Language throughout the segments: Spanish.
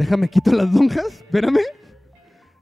Déjame quito las lonjas, espérame.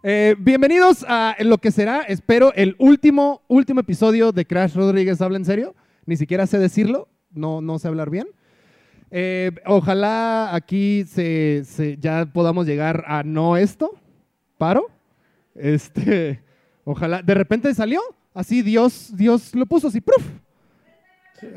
Eh, bienvenidos a lo que será, espero, el último, último episodio de Crash Rodríguez Habla en Serio. Ni siquiera sé decirlo, no, no sé hablar bien. Eh, ojalá aquí se, se- ya podamos llegar a no esto, paro. Este, ojalá, de repente salió, así Dios, Dios lo puso así, ¡pruf!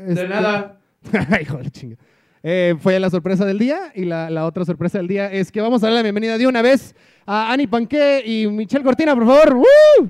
Este- nada. Hijo de chinga. Eh, fue la sorpresa del día y la, la otra sorpresa del día es que vamos a darle la bienvenida de una vez a Ani Panqué y Michelle Cortina, por favor. ¡Woo!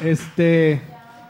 Este,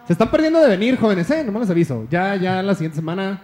se están perdiendo de venir, jóvenes, ¿eh? Nomás les aviso. Ya, ya la siguiente semana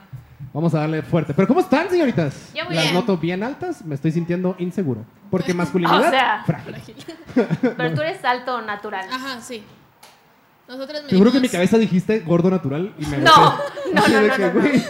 vamos a darle fuerte. Pero ¿cómo están, señoritas? Yo muy Las bien. noto bien altas, me estoy sintiendo inseguro. Porque masculinidad, O sea. frágil. Pero tú eres alto natural. Ajá, sí. Nosotros Te juro que en mi cabeza dijiste gordo natural y me No, no, no, no, que, no, no. güey.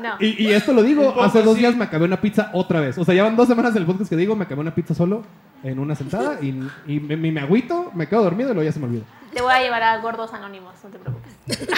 No. Y, y esto lo digo, hace dos días me acabé una pizza otra vez. O sea, ya van dos semanas del podcast que digo, me acabé una pizza solo en una sentada y, y me, me, me agüito, me quedo dormido y luego ya se me olvida. Te voy a llevar a gordos anónimos, no te preocupes.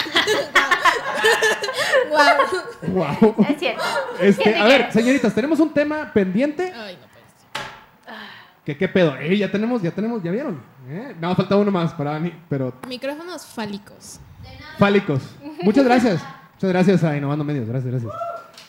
Guau. Wow. Es cierto. Este, ¿Quién a ver, señoritas, tenemos un tema pendiente. Ay, no que qué pedo? Eh, ya tenemos, ya tenemos, ya vieron. Eh, Nada, falta uno más para Ani, pero Micrófonos fálicos. fálicos. Muchas gracias. Muchas gracias a Innovando Medios. Gracias, gracias.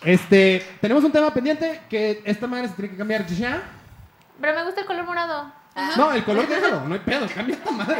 Este, tenemos un tema pendiente que esta manera se tiene que cambiar ya. Pero me gusta el color morado. Ah, No, el color déjalo, no hay pedo, cambia esta madre.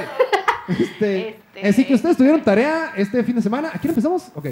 Este, Este- Así que ustedes tuvieron tarea este fin de semana. ¿A quién empezamos? Ok.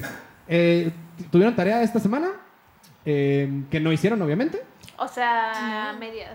Eh, ¿Tuvieron tarea esta semana? Eh, que no hicieron, obviamente. O sea, medias.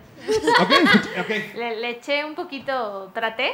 Ok, escuch- ok. Le, le eché un poquito, traté.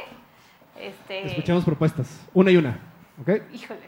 Este. Escuchemos propuestas. Una y una. ¿Ok? Híjole.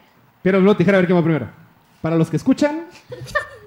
Pero luego tijera a ver quién va primero. Para los que escuchan,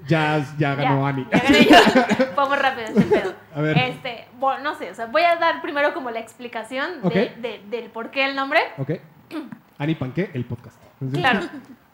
ya, ya ganó ya, Ani. Ya gané yo. Vamos rápido, este pedo. A ver. Este, bueno, no sé, o sea, voy a dar primero como la explicación de- del por qué el nombre. Ok. Ani Panqué, el podcast. Claro.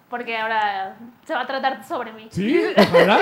Porque ahora se va a tratar sobre mí. Sí, ojalá.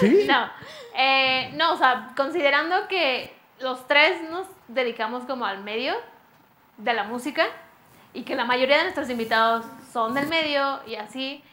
Sí. No, eh, no, o sea, considerando que los tres nos dedicamos como al medio de la música y que la mayoría de nuestros invitados son del medio y así,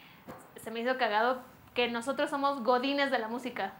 se me hizo cagado que nosotros somos godines de la música.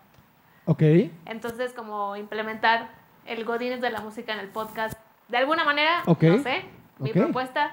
Ok. Entonces, como implementar el godines de la música en el podcast de alguna manera, Ok. no sé, mi Ok. propuesta,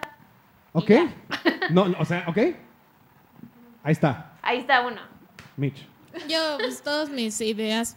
Ok. No, no, o sea, ok. Ahí está, ahí está uno. Mitch. Yo, pues todas mis ideas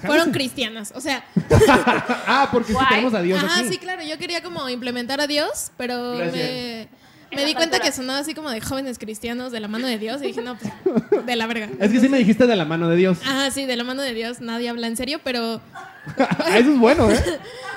fueron, cristianas. O sea, Ah, porque sí tenemos a Dios ajá, aquí. sí, claro. Yo quería como implementar a Dios, pero Gracias. me, di cuenta que sonaba así como de jóvenes cristianos de la mano de Dios y dije, no, pues, de la verga. Es que sí me dijiste de la mano de Dios. Ajá, sí, de la mano de Dios nadie habla en serio, pero, Eso es bueno, ¿eh?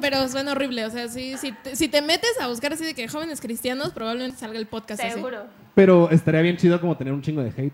pero suena horrible. O sea, sí, si, te, si te metes a buscar así de que jóvenes cristianos, probablemente salga el podcast así. Seguro. Pero estaría bien chido como tener un chingo de hate.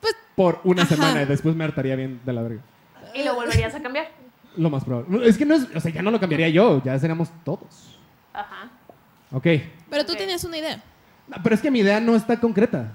Pues, Por una Ajá. semana y después me hartaría bien de la verga. Y lo volverías a cambiar. Lo más probable. Es que no es, o sea, ya no lo cambiaría yo, ya seríamos todos. Ajá. Ok. pero tú Ok. tenías una idea. No, pero es que mi idea no está concreta.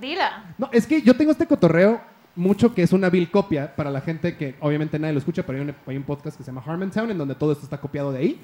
Dila. No, es que yo tengo este cotorreo mucho que es una vil copia para la gente que obviamente nadie lo escucha, pero hay un, hay un podcast que se llama Harmontown en donde todo esto está copiado de ahí.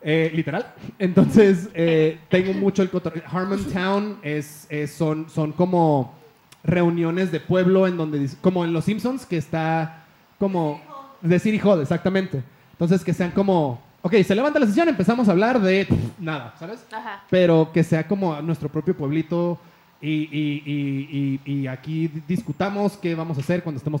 Eh, literal. Entonces, eh, tengo mucho el cotorreo. Harmontown es, es- son, son como reuniones de pueblo en donde, como en Los Simpsons, que está como de City Hall, exactamente. Entonces, que sean como, ok, se levanta la sesión, empezamos a hablar de pff, nada, ¿sabes? Ajá. pero que sea como nuestro propio pueblito y, y- y- y- y aquí discutamos qué vamos a hacer cuando estemos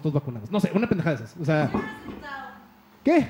todos vacunados. No sé, una pendejada de esas. O sea, ¿qué?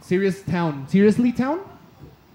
Serious Town. Seriously Town,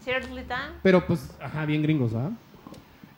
Seriously Tan. pero pues, ajá, bien gringos, ¿verdad?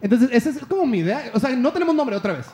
Entonces, esa es como mi idea. O sea, no tenemos nombre otra vez.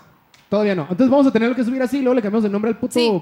Todavía no. Entonces vamos a tenerlo que subir así, luego le cambiamos el nombre al puto... Sí.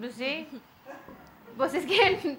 Pues sí. Pues es que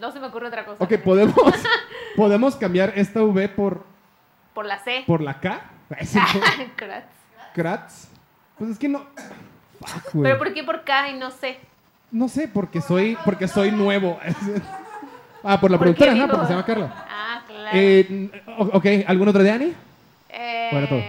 no se me ocurre otra cosa. Ok, podemos, podemos cambiar esta V por, Por la C. por la K. Kratz. Kratz. Pues es que no... Fuck, güey. Pero ¿por qué por K y no C? No sé, porque soy, porque soy nuevo. ah, por la ¿Por productora, ¿no? Porque se llama Carla. Ah, claro. Eh, ok, ¿algún otro de Ani? Eh, todo.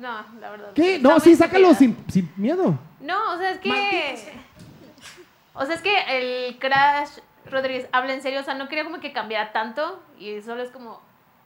No, la verdad. ¿Qué? No, sí, sácalo sin, sin miedo. No, o sea, es que. O sea, es que el Crash Rodríguez habla en serio. O sea, no quería como que cambiara tanto. Y solo es como.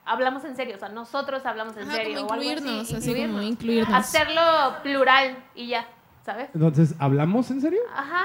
Hablamos en serio, o sea, nosotros hablamos en Ajá, serio. como o algo así, incluirnos, así como incluirnos. Hacerlo plural y ya, ¿sabes? Entonces, ¿hablamos en serio? Ajá.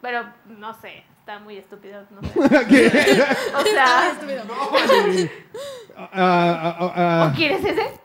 Pero no sé, está muy estúpido, no sé. ¿Qué? O sea, Ah, ah, ah, ah, ¿o quieres ese?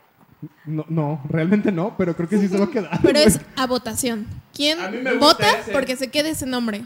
no, no, realmente no, pero creo que sí se va a quedar. Pero es a votación. ¿Quién A vota ese. porque se quede ese nombre?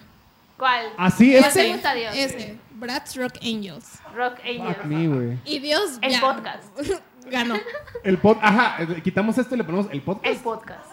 ¿Cuál? Así ¿Cuál es. te gusta, Dios? Ese. Bratz Rock Angels. Rock Angels. Fuck me, güey. Y Dios El ya. podcast. Ganó. El pod, ajá, eh, quitamos esto y le ponemos el podcast. El podcast.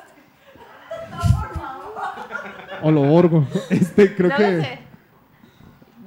O lo orgo. Este, creo no que. lo sé.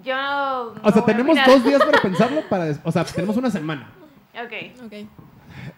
Yo no O sea, tenemos dos días para pensarlo. Para des- o sea, tenemos una semana. Ok. Ok.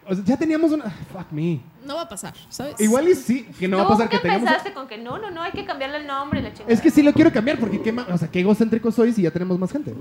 O sea, ya teníamos una. Fuck me. No va a pasar, ¿sabes? Igual y sí, que no va a pasar que Nunca tengamos. empezaste con que no, no, no, hay que cambiarle el nombre y la chingada. Es que sí lo quiero cambiar porque qué ma- o sea, qué egocéntrico soy si ya tenemos más gente.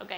Ok.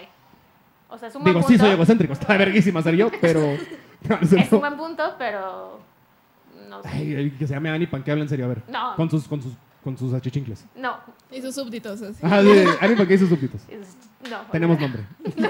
O sea, es un buen Digo, punto. sí soy egocéntrico, está verguísima ser yo, pero. No, no es un buen punto, pero. No sé. Ay, ay, que se llame Annie Pan, que habla en serio, a ver. No. Con sus, con sus, con sus achichincles. No. Y sus súbditos así. Ajá, sí, que hizo súbditos. No. Tenemos nombre. No,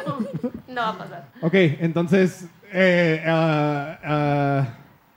no va a pasar. Ok, entonces, eh, ah, ah,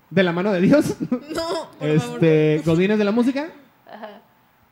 de la mano de Dios, No, por este, Godines de la música Ajá.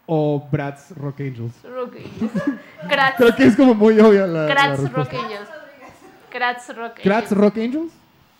o Bratz Rock Angels. Rock Angels. Kratz. Creo que es como muy obvia la, la Kratz Rock respuesta. Angels. Kratz Rock Angels. ¿Kratz Rock Angels?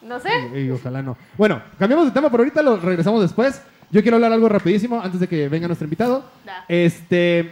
No sé. Y, y ojalá no. Bueno, cambiamos de tema por ahorita, lo regresamos después. Yo quiero hablar algo rapidísimo antes de que venga nuestro invitado. Da. Este,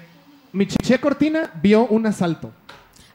mi chiché Cortina vio un asalto.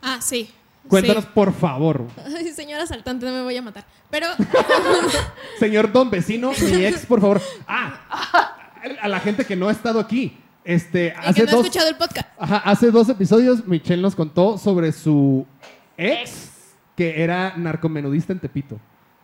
Ah, sí. Cuéntanos, Sí. por favor. Ay, señora asaltante, no me voy a matar. Pero, Señor don vecino, mi ex, por favor. Ah, a la gente que no ha estado aquí. Este, y hace que no ha dos, escuchado el podcast. ajá, hace dos episodios Michelle nos contó sobre su ex, Ex. que era narcomenudista en Tepito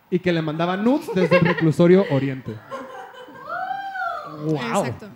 y que le mandaba nudes desde el reclusorio Oriente. Wow. Exacto.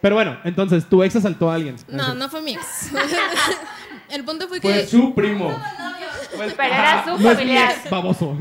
Pero bueno, entonces tu ex asaltó a alguien. No, no fue mi ex. el punto fue Fue que su primo. Pero era su no es mi familiar. ex, baboso.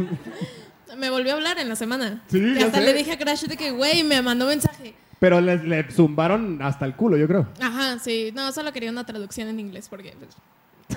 me volvió a hablar en la semana. Sí, y hasta sé. le dije a Crash de que, güey, me mandó mensaje. Pero le, le zumbaron hasta el culo, yo creo. Ajá, sí. No, solo quería una traducción en inglés porque... pues,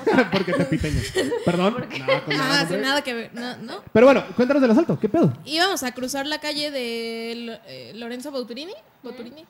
Porque te piteño. Perdón. No, con nada, ah, sin nada que ver. No, no. Pero bueno, cuéntanos del asalto. ¿Qué pedo? Íbamos a cruzar la calle de Lo- eh, Lorenzo Bauturini. Bauturini.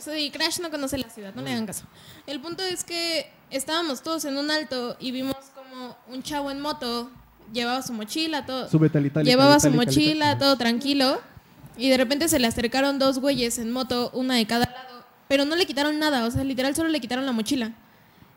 Sí, Crash no conoce la ciudad, no le hagan caso. El punto es que estábamos todos en un alto y vimos como un chavo en moto llevaba su mochila, todo. Llevaba su mochila, todo tranquilo. Y de repente se le acercaron dos güeyes en moto, una de cada lado. Pero no le quitaron nada, o sea, literal solo le quitaron la mochila.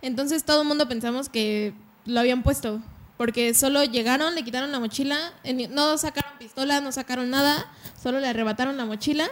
Entonces todo el mundo pensamos que lo habían puesto. Porque solo llegaron, le quitaron la mochila, no sacaron pistola, no sacaron nada, solo le arrebataron la mochila,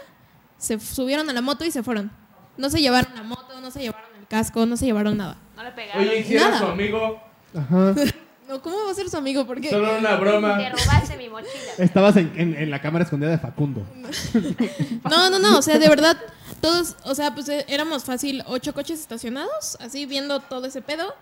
se subieron a la moto y se fueron. No se llevaron la moto, no se llevaron el casco, no se llevaron nada. No le pegaron. Oye, hicieron Nada. su amigo. Ajá. No, ¿Cómo va a ser su amigo? Porque Solo una broma. Te robaste mi mochila. Estabas en, en- en la cámara escondida de Facundo. No, no, no, o sea, de verdad, todos, o sea, pues eh, éramos fácil ocho coches estacionados, así viendo todo ese pedo.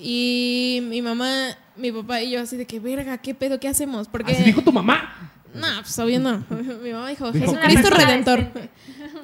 Y mi mamá, mi papá y yo así de que, verga, ¿qué pedo? ¿Qué hacemos? Porque... Así dijo tu mamá. No, pues obvio no. Mi mamá dijo, Jesucristo "Una persona Redentor. decente".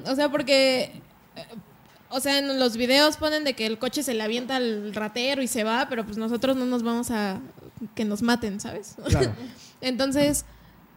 O sea, porque... eh, O sea, en los videos ponen de que el coche se le avienta al ratero y se va, pero pues nosotros no nos vamos a... que nos maten, ¿sabes? Claro. Entonces,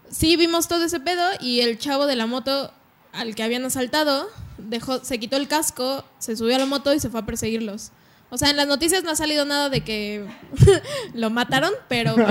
sí vimos todo ese pedo y el chavo de la moto al que habían asaltado dejó, se quitó el casco, se subió a la moto y se fue a perseguirlos. O sea, en las noticias no ha salido nada de que lo mataron, pero,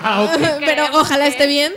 Ah, pero ojalá esté bien.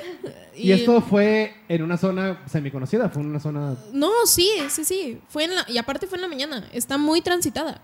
Y esto fue en una zona semiconocida, fue en una zona... No, sí, sí, sí. Fue en la, y aparte fue en la mañana. Está muy transitada.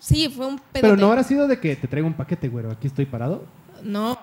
Sí, fue un pedote. Pero no habrá sido de que te traigo un paquete, güero, aquí estoy parado. No,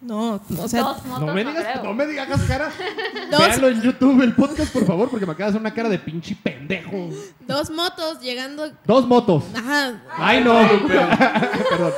no, o sea, Dos motos, No me no digas, creo. no me digas cara. Dos. En YouTube, el podcast, por favor, porque me acaba de hacer una cara de pinche pendejo. dos motos llegando. Dos motos. Ajá, Ay, no. Perdón.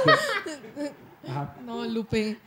Ajá. no, Lupe.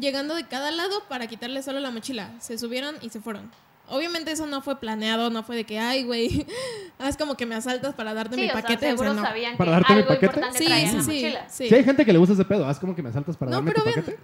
Llegando de cada lado para quitarle solo la mochila. Se subieron y se fueron. Obviamente eso no fue planeado, no fue de que, ay, güey, haz como que me asaltas para darte Sí, mi o sea, paquete. O sea, seguro no. sabían que ¿Para darte mi algo paquete? importante Sí, traía en sí, sí, sí. Si hay gente que le gusta ese pedo, haz como que me saltas para No, darme pero tu bien. paquete.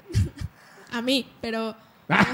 A mí, pero. Ah.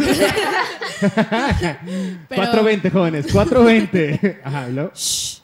pero 420, jóvenes, 420. Ajá. Shh.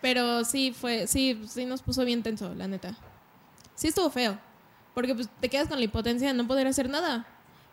Pero sí fue, sí, sí nos puso bien tenso, la neta. Sí estuvo feo. Porque pues te quedas con la impotencia de no poder hacer nada.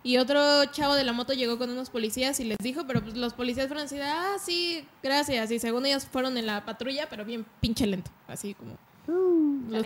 Y otro chavo de la moto llegó con unos policías y les dijo, pero pues los policías fueron así de, ah, sí, gracias. Y según ellos fueron en la patrulla, pero bien pinche lento. Así como A los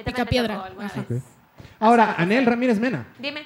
alguna Ajá. vez. Ahora, Anel Ramírez Mena. Dime.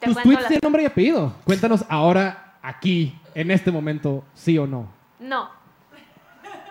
Te Tus tweets la- tienen nombre y apellido. Cuéntanos ahora, aquí, en este momento, sí o no. No.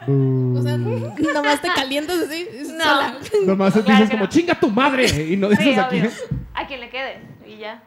O sea, nomás te calientas así, No. sola. Nomás Claro dices como, no. chinga tu madre. Y no dices Sí, aquí. obvio. A quien le quede. Y ya.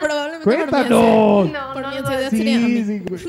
Probablemente por mi ansiedad. Cuéntanos. No, Por no, mi no. ansiedad sería a mí. Sí, sí, güey.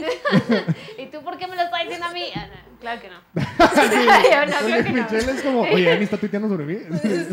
¿Y tú por qué me lo estás diciendo a mí? Ah, no, claro que no. Yo no, creo que no. Michelle es como, oye, Ani está tuiteando sobre mí.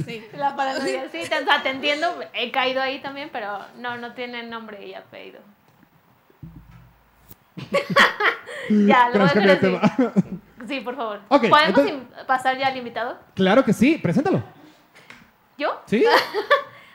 Sí. La paranoia, sí, te, o sea, te entiendo, he caído ahí también, pero no, no tiene nombre y apellido. ya, lo voy a. Sí, por favor. Ok, ¿Podemos entonces- pasar ya al invitado? Claro que sí, preséntalo. ¿Yo? ¿Sí?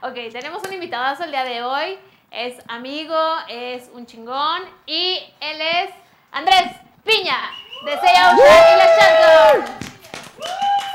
Ok, tenemos un invitadazo el día de hoy. Es amigo, es un chingón y él es Andrés Piña, de Sella y la Shotgun.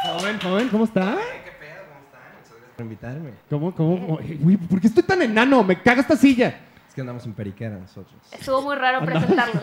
Joven, joven, ¿cómo está? ¿Qué pedo? ¿Cómo están? Muchas gracias por invitarme. ¿Cómo, cómo? Güey, ¿por qué estoy tan enano? Me caga esta silla. Es que andamos en periquera nosotros. Estuvo muy raro presentarlo.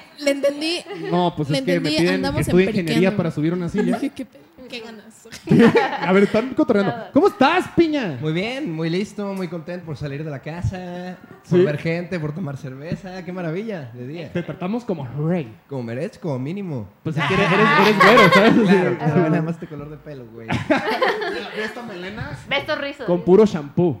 Le entendí. No, pues Le es que me entendí, piden estudio en ingeniería para subir una silla. ¿Qué, pe- qué ganas? A ver, están cotorreando. ¿Cómo estás, piña? Muy bien, muy listo, muy contento por salir de la casa, ¿Sí? por ver gente, por tomar cerveza. Qué maravilla de día. Te tratamos como rey. Como merezco, mínimo. Pues es que eres, güero, ¿sabes? Claro, claro, nada más este color de pelo, güey. Ve esta melena Ve estos rizos. con puro shampoo.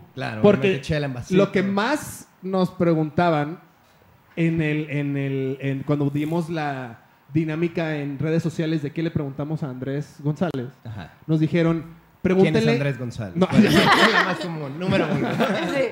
Claro, Porque lo que más nos preguntaban en el, en el, en cuando dimos la dinámica en redes sociales de qué le preguntamos a Andrés González, Ajá. nos dijeron, ¿Quién es pregúntenle... Andrés González? No. Bueno, más como número uno.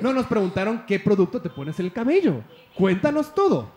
No, nos preguntaron qué producto te pones en el cabello. Cuéntanos todo.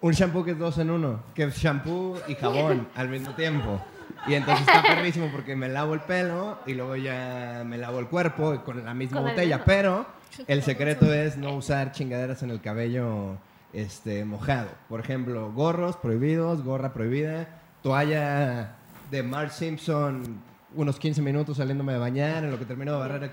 Un shampoo que es dos en uno, que es shampoo y jabón al mismo tiempo. Y entonces está perrísimo porque me lavo el pelo y luego ya me lavo el cuerpo con la misma Con el botella. Pero el secreto es no usar chingaderas en el cabello este, mojado. Por ejemplo, gorros prohibidos, gorra prohibida, toalla de Marge Simpson unos 15 minutos saliéndome de bañar en lo que termino de barrer el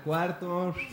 cuarto.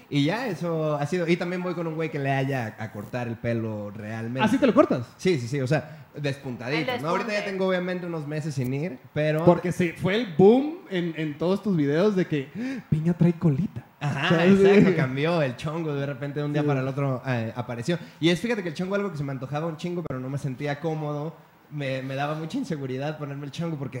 Y ya, eso ha sido. Y también voy con un güey que le haya a, cortar el pelo realmente. Así te lo cortas. Sí, sí, sí, o sea, despuntadito. ¿no? Ahorita ya tengo obviamente unos meses sin ir, pero... Porque se fue el boom en, en todos tus videos de que "Ah, Piña trae colita. Ajá, ¿Sabes? exacto, cambió el chongo, de repente de un día Sí. para el otro eh, apareció. Y es, fíjate que el chongo algo que se me antojaba un chingo, pero no me sentía cómodo. Me, me daba mucha inseguridad ponerme el chongo porque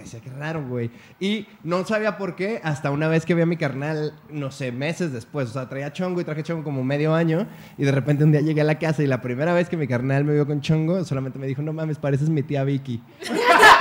decía, qué raro, güey. Y no sabía por qué hasta una vez que vi a mi carnal, no sé, meses después. O sea, traía chongo y traje chongo como medio año. Y de repente un día llegué a la casa y la primera vez que mi carnal me vio con chongo, solamente me dijo, no mames, pareces mi tía Vicky.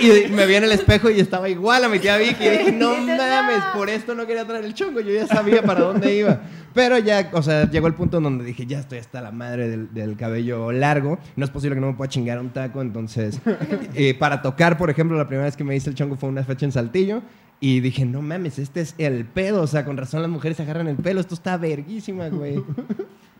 Y me vi en el espejo y estaba igual a mi tía Vicky. Y dije, no mames, por esto no quería traer el chongo. Yo ya sabía para dónde iba. Pero ya, o sea, llegó el punto en donde dije, ya estoy hasta la madre del, del cabello largo. No es posible que no me pueda chingar un taco. Entonces, eh, para tocar, por ejemplo, la primera vez que me hice el chongo fue una fecha en Saltillo. Y dije, no mames, este es el pedo. O sea, con razón las mujeres se agarran el pelo. Esto está verguísima, güey.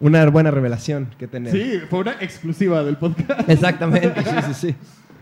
Una buena revelación que tener. Sí, fue una exclusiva del podcast. Exactamente, sí, sí, sí.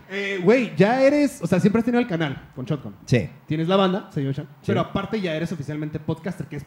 Eh, Güey, ya eres, o sea, siempre has tenido el canal con Shotgun. Sí. Tienes la banda, se llama Shotgun, Sí. pero aparte ya eres oficialmente podcaster, que es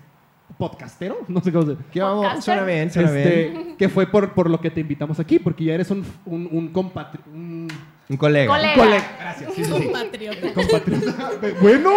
podcastero, no sé cómo se ¿Qué vamos? Podcaster. Suena bien, suena bien. este, que fue por, por lo que te invitamos aquí, porque ya eres un, un, un compatri- un Un colega. Colega. colega. Gracias, sí, sí, sí. Compatriota. Compatriota. Bueno,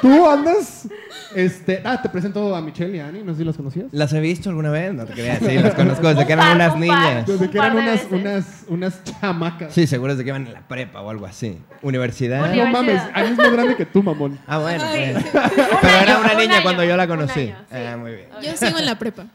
tú andas. Este, ah, te presento a Michelle y a Annie, no sé si las conocías. ¿Las he visto alguna vez? No te creas, sí, las conozco desde que Un eran unas un niñas. Desde Un que eran unas, unas, unas chamacas. Sí, seguro desde que iban en la prepa o algo así. Universidad. No mames, Annie es más grande que tú, mamón. Ah, bueno. Ay. bueno. Un Pero era año, una un niña cuando yo la un conocí. año, sí. Ah, muy bien. Yo sigo en la prepa.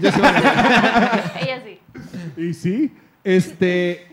Yo sí, bueno, Ella sí. Y sí, este.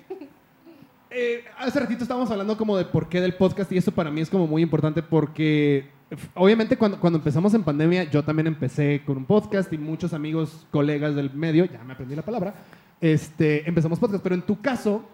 Eh, hace ratito estábamos hablando como de por qué del podcast y eso para mí es como muy importante porque obviamente cuando, cuando empezamos en pandemia yo también empecé con un podcast y muchos amigos, colegas del medio, ya me aprendí la palabra, este, empezamos podcast, pero en tu caso,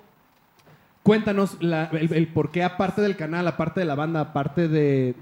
cuéntanos el, por qué aparte del canal, aparte de la banda, aparte de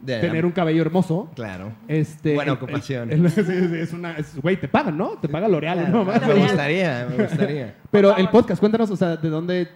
De- tener un cabello hermoso. Claro. Este, Buena ocupación. es una, güey, te pagan, ¿no? Te paga L'Oreal, Claro, ¿no? Me gustaría, me gustaría. Pero el podcast, cuéntanos, o sea, de dónde,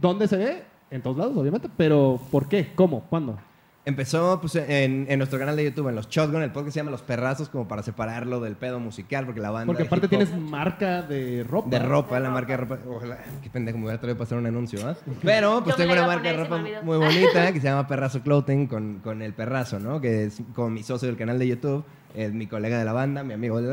dónde se ve, en todos lados, obviamente, pero ¿por qué? ¿Cómo? ¿Cuándo? Empezó pues, en, en nuestro canal de YouTube, en los Shotgun, el podcast se llama Los Perrazos, como para separarlo del pedo musical, porque la banda. Porque aparte tienes marca de ropa. De ropa, la marca de ropa. Ojalá, qué pendejo, me hubiera traído para hacer un anuncio, ¿ah? Pero, pues Yo tengo una a marca de ropa muy bonita que se llama Perrazo Clothing con, con el Perrazo, ¿no? Que es como mi socio del canal de YouTube, es mi colega de la banda, mi amigo del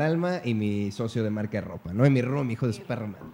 alma y mi socio de marca de ropa, ¿no? Y mi room, hijo de su perro, man.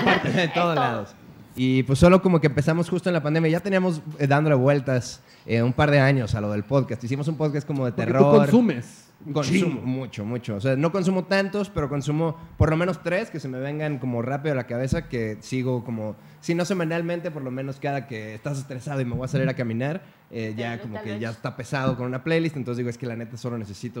Aparte, de todos todo. lados. Y pues solo como que empezamos justo en la pandemia, ya teníamos eh, dándole vueltas eh, un par de años a lo del podcast. Hicimos un podcast como de Porque terror. tú consumes. Consumo mucho, mucho. O sea, no consumo tantos, pero consumo por lo menos tres que se me vengan como rápido a la cabeza, que sigo como, si no semanalmente, por lo menos cada que estás estresado y me voy a salir a caminar, eh, ya como que ya está pesado con una playlist, entonces digo, es que la neta solo necesito,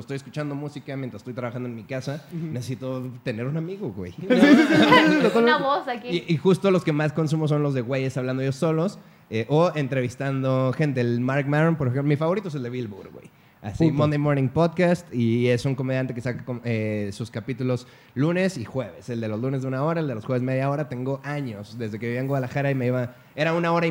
estoy escuchando música mientras estoy trabajando en mi casa, necesito tener un amigo, güey. Una voz aquí. Y, y justo los que más consumo son los de güeyes hablando ellos solos eh, o entrevistando gente. El Mark Maron, por ejemplo, mi favorito es el de Billboard, güey. Así, Punto. Monday Morning Podcast y es un comediante que saca eh, sus capítulos lunes y jueves. El de los lunes de una hora, el de los jueves media hora. Tengo años desde que vivía en Guadalajara y me iba... Era una hora y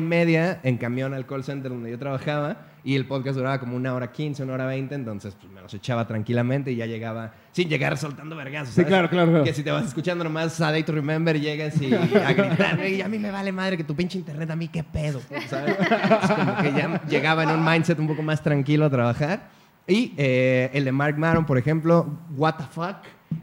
media en camión al call center donde yo trabajaba y el podcast duraba como una hora quince, una hora veinte. Entonces pues, me los echaba tranquilamente y ya llegaba sin llegar soltando vergazos. Sí, claro, claro, claro. Que si te vas escuchando nomás a Day to Remember, llegas y a gritar, y a mí me vale madre que tu pinche internet, a mí qué pedo, ¿sabes? Es como que ya llegaba en un mindset un poco más tranquilo a trabajar. Y eh, el de Mark Maron, por ejemplo, What the Fuck,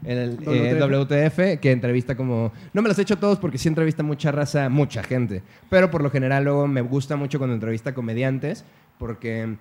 el eh, WTF. Que entrevista como... No me los he hecho todos porque sí entrevista mucha raza, mucha gente. Pero por lo general luego me gusta mucho cuando entrevista comediantes porque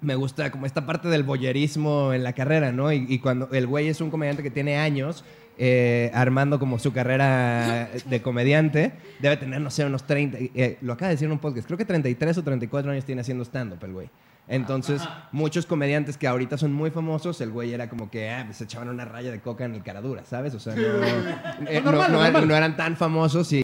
me gusta como esta parte del boyerismo en la carrera, ¿no? Y, y cuando el güey es un comediante que tiene años eh, armando como su carrera de comediante, debe tener, no sé, unos 30, eh, lo acaba de decir en un podcast, creo que 33 o 34 años tiene haciendo stand-up el güey. Entonces, muchos comediantes que ahorita son muy famosos, el güey era como que ah, pues, se echaban una raya de coca en el caradura, ¿sabes? O sea, no, eh, no- normal, no- normal. no eran tan famosos y,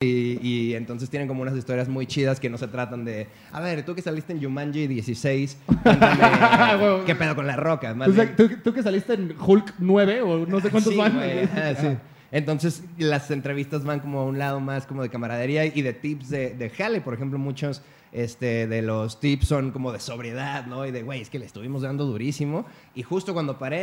y entonces tienen como unas historias muy chidas que no se tratan de, a ver, tú que saliste en Jumanji 16, cuéntame, Huevo. ¿qué pedo con la roca? Más Tú, bien- tú- tú que saliste en Hulk 9 o no sé cuántos Sí, van. güey, ajá, sí. Entonces, las entrevistas van como a un lado más como de camaradería y de tips de, de jale. Por ejemplo, muchos este, de los tips son como de sobriedad, ¿no? Y de, güey, es que le estuvimos dando durísimo. Y justo cuando paré,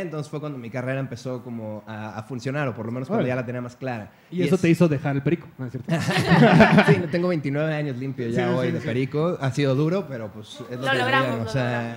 entonces fue cuando mi carrera empezó como a, a funcionar, o por lo menos cuando Órale. ya la tenía más clara. Y, eso es- te hizo dejar el perico, ¿no es cierto? sí, tengo 29 años limpio ya Sí, hoy sí, de sí. perico. Ha sido duro, pero pues es lo, Lo que logramos, vida lo nos ha,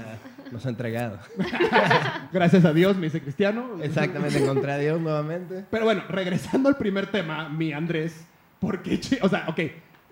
nos ha entregado. Gracias a Dios, me hice cristiano. Exactamente, encontré a Dios nuevamente. Pero bueno, regresando al primer tema, mi Andrés, ¿por qué? O sea, ok,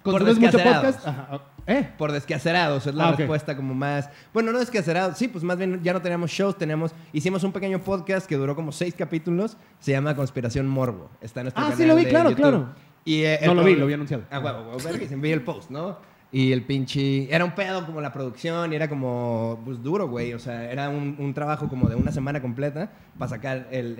consumes mucho podcast. Ajá, ¿Eh? Por descacerados, es la Ah, respuesta como más... Bueno, no descacerados, sí, pues más bien ya no teníamos shows, teníamos... Hicimos un pequeño podcast que duró como seis capítulos, se llama Conspiración Morbo, está en nuestro Ah, canal sí, lo vi, claro, YouTube. claro. Y, eh, No el lo vi, lo vi anunciado. Ah, huevo, huevo, envié el post, ¿no? Y el pinche... Era un pedo como la producción y era como... Pues duro, güey. O sea, era un, un trabajo como de una semana completa para sacar el,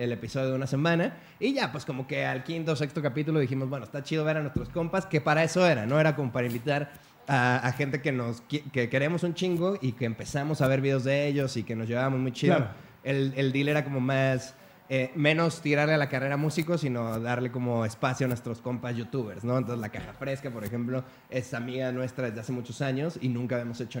el episodio de una semana. Y ya, pues como que al quinto o sexto capítulo dijimos, bueno, está chido ver a nuestros compas, que para eso era, ¿no? Era como para invitar a, a gente que nos que queremos un chingo y que empezamos a ver videos de ellos y que nos llevábamos muy chido. Claro. El, el deal era como más... eh, menos tirarle a la carrera músico, sino darle como espacio a nuestros compas youtubers, ¿no? Entonces, la Caja Fresca, por ejemplo, es amiga nuestra desde hace muchos años y nunca habíamos hecho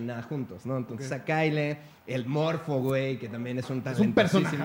nada juntos, ¿no? Entonces, a Kyle, el Morfo, güey, que también es un Es un personaje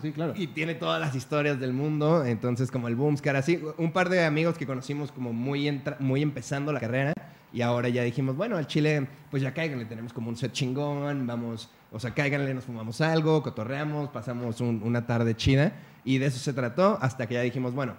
sí, claro. Y tiene todas las historias del mundo, entonces como el Boomscar, así, un par de amigos que conocimos como muy, entra- muy empezando la carrera y ahora ya dijimos, bueno, al Chile, pues ya cáiganle, tenemos como un set chingón, vamos, o sea, cáiganle, nos fumamos algo, cotorreamos, pasamos un- una tarde chida y de eso se trató hasta que ya dijimos, bueno,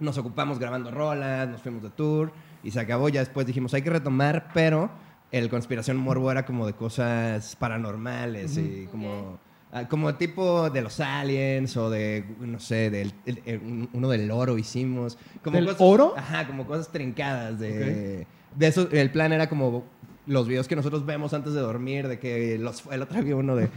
nos ocupamos grabando rolas, nos fuimos de tour y se acabó, ya después dijimos, hay que retomar, pero el Conspiración Morbo era como de cosas paranormales y como... Ah, como tipo de los aliens o de, no sé, del, el- el- un- uno del oro hicimos. Como ¿Del cosas- oro? Ajá, como cosas trincadas. De, de eso, el plan era como los videos que nosotros vemos antes de dormir, de que los, el otro día uno de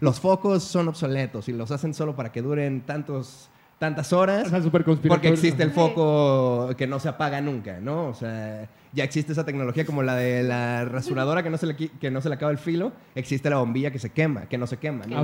los focos son obsoletos y los hacen solo para que duren tantos tantas horas. O sea. Porque existe el foco que no se apaga nunca, ¿no? O sea, ya existe esa tecnología como la de la rasuradora que no se le, que no se le acaba el filo. Existe la bombilla que se quema, que no se quema. ¿no?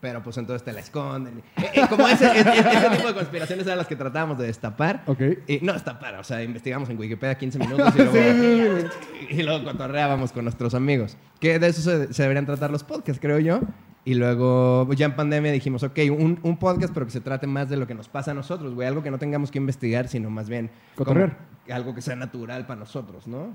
Pero pues entonces te la esconden. Eh, eh, como ese, ese- ese tipo de conspiraciones eran las que tratábamos de destapar. Ok. Y no destapar, o sea, investigamos en Wikipedia 15 minutos y luego, y luego cotorreábamos con nuestros amigos. Que de eso se, se deberían tratar los podcasts, creo yo. Y luego, pues, ya en pandemia dijimos, ok, un, un podcast, pero que se trate más de lo que nos pasa a nosotros, güey. Algo que no tengamos que investigar, sino más bien... Cotorrear. Algo que sea natural para nosotros, ¿no?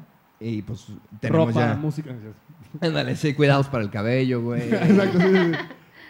Y pues tenemos Ropa, ya... música. Ándale, sí, cuidados para el cabello, güey. Exacto, sí, sí.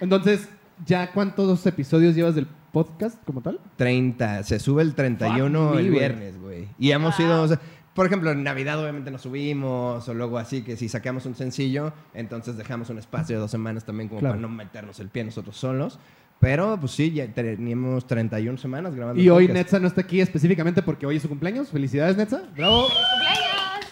Entonces, ¿ya cuántos episodios llevas del podcast como tal? 30, se sube el 31 Fuck el viernes, güey. Y hemos ido, o sea, por ejemplo, en Navidad obviamente nos subimos, o luego así que si sacamos un sencillo, entonces dejamos un espacio de dos semanas también como Claro. para no meternos el pie nosotros solos. Pero pues sí, ya teníamos 31 semanas grabando. Y hoy podcast. Netza no está aquí específicamente porque hoy es su cumpleaños. Felicidades, Netza. Bravo. ¡Cumpleaños!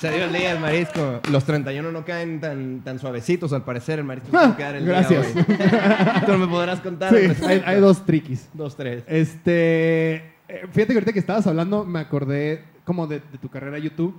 Se dio el día el marisco. Los 31 no caen tan, tan suavecitos, al parecer. El marisco Ah, se va a quedar el gracias. día, güey. Tú no me podrás contar. Sí, hay, hay dos triquis. Dos, tres. Este, eh, fíjate que ahorita que estabas hablando me acordé como de, de tu carrera YouTube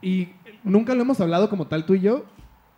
y nunca lo hemos hablado como tal tú y yo,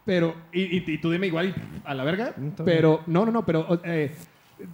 pero y, y- y tú dime igual a la verga, Mm, todo pero no, no, no, pero eh,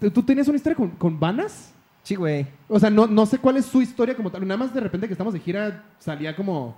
¿tú- ¿tú tienes una historia con, con Vanas? Sí, güey. O sea, no, no sé cuál es su historia como tal. Nada más de repente que estamos de gira salía como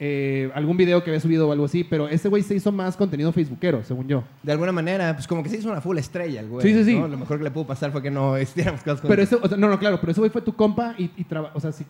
eh, algún video que había subido o algo así, pero ese güey se hizo más contenido facebookero, según yo. De alguna manera, pues como que se hizo una full estrella el güey. Sí, sí, sí. ¿no? Lo mejor que le pudo pasar fue que no hiciéramos cosas juntos. Pero ese, o sea, no, no, claro, pero ese güey fue tu compa y, y traba- o sea, sí.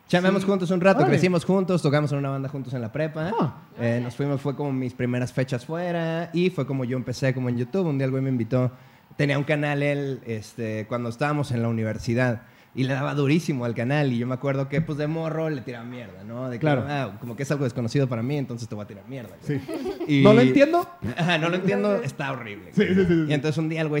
Chamamos Sí. juntos un rato, Órale. crecimos juntos, tocamos en una banda juntos en la prepa. Ah. Eh, nos fuimos, fue como mis primeras fechas fuera y fue como yo empecé como en YouTube. Un día el güey me invitó, tenía un canal él este, cuando estábamos en la universidad y le daba durísimo al canal y yo me acuerdo que pues de morro le tiraba mierda, ¿no? De que, Claro. ah, como que es algo desconocido para mí, entonces te voy a tirar mierda. güey. Sí. Y- No lo entiendo. Ajá, no lo entiendo, está horrible. Sí, sí, sí, sí. Y entonces un día el güey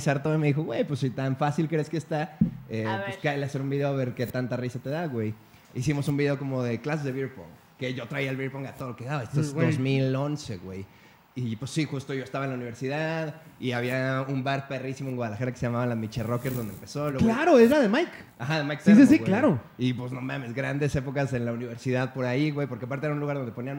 se hartó y me dijo, güey, pues si tan fácil crees que está, eh, A pues ver. cáele a hacer un video a ver qué tanta risa te da, güey. Hicimos un video como de clases de beer pong, que yo traía el beer pong a todo lo que daba. Esto es Güey. 2011, güey. Y pues sí, justo yo estaba en la universidad y había un bar perrísimo en Guadalajara que se llamaba Las Miche Rockers donde empezó. luego- Claro, era de Mike. Ajá, de Mike Sí, sí, Servo, sí, güey. claro. Y pues no mames, grandes épocas en la universidad por ahí, güey, porque aparte era un lugar donde ponían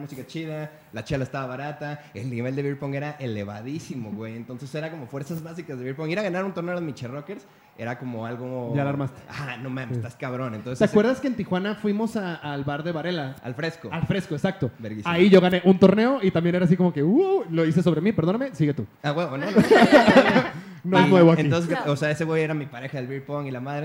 música chida, la chela estaba barata, el nivel de beer pong era elevadísimo, güey. Entonces era como fuerzas básicas de beer pong. Ir a ganar un torneo de los Miche Rockers era como algo... Ya la armaste. Ajá, no mames, estás cabrón. Entonces, ¿Te acuerdas que en Tijuana fuimos a- al bar de Varela? Al fresco. Al fresco, exacto. Ahí yo gané un torneo y también era así como que, uh, lo hice sobre mí, perdóname, sigue tú. Ah, huevo, ¿no? No es Y nuevo aquí. Entonces, No. o sea, ese güey era mi pareja del beer pong y la madre,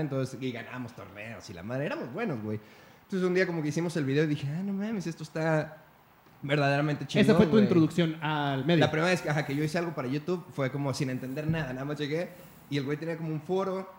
entonces, y ganábamos torneos y la madre, éramos buenos, güey. Entonces, un día como que hicimos el video y dije, ah, no mames, esto está verdaderamente chido. Esa fue tu introducción al medio. La primera vez que, ajá, que yo hice algo para YouTube fue como sin entender nada, nada más llegué y el güey tenía como un foro,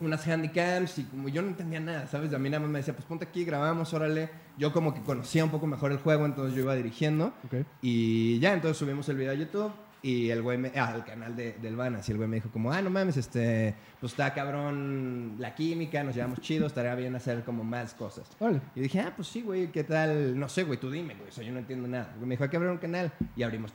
unas handycams y como yo no entendía nada, ¿sabes? A mí nada más me decía, pues ponte aquí, grabamos, órale. Yo como que conocía un poco mejor el juego, entonces yo iba dirigiendo. Ok. Y ya, entonces subimos el video a YouTube y el güey me... Ah, al canal de, del Vanas. Y el güey me dijo como, ah, no mames, este... Pues está cabrón la química, nos llevamos chido, estaría bien hacer como más cosas. Órale. Y dije, ah, pues sí, güey, ¿qué tal? No sé, güey, tú dime, güey, o sea, yo no entiendo nada. El güey me dijo, hay que abrir un canal. Y abrimos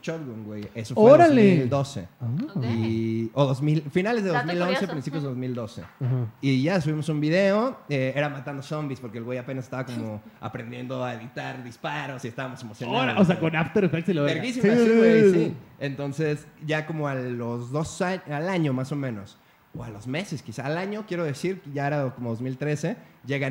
Shotgun, güey. Eso fue ¡Órale! 2012. Ah. Ok. Y, o 2000, finales de Dato 2011, curioso. principios de 2012. Ajá. Y ya subimos un video, eh, era matando zombies, porque el güey apenas estaba como aprendiendo a editar disparos y estábamos emocionados. Ahora, o sea, con After Effects y lo. Verguísima, sí, güey, sí. Entonces, ya como a los dos años, al año más o menos, o a los meses quizá, al año quiero decir, ya era como 2013, llega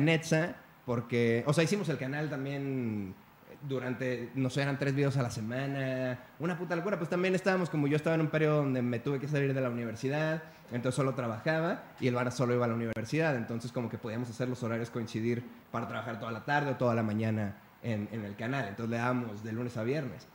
Netza, porque, o sea, hicimos el canal también durante, no sé, eran tres videos a la semana, una puta locura, pues también estábamos como yo estaba en un periodo donde me tuve que salir de la universidad, entonces solo trabajaba y el Vara solo iba a la universidad, entonces como que podíamos hacer los horarios coincidir para trabajar toda la tarde o toda la mañana en, en el canal, entonces le dábamos de lunes a viernes.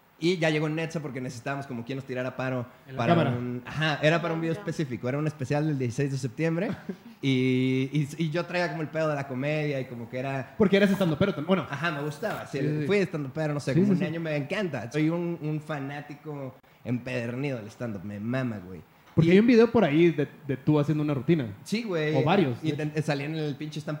Y ya llegó Netza porque necesitábamos como quien nos tirara paro En la para cámara. un... Ajá, era para un video específico, era un especial del 16 de septiembre y, y, y yo traía como el pedo de la comedia y como que era... Porque eras estando pero tam- Bueno, Ajá, me gustaba. sí, Sí. Fui estando pero no sé, Sí, como sí, un sí. año me encanta. Soy un, un fanático empedernido del stand-up, me mama, güey. porque Y- hay un video por ahí de, de tú haciendo una rutina. Sí, güey. O varios, Y salían en el pinche Están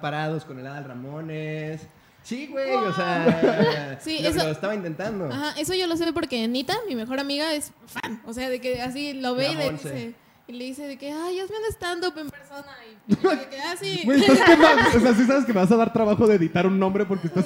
Parados con el Adal Ramones. Sí, güey, o sea... Sí, lo, eso- lo estaba intentando. Ajá, eso yo lo sé porque Anita, mi mejor amiga, es fan. O sea, de que así lo ve y le dice. Y le dice de que, ay, hazme un stand-up en persona. Y yo de que, ah, sí. Güey, ¿sabes qué más? O sea, sí sabes que me vas a dar trabajo de editar un nombre porque estás...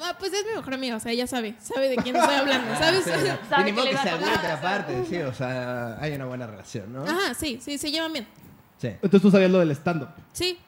Ah, pues es mi mejor amiga, o sea, ella sabe, sabe de quién estoy hablando, ¿sabes? Sí, Sabe y ni que modo que va se a tocar. agüite aparte, sí, o sea, hay una buena relación, ¿no? Ajá, sí, sí, se llevan bien. Sí. Entonces tú sabías lo del stand-up. Sí.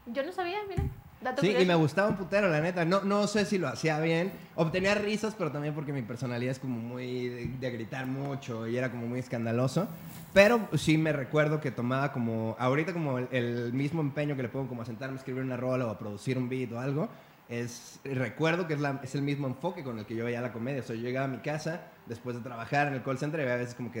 Yo no sabía, mira. Dato Sí, y curioso. me gustaba un putero, la neta. No, no sé si lo hacía bien. Obtenía risas, pero también porque mi personalidad es como muy de, de gritar mucho y era como muy escandaloso. Pero sí me recuerdo que tomaba como, ahorita como el, el mismo empeño que le pongo como a sentarme a escribir una rola o a producir un beat o algo. Es, recuerdo que es, la- es el mismo enfoque con el que yo veía la comedia. O sea, yo llegaba a mi casa después de trabajar en el call center y había veces como que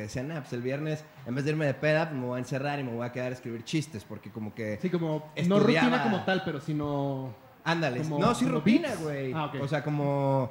decían, ah, pues el viernes en vez de irme de peda, pues me voy a encerrar y me voy a quedar a escribir chistes. Porque como que... Sí, como... No Estudiaba. rutina como tal, pero sino... Ándale. No, sí rutina, güey. Ah, ok. O sea, como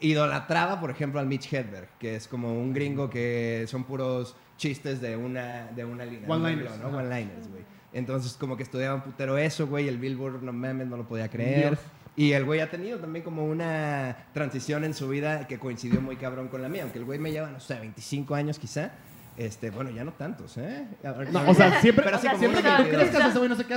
idolatraba, por ejemplo, al Mitch Hedberg, que es como un gringo que son puros chistes de una, de una línea. One-liners, ¿no? ajá. One-liners, güey. Entonces, como que estudiaba un putero eso, güey. El Billboard, no mames, no lo podía creer. Dios. Y el güey ha tenido también como una transición en su vida que coincidió muy cabrón con la mía. Aunque el güey me lleva, no sé, 25 años quizá. Este, bueno, ya no tantos, ¿eh? No, o sea, siempre, Pero o sea, siempre que tú 22. crezcas, ese güey no se queda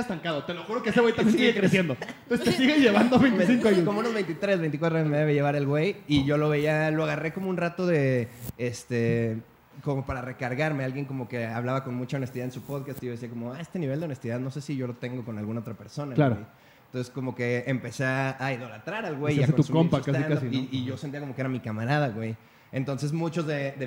estancado. Te lo juro que ese güey también Sí. sigue creciendo. Entonces te sigue llevando 25 años. Como unos 23, 24 años me debe llevar el güey. Y yo lo veía, lo agarré como un rato de, este, como para recargarme. Alguien como que hablaba con mucha honestidad en su podcast y yo decía como, ah, este nivel de honestidad no sé si yo lo tengo con alguna otra persona. Claro. güey". Entonces como que empecé a idolatrar al güey. Y a tu consumir compa su casi, stand-up, casi, ¿no? y, y yo sentía como que era mi camarada, güey. Entonces muchos de, de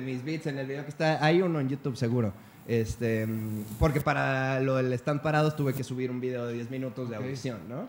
mis beats en el video que está, hay uno en YouTube seguro. Este, porque para lo del stand parados tuve que subir un video de 10 minutos de audición, ¿no?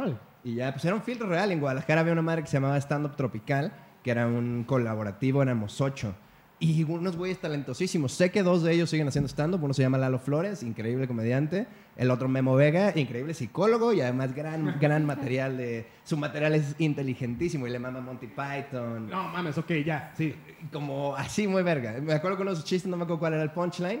Y ya, pues era un filtro real. En Guadalajara había una madre que se llamaba Stand Up Tropical, que era un colaborativo, éramos ocho. Y unos güeyes talentosísimos. Sé que dos de ellos siguen haciendo stand-up. Uno se llama Lalo Flores, increíble comediante. El otro Memo Vega, increíble psicólogo y además gran, gran material de... Su material es inteligentísimo y le mama Monty Python. No mames, ok, ya, sí. Como así, muy verga. Me acuerdo que uno de sus chistes, no me acuerdo cuál era el punchline,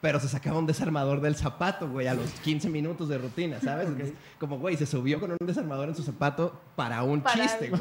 pero se sacaba un desarmador del zapato, güey, a los 15 minutos de rutina, ¿sabes? Entonces, como, güey, se subió con un desarmador en su zapato para un Para chiste, güey.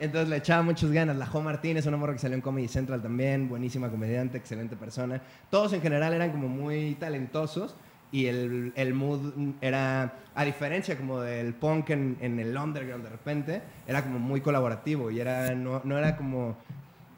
Entonces le echaba muchas ganas. La Jo Martínez, una morra que salió en Comedy Central también, buenísima comediante, excelente persona. Todos en general eran como muy talentosos. Y el, el mood era, a diferencia como del punk en, en el underground de repente, era como muy colaborativo y era, no, no era como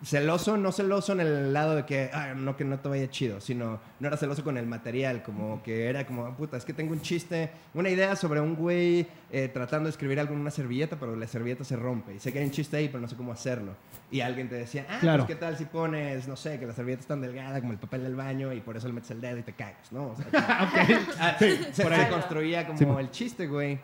celoso, no celoso en el lado de que, ah, no, que no te vaya chido, sino no era celoso con el material, como que era como, "Ah, puta, es que tengo un chiste, una idea sobre un güey eh, tratando de escribir algo en una servilleta, pero la servilleta se rompe. Y sé que hay un chiste ahí, pero no sé cómo hacerlo. Y alguien te decía, ah, Claro. pues qué tal si pones, no sé, que la servilleta es tan delgada como el papel del baño y por eso le metes el dedo y te cagas, ¿no? O sea, Ah, se, se por ahí. construía como Sí, mo- el chiste, güey.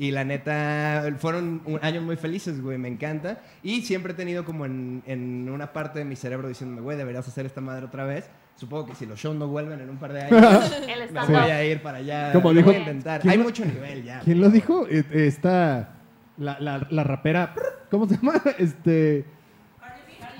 Y la neta, fueron un- años muy felices, güey, me encanta. Y siempre he tenido como en, en una parte de mi cerebro diciéndome, güey, deberías hacer esta madre otra vez. Supongo que si los shows no vuelven en un par de años, me voy a ir para allá. Como dijo- voy a intentar. ¿quién Hay lo- mucho nivel ya. ¿Quién lo dijo? Eh, Esta. La, la, la rapera. ¿Cómo se llama? Este.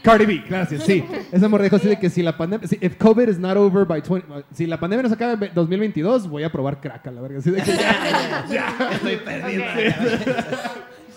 Cardi B, gracias, sí. Esa morra dijo así de que si la pandemia. Si, if COVID is not over by 20. Si la pandemia no se acaba en 2022, voy a probar crack a la verga. Así de que ya. Estoy perdido. Ok. en la cabeza.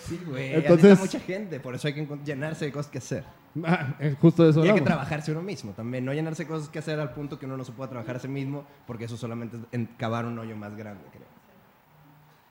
Sí, güey. Entonces- mucha gente, por eso hay que llenarse de cosas que hacer. Ah, eh, justo de eso Y hay que trabajarse uno mismo también, no llenarse de cosas que hacer al punto que uno no se pueda trabajar a sí mismo, porque eso solamente es cavar un hoyo más grande, creo.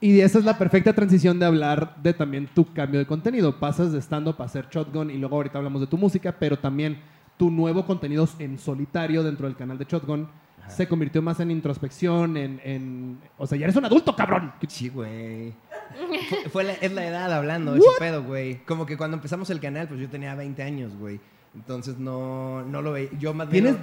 Y esa es la perfecta transición de hablar de también tu cambio de contenido. Pasas de stand-up a hacer shotgun y luego ahorita hablamos de tu música, pero también tu nuevo contenido en solitario dentro del canal de Shotgun se convirtió más en introspección, en, en- O sea, ya eres un adulto, cabrón. Sí, güey. Fue, fue la, es la edad hablando, ese pedo, güey. Como que cuando empezamos el canal, pues yo tenía 20 años, güey. Entonces no, no lo veía. Yo más bien... ¿Tienes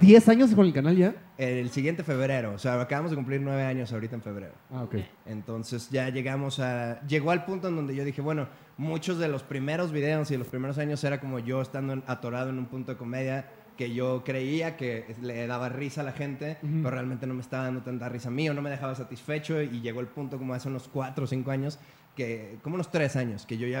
10 años con el canal ya? El siguiente febrero. O sea, acabamos de cumplir 9 años ahorita en febrero. Ah, ok. Entonces ya llegamos a... Llegó al punto en donde yo dije, bueno, muchos de los primeros videos y los primeros años era como yo estando en- atorado en un punto de comedia que yo creía que le daba risa a la gente, pero realmente no me estaba dando tanta risa a mí o no me dejaba satisfecho y llegó el punto como hace unos 4 o 5 años que como unos 3 años que yo ya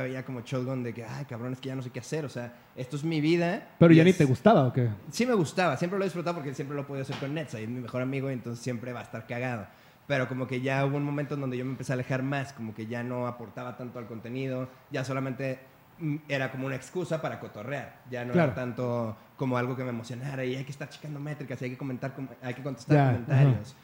veía como shotgun de que ay cabrón es que ya no sé qué hacer o sea esto es mi vida Pero ya ni es- te gustaba, ¿o qué? Sí me gustaba, siempre lo he disfrutado porque siempre lo he podido hacer con Netza y es mi mejor amigo y entonces siempre va a estar cagado. Pero como que ya hubo un momento en donde yo me empecé a alejar más, como que ya no aportaba tanto al contenido, ya solamente mm, era como una excusa para cotorrear. Ya no Claro. era tanto como algo que me emocionara y hay que estar checando métricas y hay que comentar, com- hay que contestar comentarios,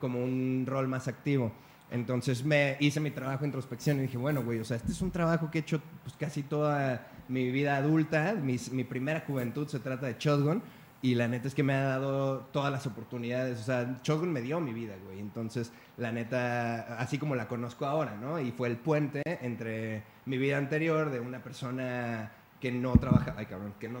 como un rol más activo. Entonces me hice mi trabajo de introspección y dije, bueno, güey, o sea, este es un trabajo que he hecho pues, casi toda mi vida adulta, mis- mi primera juventud se trata de Shotgun y la neta es que me ha dado todas las oportunidades, o sea, Shotgun me dio mi vida, güey, entonces la neta, así como la conozco ahora, ¿no? Y fue el puente entre mi vida anterior de una persona que no trabajaba, ay cabrón, que no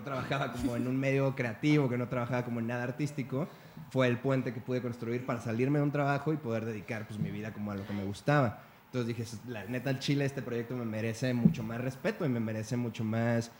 trabajaba como en un medio creativo, que no trabajaba como en nada artístico, fue el puente que pude construir para salirme de un trabajo y poder dedicar pues mi vida como a lo que me gustaba. Entonces dije, la neta, el Chile, este proyecto me merece mucho más respeto y me merece mucho más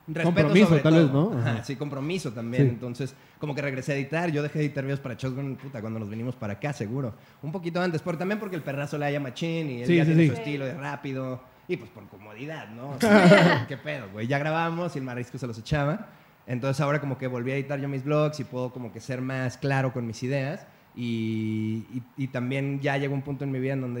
respeto Compromiso, sobre tal todo. vez, ¿no? Ajá, Ajá. sí, compromiso también. Sí. Entonces, como que regresé a editar. Yo dejé de editar videos para Shotgun, puta, cuando nos vinimos para acá, seguro. Un poquito antes, pero también porque el perrazo le haya machín y él Sí, ya sí, tiene su estilo de rápido. Y pues por comodidad, ¿no? O sea, ¿Qué pedo, güey? Ya grabamos y el marisco se los echaba. Entonces ahora como que volví a editar yo mis blogs y puedo como que ser más claro con mis ideas. Y, y- y también ya llegó un punto en mi vida en donde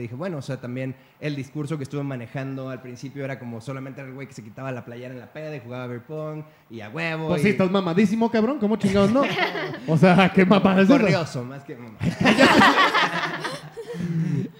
dije, bueno, o sea, también el discurso que estuve manejando al principio era como solamente era el güey que se quitaba la playera en la peda y jugaba beer pong y a huevo. Pues y sí, estás mamadísimo, cabrón. ¿Cómo chingados no? O sea, qué mamada es corrioso, más que mamá.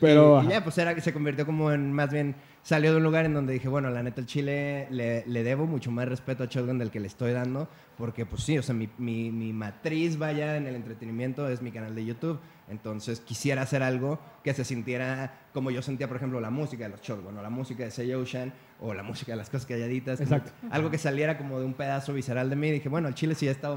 Pero. Y, y ya, pues era que se convirtió como en, más bien, salió de un lugar en donde dije, bueno, la neta, el Chile le, le debo mucho más respeto a Shotgun del que le estoy dando, porque pues sí, o sea, mi, mi, mi matriz, vaya, en el entretenimiento es mi canal de YouTube. Entonces quisiera hacer algo que se sintiera como yo sentía, por ejemplo, la música de los Shotgun, o la música de Say Ocean, o la música de las cosas calladitas. Exacto. Algo que saliera como de un pedazo visceral de mí. Dije, bueno, el Chile sí he estado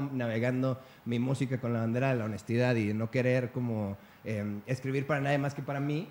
navegando mi música con la bandera de la honestidad y de no querer como eh, escribir para nadie más que para mí,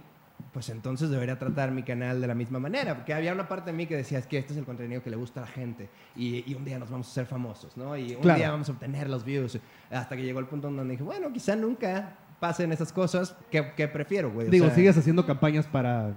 pues entonces debería tratar mi canal de la misma manera. Porque había una parte de mí que decía, es que este es el contenido que le gusta a la gente y, y un día nos vamos a hacer famosos, ¿no? Y un Claro. día vamos a obtener los views. Hasta que llegó el punto donde dije, bueno, quizá nunca pasen esas cosas. ¿Qué, qué prefiero, güey? O Digo, sea, sigues haciendo campañas para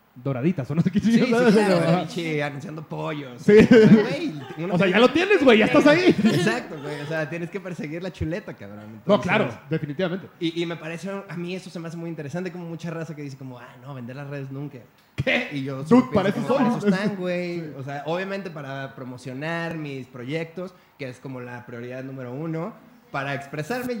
doraditas o no sé qué Sí, sí, claro, anunciando pollos. Sí. O sea, güey, uno O sea, tiene ya lo tienes, güey, ya estás ahí. Exacto, güey. O sea, tienes que perseguir la chuleta, cabrón. No, Entonces, claro, definitivamente. Y, y me parece, a mí eso se me hace muy interesante, como mucha raza que dice como, ah, no, vender las redes nunca. ¿Qué? Y yo Dude, para eso están, güey. O sea, obviamente para promocionar mis proyectos, que es como la prioridad número uno. Para expresarme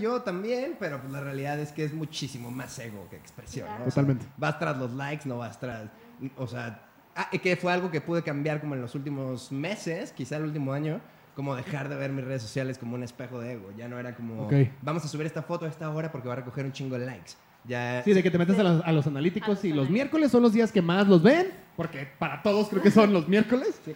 yo también, pero pues la realidad es que es muchísimo más ego que expresión, ¿no? Totalmente. vas tras los likes, no vas tras. O sea, ah, que fue algo que pude cambiar como en los últimos meses, quizá el último año, como dejar de ver mis redes sociales como un espejo de ego. Ya no era como, vamos a subir esta foto a esta hora porque va a recoger un chingo de likes. Ya, Sí, de que te metes a los, a los analíticos A los y los analíticos. miércoles son los días que más los ven, porque para todos creo que son los miércoles. Sí,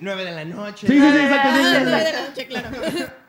9 de la noche. Sí, sí, sí, exacto. sí, Ah, de la noche, claro.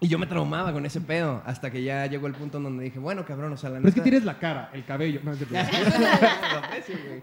Y yo me traumaba con ese pedo hasta que ya llegó el punto en donde dije, bueno, cabrón, o sea, la Pero es que neta- tienes la cara, el cabello. No, es cierto. Lo aprecio, güey.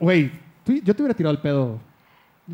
Güey, tú- yo te hubiera tirado el pedo.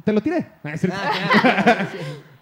Te lo tiré. Ah, es cierto. Ah, claro.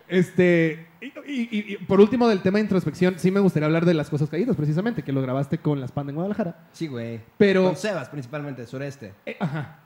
Este, y, y- y- y por último del tema de introspección, sí me gustaría hablar de las cosas caídas, precisamente, que lo grabaste con las Panda en Guadalajara. Sí, güey. Pero- Con Sebas, principalmente, sureste. Eh, ajá.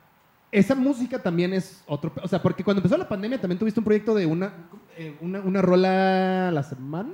Esa música también es otro... pe- O sea, porque cuando empezó la pandemia también tuviste un proyecto de una, eh, una, una rola a la semana.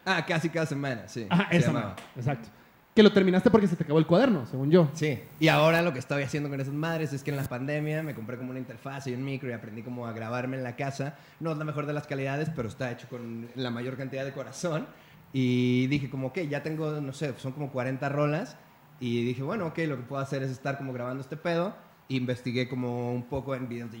Ah, casi cada semana, sí. Se esa llamaba. Exacto. Que lo terminaste porque se te acabó el cuaderno, según yo. Sí, y ahora lo que estoy haciendo con esas madres es que en la pandemia me compré como una interfaz y un micro y aprendí como a grabarme en la casa. No es la mejor de las calidades, pero está hecho con la mayor cantidad de corazón. Y dije como, ok, ya tengo, no sé, son como 40 rolas. Y dije, bueno, ok, lo que puedo hacer es estar como grabando este pedo. Investigué como un poco en videos de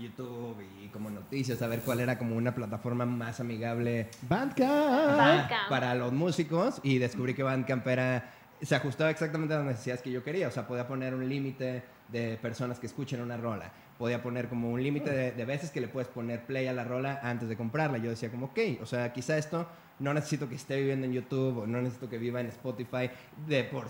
YouTube y como noticias, a ver cuál era como una plataforma más amigable Bandcamp. Bandcamp. para los músicos y descubrí que Bandcamp era, se ajustaba exactamente a las necesidades que yo quería. O sea, podía poner un límite de personas que escuchen una rola. Podía poner como un límite de, de veces que le puedes poner play a la rola antes de comprarla. Yo decía como, ok, o sea, quizá esto no necesito que esté viviendo en YouTube o no necesito que viva en Spotify. De por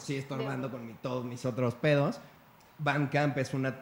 sí estorbando con mi- todos mis otros pedos. Bandcamp es una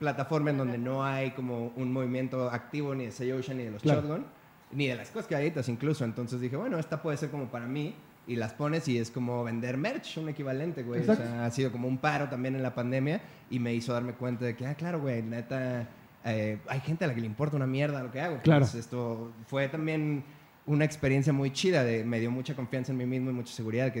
plataforma en donde no hay como un movimiento activo ni de Say Ocean ni de los Claro. Shotgun ni de las cosas calladitas incluso. Entonces dije, bueno, esta puede ser como para mí. Y las pones y es como vender merch, un equivalente, güey. O sea, ha sido como un paro también en la pandemia y me hizo darme cuenta de que, ah, claro, güey, neta, eh, hay gente a la que le importa una mierda lo que hago. Claro. Pues esto fue también una experiencia muy chida, de, me dio mucha confianza en mí mismo y mucha seguridad, que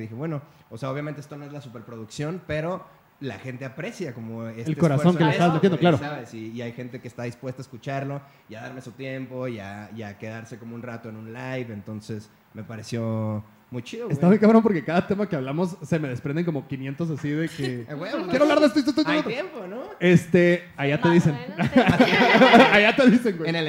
dije, bueno, o sea, obviamente esto no es la superproducción, pero la gente aprecia como este El corazón que le estás metiendo, claro. ¿sabes? Y, y hay gente que está dispuesta a escucharlo y a darme su tiempo y a, y a quedarse como un rato en un live. Entonces, me pareció muy chido, güey. Está muy cabrón porque cada tema que hablamos se me desprenden como 500 así de que... Quiero hablar de esto, esto, esto, Hay otro. tiempo, ¿no? Este, allá te dicen. allá te dicen, güey. En el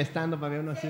stand-up había uno así.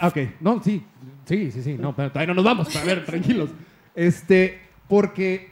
Ah, Ok, no, sí, sí, sí, sí, no, pero todavía no nos vamos, a ver, tranquilos. Este, porque,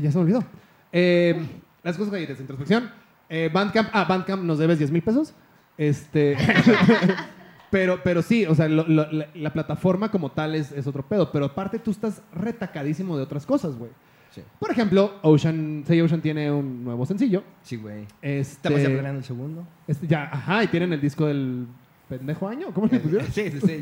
ya se me olvidó. Eh, las cosas galletas, introspección. Eh, Bandcamp, ah, Bandcamp nos debes 10 mil pesos. Este, pero, pero sí, o sea, lo- lo- la, la plataforma como tal es, es otro pedo, pero aparte tú estás retacadísimo de otras cosas, güey. Sí, Por ejemplo, Ocean, Say Ocean tiene un nuevo sencillo. sí, güey. Este, Estamos ya planeando el segundo. este, ya, ajá, y tienen el disco del pendejo año, ¿cómo le pusieron? Sí, sí, sí,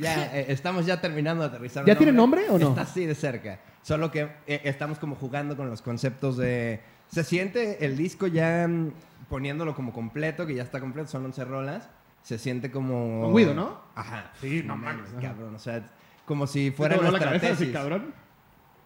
ya eh, estamos ya terminando de aterrizar. ¿Ya tiene nombre o no? Está así de cerca. Solo que eh, estamos como jugando con los conceptos de... Se siente el disco ya mm, poniéndolo como completo, que ya está completo, son 11 rolas. Se siente como... Con Guido, ¿no? Ajá. Sí, no mames. Cabrón, o sea, como si fuera ¿Te voló la nuestra cabeza así, tesis. cabrón?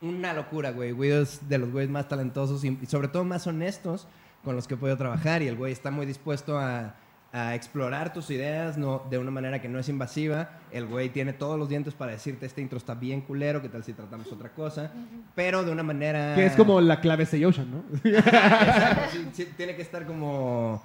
Una locura, güey. Guido es de los güeyes más talentosos y, y sobre todo más honestos con los que he podido trabajar. Y el güey está muy dispuesto a, a explorar tus ideas no, de una manera que no es invasiva. El güey tiene todos los dientes para decirte, este intro está bien culero, ¿qué tal si tratamos otra cosa? Pero de una manera... Que es como la clave Say Ocean, ¿no? Exacto, sí, sí, tiene que estar como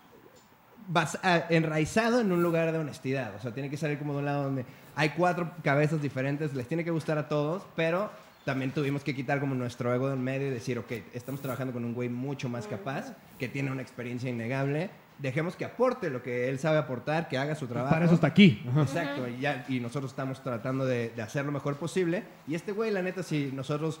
enraizado en un lugar de honestidad. O sea, tiene que salir como de un lado donde hay cuatro cabezas diferentes, les tiene que gustar a todos, pero también tuvimos que quitar como nuestro ego del medio y decir, ok, estamos trabajando con un güey mucho más capaz, que tiene una experiencia innegable, dejemos que aporte lo que él sabe aportar, que haga su trabajo. Para eso está aquí. Exacto, y, ya, y nosotros estamos tratando de, de hacer lo mejor posible. Y este güey, la neta, si nosotros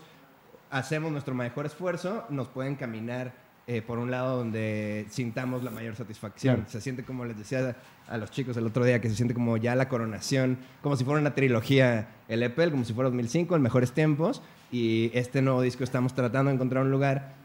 hacemos nuestro mejor esfuerzo, nos pueden caminar eh, por un lado donde sintamos la mayor satisfacción. Claro. Se siente como les decía a los chicos el otro día, que se siente como ya la coronación, como si fuera una trilogía, el EPEL, como si fuera 2005, en mejores tiempos. Y este nuevo disco estamos tratando de encontrar un lugar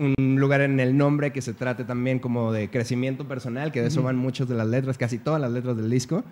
un lugar en el nombre que se trate también como de crecimiento personal, que de eso van muchas de las letras, casi todas las letras del disco,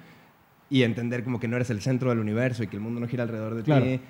y entender como que no eres el centro del universo y que el mundo no gira alrededor de Claro. ti.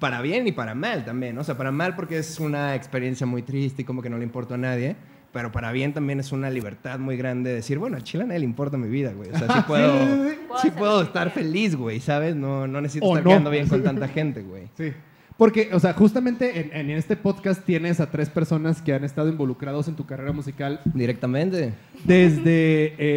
Para bien y para mal también, ¿no? O sea, para mal porque es una experiencia muy triste y como que no le importa a nadie, pero para bien también es una libertad muy grande de decir, bueno, a Chile a nadie le importa mi vida, güey. O sea, sí puedo, sí, sí. sí Puedo estar feliz, güey, ¿sabes? No, no necesito O estar no. quedando bien con tanta gente, güey. Sí. Porque, o sea, justamente en, en este podcast tienes a tres personas que han estado involucrados en tu carrera musical Directamente. desde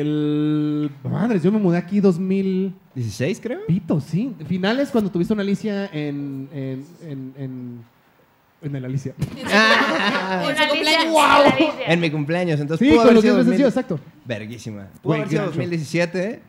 el... Madres, yo me mudé aquí 2000... 16, creo. Pito, sí. Finales cuando tuviste una Alicia en... En, en, en, en el Alicia. Ah, En su Alicia, cumpleaños. en mi cumpleaños, entonces Sí, pudo con haber los sido 10 veces 2000 exacto. Verguísima. Pudo haber sido show. 2017.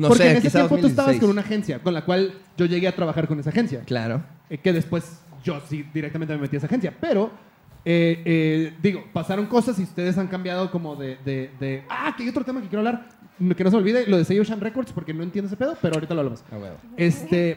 No Porque sé, en ese tiempo tú estabas 2016. con una agencia, con la cual yo llegué a trabajar con esa agencia. Claro. Eh, que después yo sí directamente me metí a esa agencia. Pero, eh, eh, digo, pasaron cosas y ustedes han cambiado como de, de, de, Ah, que hay otro tema que quiero hablar, que no se olvide, lo de Say Ocean Records, porque no entiendo ese pedo, pero ahorita lo hablamos. Ah, huevo. Este,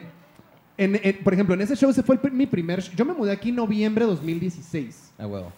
en- en- por ejemplo, en ese show, ese fue el mi primer... sh- Yo me mudé aquí en noviembre de 2016. A huevo.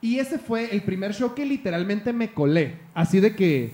Y ese fue el primer show que literalmente me colé. Así de que,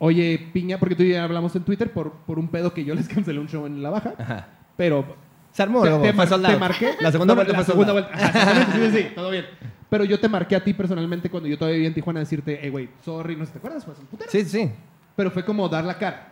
oye, piña, porque tú y yo hablamos en Twitter por, por un pedo que yo les cancelé un show en la baja. Ajá. Pero Se armó, te, luego, te fue mar- sold te out. marqué. La segunda vuelta la fue sold segunda out. vuelta. Ajá, exactamente, sí, sí, sí, todo bien. Pero yo te marqué a ti personalmente cuando yo todavía vivía en Tijuana a decirte, hey, güey, sorry, no sé, ¿te acuerdas? Un putero. Sí, sí. Pero fue como dar la cara.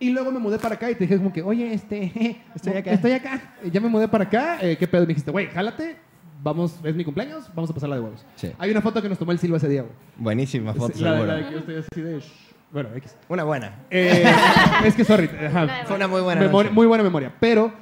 Y luego me mudé para acá y te dije como que, oye, este, Estoy acá. Estoy acá. Ya me mudé para acá. eh, ¿Qué pedo? Y me dijiste, güey, jálate. Vamos, es mi cumpleaños, vamos a pasarla de huevos. Sí. Hay una foto que nos tomó el Silva ese día, güey. Buenísima foto, La, seguro. la de que yo estoy así de... shh. Bueno, X. Una buena. Eh, es que, sorry. ajá. Fue una muy buena Memoria- noche. muy buena memoria. Pero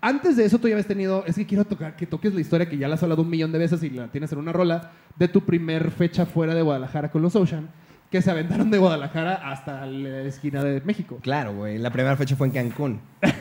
antes de eso tú ya habías tenido, es que quiero tocar, que toques la historia que ya la has hablado un millón de veces y la tienes en una rola, de tu primer fecha fuera de Guadalajara con los Ocean, que se aventaron de Guadalajara hasta la esquina de México. Claro, güey. La primera fecha fue en Cancún.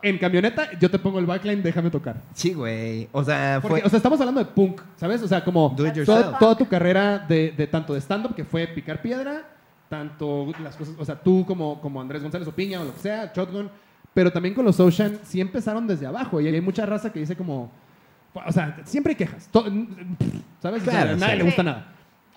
En camioneta, yo te pongo el backline, déjame tocar. Sí, güey. O sea, Porque, fue... o sea, estamos hablando de punk, ¿sabes? O sea, como Do it toda, yourself. toda tu carrera de, de tanto de stand-up, que fue picar piedra, tanto las cosas, o sea, tú como, como Andrés González o Piña o lo que sea, Shotgun, pero también con los Ocean, sí empezaron desde abajo y hay mucha raza que dice como, o sea, siempre hay quejas, ¿sabes? O sea, Claro, a nadie sí. le gusta nada.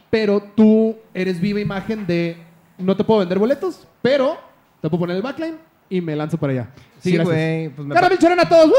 Pero tú eres viva imagen de, no te puedo vender boletos, pero te puedo poner el backline y me lanzo para allá. Sí, güey. Pues me... ¡Caramel Chorón a todos! ¡Woo!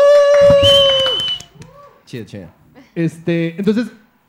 Chido, chido. Este, entonces,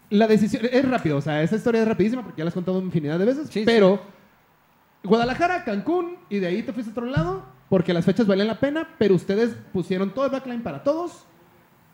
La decisión es rápido, o sea, esa historia es rapidísima porque ya la has contado infinidad de veces, Sí, sí. Guadalajara, Cancún y de ahí te fuiste a otro lado porque las fechas valen la pena, pero ustedes pusieron todo el backline para todos.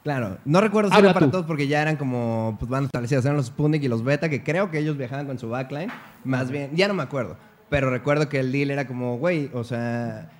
Claro, no recuerdo si Habla era para tú. todos porque ya eran como pues, bandas establecidas, eran los Sputnik y los Beta, que creo que ellos viajaban con su backline, más bien, ya no me acuerdo, pero recuerdo que el deal era como, güey, o sea...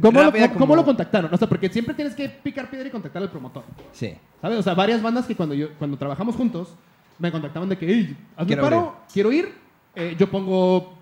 ¿Cómo, lo, rápida cómo- como- cómo lo contactaron? O sea, porque siempre tienes que picar piedra y contactar al promotor. Sí, ¿Sabes? O sea, varias bandas que cuando, yo, cuando trabajamos juntos me contactaban de que, hey, hazme Quiero paro, abrir". quiero ir, eh, yo pongo...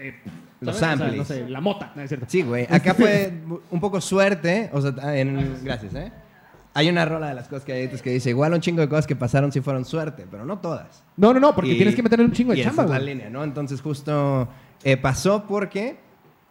eh, Los ¿sabes? O sea, samples. no sé, la mota, no es cierto. sí, güey, acá fue un poco suerte, o sea, en... Gracias, ¿eh? Hay una rola de las cosas que hay que dice, igual un chingo de cosas que pasaron sí fueron suerte, pero no todas. No, no, no, porque Y- tienes que meterle un chingo de y esa chamba, es la línea, ¿no? Entonces justo eh, pasó porque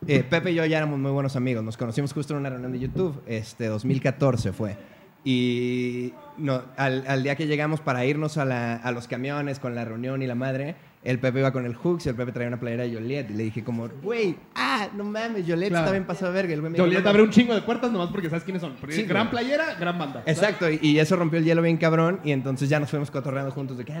eh, Pepe y yo ya éramos muy buenos amigos. Nos conocimos justo en una reunión de YouTube, este 2014 fue. Y no, al, al día que llegamos para irnos a, la- a los camiones con la reunión y la madre, el Pepe iba con el Hooks y el Pepe traía una playera de Joliet. Y le dije como, güey, ah, no mames, Joliet Claro. está bien pasado de verga. El güey Joliet "No abre un mames". chingo de puertas nomás porque sabes quiénes son. Porque Sí, gran güey. playera, gran banda. Exacto, y, y eso rompió el hielo bien cabrón. Y entonces ya nos fuimos cotorreando juntos de que, ah,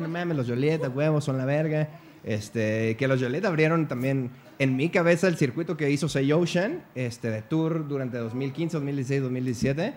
no mames, los Joliet, a huevos, son la verga. Este, que los Joliet abrieron también en mi cabeza el circuito que hizo Say Ocean, este, de tour durante 2015, 2016, 2017.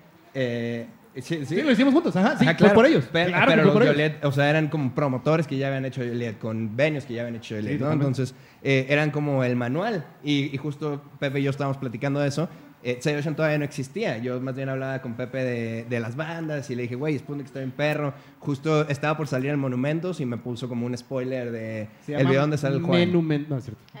Eh, sí, Sí, lo hicimos juntos, ajá, sí, Ajá, fue por ellos. Pero, claro pero los por ellos. O sea, eran como promotores que ya habían hecho Joliet, con venues que ya habían hecho Joliet, ¿no? Entonces, eh, eran como el manual. Y, y justo Pepe y yo estábamos platicando de eso. Eh, Say Ocean todavía no existía. Yo más bien hablaba con Pepe de, de las bandas y le dije, güey, Sputnik está bien perro. Justo estaba por salir en Monumentos y me puso como un spoiler de el video donde sale el Juan. Menumen- No, es cierto.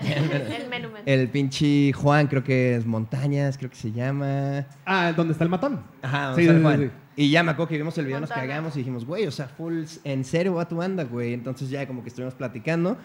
El, el menú. El pinche Juan, creo que es Montañas, creo que se llama. Ah, ¿dónde está el matón? Ajá, Sí, sea, sí, sí, Juan. sí. Y ya me acuerdo que vimos el video, nos cagamos y dijimos, güey, o sea, full, ¿en serio va tu banda, güey? Entonces ya como que estuvimos platicando.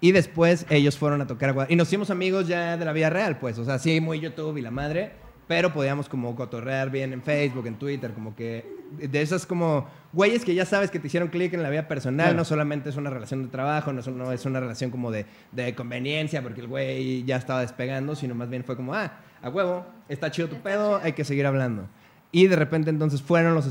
Y después ellos fueron a tocar a Guadalajara. Y nos hicimos amigos ya de la vida real, pues. O sea, sí, muy YouTube y la madre. Pero podíamos como cotorrear bien en Facebook, en Twitter, como que... De esas como güeyes que ya sabes que te hicieron clic en la vida personal. Claro. No solamente es una relación de trabajo, no es, no es una relación como de, de conveniencia porque el güey ya estaba despegando, sino más bien fue como, ah, a huevo, está chido tu pedo, hay que seguir hablando. Y de repente entonces fueron los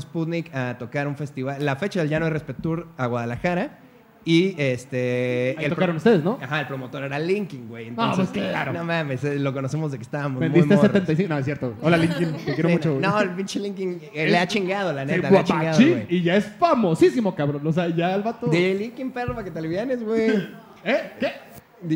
Sputnik a tocar un festival, la fecha del Llano de Respetur a Guadalajara. Y este. Ahí el tocaron ustedes, ¿no? Ajá, el promotor era Linkin, güey. Entonces, pues claro. No mames, eh, lo conocemos de que estábamos muy Vendiste morros. 75. No, es cierto. Hola, Linkin. Te quiero Sí, mucho. güey. No, el pinche Linkin eh, le ha chingado, la neta, le ha chingado, güey. Y ya es famosísimo, cabrón. O sea, ya el vato. DJ Linkin, perro, para que te alivianes, güey. ¿Eh? ¿Qué?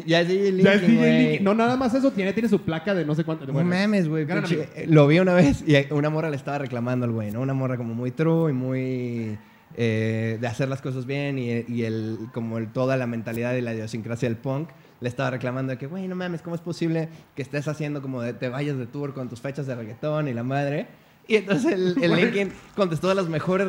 Ya es DJ Linkin, ya es DJ. Linkin. No, nada más eso. Tiene, tiene su placa de no sé cuánto. No mames, güey. eh, Lo vi una vez y una morra le estaba reclamando al güey, ¿no? Una morra como muy true y muy eh, de hacer las cosas bien y, y el, como el, toda la mentalidad y la idiosincrasia del punk. Le estaba reclamando de que, güey, no mames, ¿cómo es posible que estés haciendo como de te vayas de tour con tus fechas de reggaetón y la madre? Y entonces el, el Linkin contestó las mejores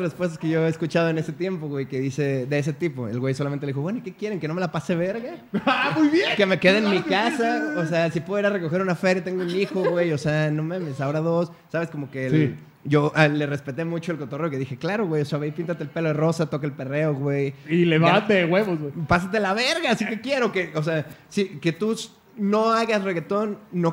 respuestas que yo he escuchado en ese tiempo, güey, que dice de ese tipo. El güey solamente le dijo, bueno, ¿y qué quieren? ¿Que no me la pase verga? ¡Ah, muy bien! Que me quede en mi casa, o sea, si puedo ir a recoger una feria, tengo un hijo, güey, o sea, no mames, ahora dos, ¿sabes? Como que el- Sí. Yo ah, le respeté mucho el cotorreo que dije, claro, güey, o sea, ve y píntate el pelo de rosa, toca el perreo, güey. Y le va Ya- de huevos, güey. Pásate la verga, así que quiero que, o sea, sí, que tú no hagas reggaetón no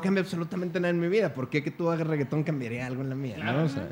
cambia absolutamente nada en mi vida. ¿Por qué que tú hagas reggaetón cambiaría algo en la mía, no? O sea,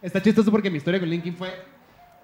Está chistoso porque mi historia con Linkin fue.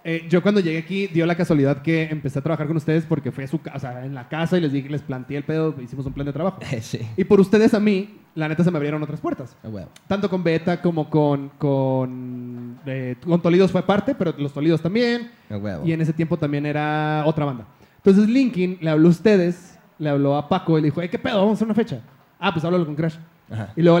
Eh, yo cuando llegué aquí dio la casualidad que empecé a trabajar con ustedes porque fui a su casa, en la casa y les dije, les planteé el pedo, hicimos un plan de trabajo. sí. Y por ustedes a mí, la neta se me abrieron otras puertas. Ah. Tanto con Beta como con. Con, eh, con Tolidos fue parte, pero los Tolidos también. Ah. Y en ese tiempo también era otra banda. Entonces Linkin le habló a ustedes, le habló a Paco y le dijo, "Eh, ¿qué pedo? Vamos a hacer una fecha. Ah, pues háblalo con Crash. Ajá. Y luego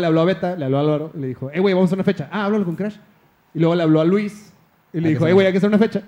le habló a Beta, le habló a Álvaro y le dijo, eh, güey, vamos a hacer una fecha. Ah, háblalo con Crash. Y luego le habló a Luis y le dijo, eh, güey, hay que hacer una fecha.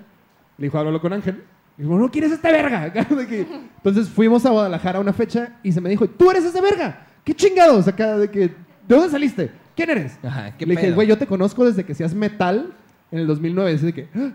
Le dijo, háblalo con Ángel. Y dijo, no, ¿quién es este verga? Entonces fuimos a Guadalajara a una fecha y se me dijo, tú eres ese verga. ¿Qué chingados? Acá de que, ¿de dónde saliste? ¿Quién eres? Ajá, ¿qué le dije, pedo? güey, yo te conozco desde que seas metal en el 2009. Y así de que, "Ah,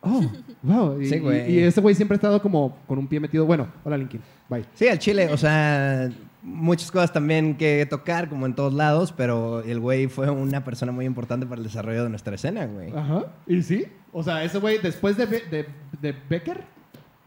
oh, wow. Y, Sí, güey. y- y ese güey siempre ha estado como con un pie metido. Bueno, hola Linkin, bye. Sí, al Chile, o sea, muchas cosas también que tocar, como en todos lados, pero el güey fue una persona muy importante para el desarrollo de nuestra escena, güey. Ajá. ¿Y sí? O sea, ese güey, después de, Be- de, de Becker,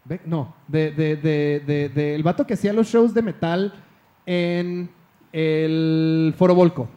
Be- no, de, de, de, de- de el vato que hacía los shows de metal en el Foro Volco.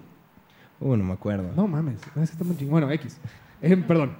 Uh, no me acuerdo. No mames, es que está muy chingón. Bueno, X. Eh, perdón,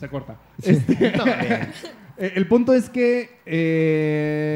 se corta. Este, No. Eh, el punto es que.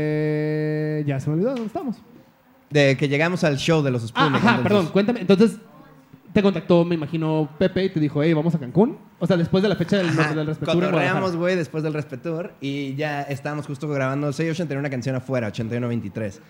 eh, ya se me olvidó dónde estamos. De que llegamos al show de los Ah, Sputnik. ajá, entonces- perdón, cuéntame. Entonces, te contactó, me imagino, Pepe y te dijo, hey, vamos a Cancún. O sea, después de la fecha del, Ajá, del Respetur cotorreamos, güey, después del Respetur y ya estábamos justo grabando 680 tenía una canción afuera, 81-23.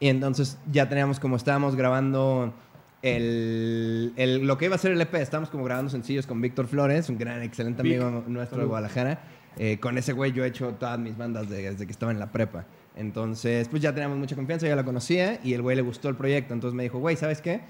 Y entonces ya teníamos como estábamos grabando el, el- lo que iba a ser el EP, estábamos como grabando sencillos con Víctor Flores, un gran, excelente Vic. amigo nuestro de. Guadalajara. Eh, con ese güey yo he hecho todas mis bandas de- desde que estaba en la prepa. Entonces, pues ya teníamos mucha confianza, ya la conocía y el güey le gustó el proyecto. Entonces me dijo, güey, ¿sabes qué?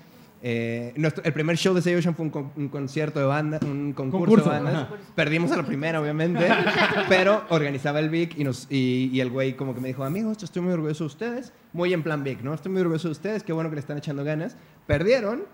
Eh, nuestro- el primer show de Say Ocean fue un, con- un concierto de banda, un concurso, Concurso, de bandas. Perdimos a la primera, obviamente, pero organizaba el Vic y, nos, y, y el güey como que me dijo, amigos, estoy muy orgulloso de ustedes. Muy en plan Vic, ¿no? Estoy muy orgulloso de ustedes, qué bueno que le están echando ganas. Perdieron,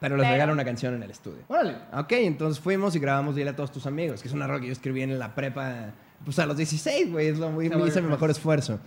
pero les regalaron una canción en el estudio. Órale. Ok, entonces fuimos y grabamos Dile a todos tus amigos, que es una rola que yo escribí en la prepa, pues a los 16, güey, es lo muy, hice mi mejor esfuerzo.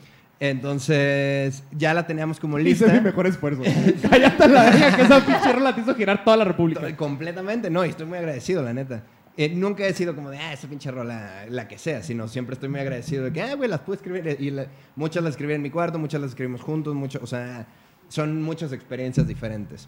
Entonces, ya la teníamos como Hice mi lista. mejor esfuerzo. Cállate la verga que esa pinche rola te hizo girar toda la república. Completamente, no, y estoy muy agradecido, la neta. Eh, nunca he sido como de, ah, esa pinche rola, la que sea, sino siempre estoy muy agradecido de que, ah, güey, las puedo escribir. Y la- muchas las escribí en mi cuarto, muchas las escribimos juntos, mucho, o sea, son muchas experiencias diferentes.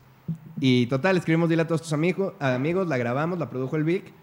Y total, escribimos Dile a todos tus amigos, amigos, la grabamos, la produjo el Vic.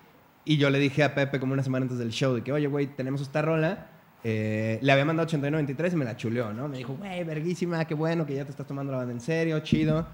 Y yo le dije a Pepe como una semana antes del show de que, oye, güey, tenemos esta rola. Eh, le había mandado 8993 y me la chuleó, ¿no? Me dijo, güey, verguísima, qué bueno que ya te estás tomando la banda en serio, chido.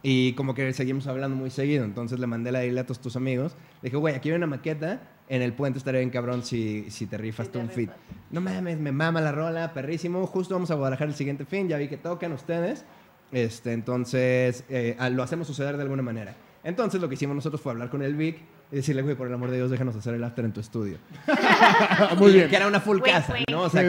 Y como que seguimos hablando muy seguido. Entonces le mandé la dile a todos tus amigos. Le dije, güey, aquí hay una maqueta. En el puente estaría bien cabrón si, si te rifas Si tú un fit. No mames, me mama la rola, perrísimo. Justo vamos a Guadalajara el siguiente fin. Ya vi que tocan ustedes. Este, entonces, eh, lo hacemos suceder de alguna manera. Entonces, lo que hicimos nosotros fue hablar con el Vic y decirle, güey, por el amor de Dios, déjanos hacer el after en tu estudio. Muy bien. Que era una full casa. ¿no? O sea,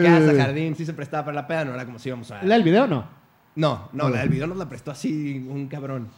casa, sí. jardín, sí se prestaba para la peda, no era como si íbamos a... ¿La del video no? No, no, la del video nos la prestó así un cabrón.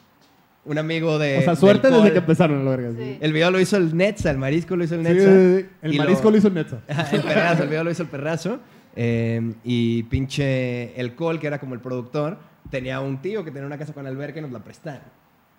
Un amigo de... o sea, suerte desde que empezaron, la verga. Sí. El video lo hizo el Netza, el marisco lo hizo el Netza. sí, sí. El y marisco lo hizo el Netza. el perrazo, el video lo hizo el perrazo. Eh, y pinche el Col, que era como el productor, tenía un tío que tenía una casa con alberca y nos la prestaron.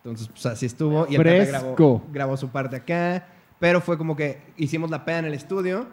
Entonces, pues así estuvo. Y el Pepe grabó, grabó su parte acá. Pero fue como que hicimos la peda en el estudio.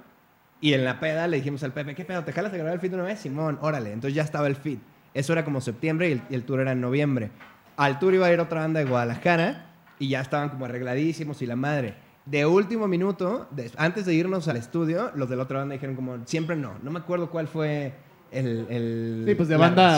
Y en la peda le dijimos al Pepe, ¿qué pedo? ¿Te jalas a grabar el feed de una vez? Simón, órale. Entonces ya estaba el feed. Eso era como septiembre y el, y el tour era en noviembre. Al tour iba a ir otra banda de Guadalajara y ya estaban como arregladísimos y la madre. De último minuto, de- antes de irnos al estudio, los de la otra banda dijeron como, siempre no. No me acuerdo cuál fue el... el Sí, pues de banda.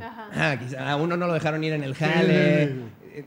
Ajá. Ah, quizá a uno no lo dejaron ir en el jale.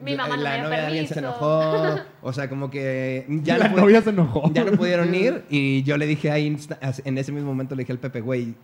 Mi mamá no la me novia de alguien se enojó. O sea, como que ya la no, novia se enojó. ya no pudieron ir. Y yo le dije ahí, insta- en ese mismo momento le dije al Pepe, güey,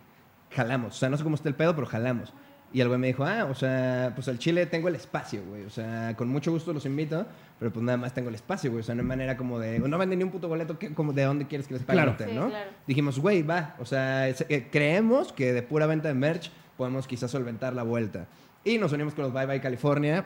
jalamos. O sea, no sé cómo está el pedo, pero jalamos. Y el güey me dijo, ah, o sea, pues al Chile tengo el espacio, güey. O sea, con mucho gusto los invito, pero pues nada más tengo el espacio, güey. O sea, no hay manera como de, no venden ni un puto boleto, ¿qué- como ¿de dónde quieres que les pague Claro. Sí, no? claro. Dijimos, güey, va. O sea, es- eh, creemos que de pura venta de merch podemos quizás solventar la vuelta. Y nos unimos con los Bye Bye California.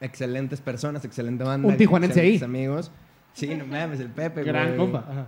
Excelentes personas, excelente banda. Un tijuanense ahí. amigos. Sí, no mames, el Pepe, Gran güey. compa. Ajá.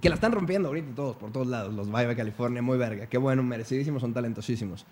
Que la están rompiendo ahorita todos, por todos lados. Los Bye California, muy verga. Qué bueno, merecidísimos, son talentosísimos.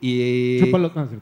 Y... Chúpalo. No. Sí,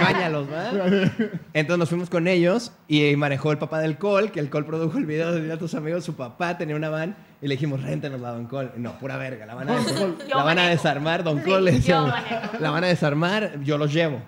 Báñalos, ¿va? Entonces nos fuimos con ellos y manejó el papá del Col, que el Col produjo el video de a tus amigos. Su papá tenía una van y le dijimos, réntenos la Don Col. No, pura verga, la van a, des- la van a desarmar, Don Sí, Col. manejo. La van a desarmar, yo los llevo.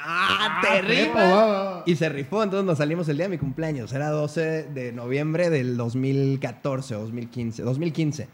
¡Ah, te prepa, rifas! Y se rifó, entonces nos salimos el día de mi cumpleaños. Era 12 de noviembre del 2014 o 2015. 2015.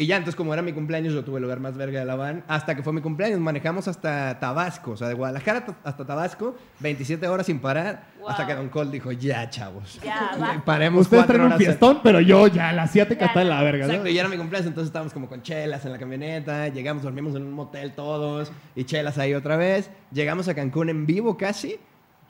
Y ya, entonces, como era mi cumpleaños, yo tuve el lugar más verga de la van. Hasta que fue mi cumpleaños, manejamos hasta Tabasco. O sea, de Guadalajara ta- hasta Tabasco, 27 horas sin parar. Wow. Hasta que Don Cole dijo, ya, chavos. Ya, va. Paremos Ustedes traen un fiestón, pero yo ya, la asiática está en la verga, ¿no? Exacto, y ya era mi cumpleaños, entonces estábamos como con chelas en la camioneta, llegamos, dormimos en un motel todos, y chelas ahí otra vez. Llegamos a Cancún en vivo casi,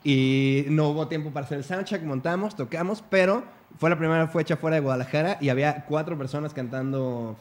y no hubo tiempo para hacer el soundcheck, montamos, tocamos, pero fue la primera fecha fuera de Guadalajara y había cuatro personas cantando.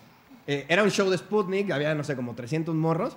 Eh, era un show de Sputnik, había, no sé, como 300 morros,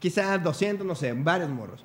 quizá 200, no sé, varios morros.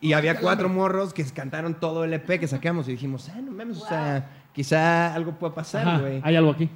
Y había cuatro morros que cantaron todo el EP que sacamos y dijimos, ah, no mames, o sea, quizá algo pueda pasar, güey. hay algo aquí.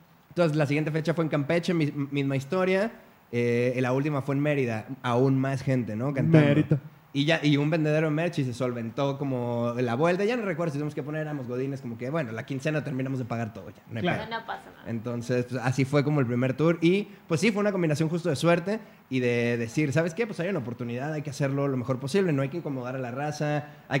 Entonces, la siguiente fecha fue en Campeche, mi- misma historia. Eh, la última fue en Mérida, aún más gente, ¿no? Cantando. Mérida. Y ya, y un vendedero de merch y se solventó como la vuelta. Ya no recuerdo si tuvimos que poner, éramos godines, como que, bueno, la quincena terminamos de pagar todo ya. no Claro. No pasa nada. Entonces, pues, así fue como el primer tour. Y pues sí, fue una combinación justo de suerte y de decir, ¿sabes qué? Pues hay una oportunidad, hay que hacerlo lo mejor posible. No hay que incomodar a la raza, hay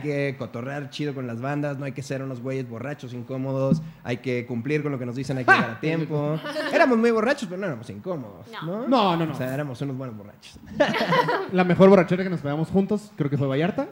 que cotorrear chido con las bandas, no hay que ser unos güeyes borrachos, incómodos, hay que cumplir con lo que nos dicen, hay que llegar a tiempo. Éramos muy borrachos, pero no éramos incómodos. No. No, No, no, no. O sea, éramos unos buenos borrachos. La mejor borrachera que nos pegamos juntos, creo que fue Vallarta.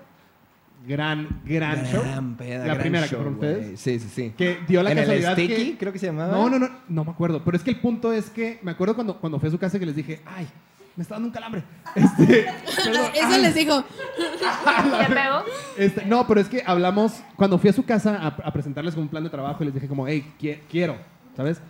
Gran, gran, show. Gran peda, La gran primera que show, fueron ustedes. Sí, sí, sí. Que dio la en el casualidad Sticky, que... creo que se llamaba. No, no, no, no me acuerdo. Pero es que el punto es que me acuerdo cuando, cuando fui a su casa que les dije, ay, me está dando un calambre. Este, perdón, Eso ay, les dijo. Este, no, pero es que hablamos, cuando fui a su casa a, a presentarles un plan de trabajo y les dije como, hey, qui- quiero, ¿sabes?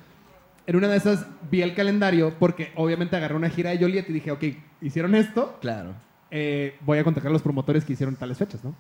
En una de esas vi el calendario porque obviamente agarré una gira de Joliet y dije, ok, hicieron esto, Claro. Eh, voy a contactar a los promotores que hicieron tales fechas, ¿no?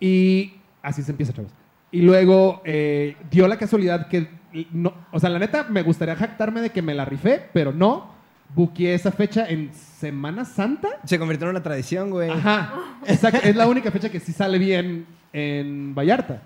Y así se empieza, chavos. Y luego eh, dio la casualidad que, no, o sea, la neta, me gustaría jactarme de que me la rifé, pero no. Buqueé esa fecha en Semana Santa. Se convirtió en una tradición, güey. Ajá, exacto. Es la única fecha que sí sale bien en Vallarta.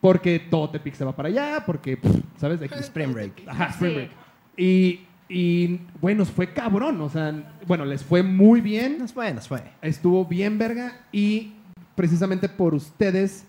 Porque todo Tepic se va para allá, porque, pff, ¿sabes? Spring Break. Ajá, Spring Sí. Break. Y, y, bueno, nos fue cabrón. O sea, bueno, les fue muy bien. Nos fue, nos fue. Estuvo bien verga y precisamente por ustedes,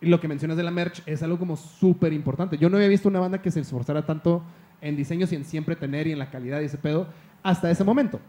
lo que mencionas de la merch es algo como súper importante. Yo no había visto una banda que se esforzara tanto en diseños y en siempre tener y en la calidad y ese pedo hasta ese momento.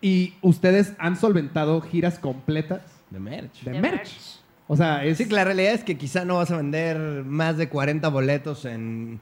Y ustedes han solventado giras completas De merch. de, De merch. merch. O sea, es... Sí, que la realidad es que quizá no vas a vender más de 40 boletos en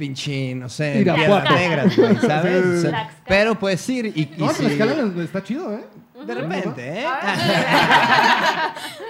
pinche, no sé. Piedras Negras, güey, ¿sabes? O sea, Tlaxcala. pero puedes ir y, y No, si- les- está chido, ¿eh? de repente, ¿eh?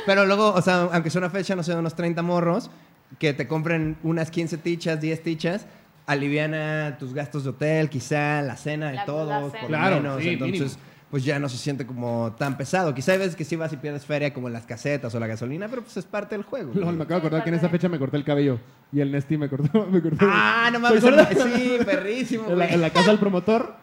Pero luego, o sea, aunque sea una fecha, no sé, de unos 30 morros, que te compren unas 15 tichas, 10 tichas, aliviana tus gastos de hotel, quizá la cena de La- la todos, cena. por Claro, lo menos. sí, Entonces, mínimo. Pues ya no se siente como tan pesado. Quizá hay veces que sí vas y pierdes feria como en las casetas o la gasolina, pero pues es parte del juego. Lol, güey. me acabo de acordar que en esa fecha me corté el cabello y el Nesti me cortó. Me cortó Ah, no mames, sí, perrísimo, en, la, güey. en la casa del promotor.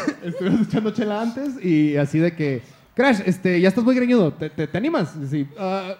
Estuvimos echando chela antes y así de que, Crash, este, ya estás muy greñudo, ¿te, te, te animas? Y sí, "Ah,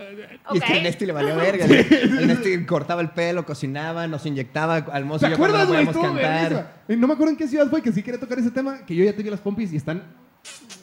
Y es que el Nesti le valió verga. El Nesti cortaba el pelo, cocinaba, nos inyectaba al mozo ¿Te y yo cuando acuerdas, no güey? podíamos cantar. no me acuerdo en qué ciudad fue que sí quería tocar ese tema, que yo ya te vi las pompis y están,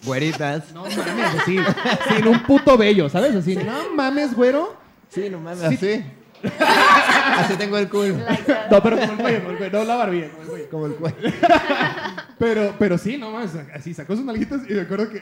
Güeritas. no mames, así, sin un puto bello, ¿sabes? Así, no mames, güero. Sí, no mames, Sí. así. así tengo el culo. No, pero como el cuello, como el cuello, no la barbilla, como el cuello. Como el cuello. Pero, pero sí, no mames, así sacó sus nalguitas y me acuerdo que,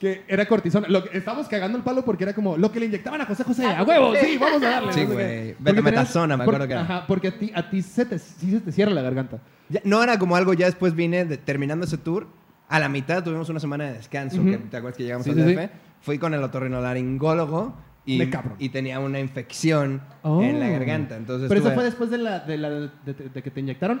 que era cortisona. Lo que, estábamos cagando el palo porque era como lo que le inyectaban a José José. ¡A huevo! Sí, vamos a darle. Sí, güey. Betametasona, me por- acuerdo que era. Ajá, porque a ti, a ti se te, sí se te cierra la garganta. Ya- no era como algo, ya después vine de- terminando ese tour. A la mitad tuvimos una semana de descanso, Ujú. que te acuerdas que llegamos Sí, al DF. sí. Fui con el otorrinolaringólogo y, y tenía una infección Oh. en la garganta. Entonces Pero eso fue después de la, de la de, de- que te inyectaron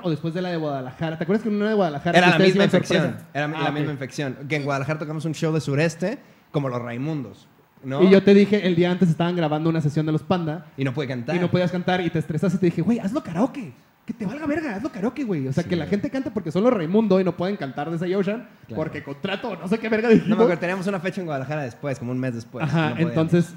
o después de la de Guadalajara. ¿Te acuerdas que en una de Guadalajara Era la misma infección. Era Ah, la ok. misma infección. Que en Guadalajara tocamos un show de sureste, como los Raimundos. ¿no? Y yo te dije, el día antes estaban grabando una sesión de los Panda Y no pude cantar. y no podías cantar y te estresaste y te dije, güey, hazlo karaoke. Que te valga verga, hazlo karaoke, güey. O sea, Sí, que la güey. gente cante porque son los Raimundo y no pueden cantar de esa Ocean Claro. porque contrato, no sé qué verga dijimos. No me acuerdo, teníamos una fecha en Guadalajara después, como un mes después. Ajá, no entonces,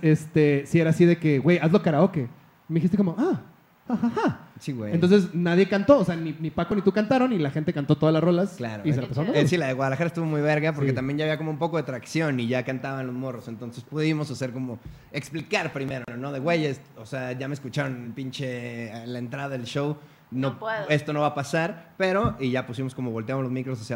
este, sí era así de que, güey, hazlo karaoke. Me dijiste como, ah, jajaja. Sí, güey. Entonces nadie cantó, o sea, ni, ni Paco ni tú cantaron y la gente cantó todas las rolas. Claro. Y se la pasaron. eh, sí, la de Guadalajara estuvo muy verga porque Sí. también ya había como un poco de tracción y ya cantaban los morros. Entonces pudimos hacer como explicar primero, ¿no? De güeyes, o sea, ya me escucharon pinche la entrada del show. No, No puedo. esto no va a pasar, pero y ya pusimos como volteamos los micros hacia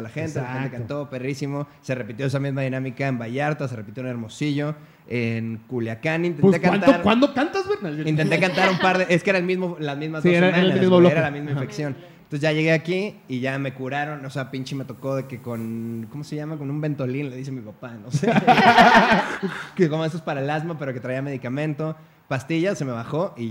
la gente, la gente Exacto. cantó perrísimo, se repitió esa misma dinámica en Vallarta, se repitió en Hermosillo, en Culiacán, intenté Pues, ¿cuánto- cantar. ¿cuándo cantas, güey? Intenté cantar un par de. Es que era el mismo, las mismas Sí, dos era- era el semanas, mismo güey, bloque. era la misma Ajá. infección. Entonces ya llegué aquí y ya me curaron. O sea, pinche me tocó de que con. ¿Cómo se llama? Con un ventolín, le dice mi papá, no sé. que como eso es para el asma, pero que traía medicamento, pastillas, se me bajó y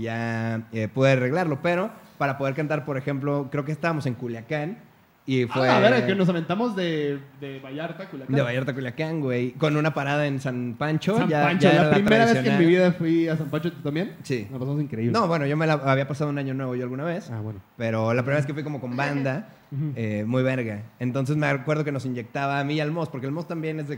ya eh, pude arreglarlo. Pero para poder cantar, por ejemplo, creo que estábamos en Culiacán Y fue... Ah, a ver, que nos aventamos de, de Vallarta, Culiacán. De Vallarta, Culiacán, güey. Con una parada en San Pancho. San ya, Pancho, ya la primera vez que en mi vida fui a San Pancho, ¿tú también? Sí. Nos pasamos increíble. No, bueno, yo me la había pasado un año nuevo yo alguna vez. Ah, bueno. Pero la primera vez que fui como con banda, eh, muy verga. Entonces me acuerdo que nos inyectaba a mí y al Moss, porque el Moss también es de.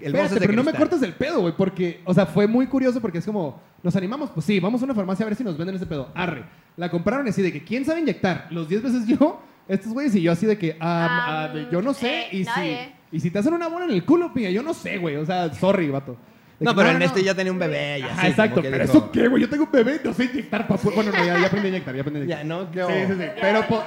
El Moss Espérate, es de pero no me cristal. cortes el pedo, güey, porque, o sea, fue muy curioso porque es como, nos animamos, pues sí, vamos a una farmacia a ver si nos venden ese pedo. Arre. La compraron así de que, ¿quién sabe inyectar? Los 10 veces yo, estos güeyes y yo así de que, ah, de- yo no sé, eh, y si, y si te hacen una bola en el culo, piña, yo no sé, güey, o sea, sorry, vato. No, que, pero en este ya tenía un bebé. Y Ajá, así, exacto, que pero dijo, eso qué, güey, yo tengo un bebé, no sé inyectar. Bueno, no, ya, ya aprendí a inyectar, ya aprendí a inyectar. Ya, no, no. Sí, sí, sí, pero, po-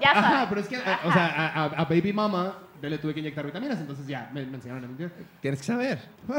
Ya Ajá, sabes. pero es que, eh, o sea, a, a- a Baby Mama yo le tuve que inyectar vitaminas, entonces ya me, me enseñaron a mentir. Tienes que saber.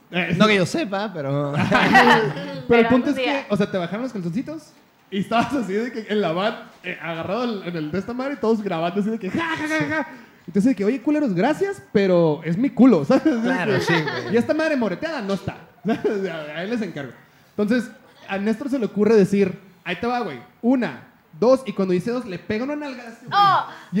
Eh, No que yo sepa, pero. Pero, el Pero punto es que, o sea, te bajaron los calzoncitos y estabas así de que en la van, eh, agarrado en, el de esta madre y todos grabando así de que ja, ja, ja, ja. Entonces de que, oye, culeros, gracias, pero es mi culo, ¿sabes? Claro, sí, güey. Y esta madre moreteada no está. A él les encargo. Entonces, a Néstor se le ocurre decir, ahí te va, güey, una, dos, y cuando dice dos, le pega una nalga a este güey. ¡Oh! Y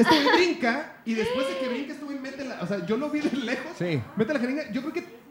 este güey brinca, y después de que brinca, este güey mete la, o sea, yo lo vi de lejos, Sí. mete la jeringa, yo creo que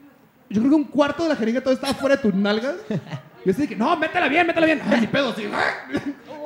yo creo que un cuarto de la jeringa todo estaba fuera de tus nalgas. Y yo así que, no, métela bien, métela bien. Ay, ni pedo, sí.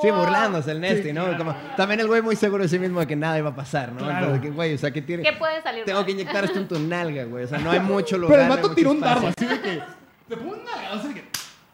Sí, burlándose el Nesti, Sí, ¿no? claro. Como, también el güey muy seguro de sí mismo de que nada iba a pasar, ¿no? Claro. Entonces, que, güey, o sea, que tiene. ¿Qué puede salir Tengo mal? que inyectar esto en tu nalga, güey. O sea, no hay mucho lugar. Pero el mucho tiró un espacio. dardo, así de que, te pongo un nalga, así de que,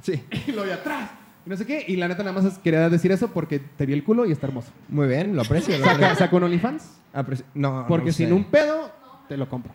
Sí. y lo de atrás. Y no sé qué. Y la neta nada más quería decir eso porque te vi el culo y está hermoso. Muy bien, lo aprecio. lo aprecio. saca un OnlyFans. Apreci- No, Porque no sin un pedo, te lo compro.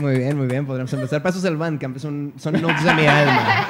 Muy bien, muy bien. Podríamos empezar. Para eso es el Bandcamp. es un- son notes de mi alma.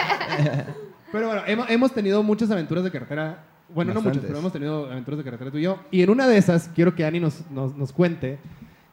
Pero bueno, hemos, hemos tenido muchas aventuras de carretera. Bueno, no muchas, Bastantes. pero hemos tenido aventuras de carretera tú y yo. Y en una de esas, quiero que Ani nos, nos, nos cuente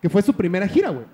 que fue su primera gira, güey.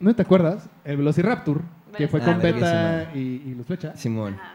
¿No te acuerdas? El Velociraptor, que fue Ah, con Beta verguísima. y, y Luz Flecha. Simón. Ajá.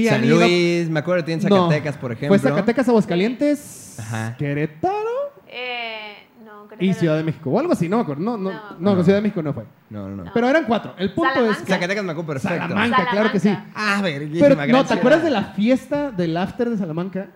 Y San Luis, me acuerdo que tiene No, Zacatecas, por ejemplo. Fue Zacatecas, Aguascalientes, Ajá. Querétaro Eh, no, creo y que Ciudad de México. O algo así, no me acuerdo. No, no, No. no, No. Ciudad de México no fue. No, no, no. Pero eran cuatro. El punto Salamanca. es que... Zacatecas me acuerdo perfecto. Salamanca, claro que sí. Salamanca. Ah, verguísima, Pero, no, ¿te acuerdas de la fiesta del after de Salamanca?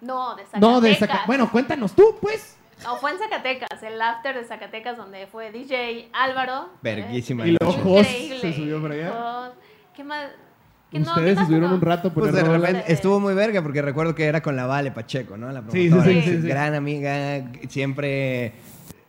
No, de Zacatecas. No, de Zacatecas. Bueno, cuéntanos tú, pues. No, fue en Zacatecas, el after de Zacatecas donde fue DJ Álvaro. Verguísima. Y noche. Jos Increíble. se subió por allá. ¿Qué más? Ustedes ¿Qué más estuvieron un rato por Pues de repente estuvo muy verga porque recuerdo que era con la Vale Pacheco, ¿no? La Sí, sí, promotora. sí, sí, sí. Gran amiga, siempre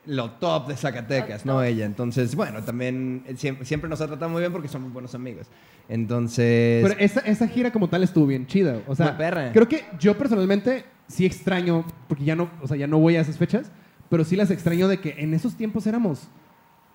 lo top de Zacatecas, ¿no? Ella. Entonces, bueno, también eh, siempre, siempre nos ha tratado muy bien porque somos buenos amigos. Entonces, Pero esa, esa gira como tal estuvo bien chida. O sea, perra. creo que yo personalmente sí extraño, porque ya no, o sea, ya no voy a esas fechas, pero sí las extraño de que en esos tiempos éramos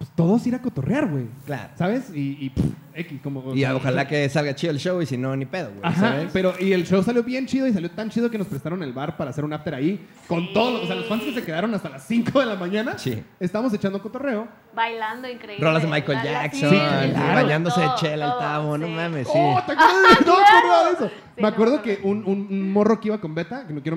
pues, todos ir a cotorrear, güey. Claro. ¿Sabes? Y, y pff, X, como... y ojalá que salga chido el show y si no, ni pedo, güey. Ajá, ¿sabes? pero y el show salió bien chido y salió tan chido que nos prestaron el bar para hacer un after ahí con Sí. todos, o sea, los fans que se quedaron hasta las 5 de la mañana. Sí. Estábamos echando cotorreo. Bailando increíble. Rolas de Michael La- Jackson, Sí, claro. bañándose de chela el tabo, no mames, sí. ¡Oh! ¿Te acuerdas de, no, eso? Sí, me no acuerdo que un- un morro que iba con Beta, que no quiero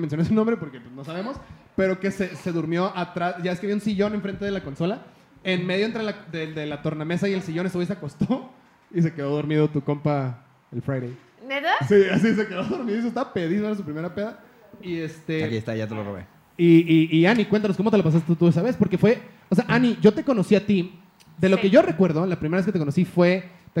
mencionar su nombre porque pues, no sabemos, pero que se, se durmió atrás, ya es que había un sillón enfrente de la consola, en medio entre la, de, de la tornamesa y el sillón, ese güey se acostó y se quedó dormido tu compa el Friday. ¿Neta? Sí, así se quedó dormido, eso estaba pedísimo, era su primera peda. Y este... Aquí está, ya te lo robé. Y, y, y Ani, cuéntanos cómo te la pasaste tú esa vez, porque fue, o sea, Ani, yo te conocí a ti, de lo Sí. que yo recuerdo, la primera vez que te conocí fue, ¿te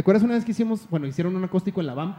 acuerdas una vez que hicimos, bueno, hicieron un acústico en la VAMP,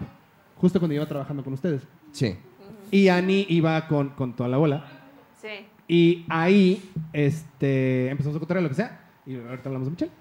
justo cuando iba trabajando con ustedes? Sí. Y Ani iba con, con toda la bola, Sí. y ahí, este, empezamos a contar lo que sea, y ahorita hablamos de Michelle,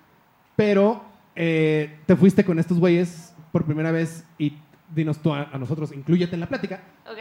pero eh, te fuiste con estos güeyes por primera vez y dinos tú a, a nosotros, inclúyete en la plática.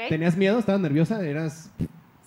¿Tenías miedo? ¿Estabas nerviosa? ¿Eras...?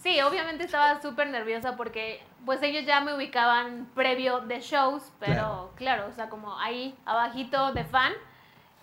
Sí, obviamente estaba súper nerviosa porque pues ellos ya me ubicaban previo de shows, pero Claro. claro. o sea, como ahí abajito de fan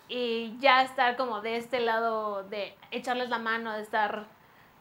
y ya estar como de este lado de echarles la mano, de estar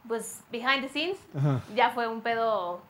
pues behind the scenes, Ajá. ya fue un pedo.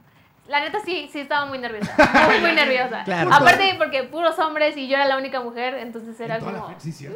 La neta sí, sí estaba muy nerviosa, muy, muy nerviosa. Claro. Aparte porque puros hombres y yo era la única mujer, entonces era En como... sí. Sí. Sí,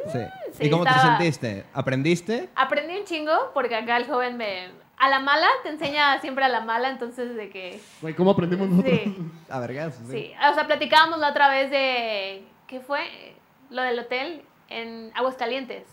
¿Y cómo te sentiste? ¿Aprendiste? Aprendí un chingo porque acá el joven me... A la mala, te enseña siempre a la mala, entonces de que... Güey, ¿cómo aprendimos nosotros? Sí. A vergas, Sí, o sea, platicábamos la otra vez de. ¿Qué fue? Lo del hotel en Aguascalientes.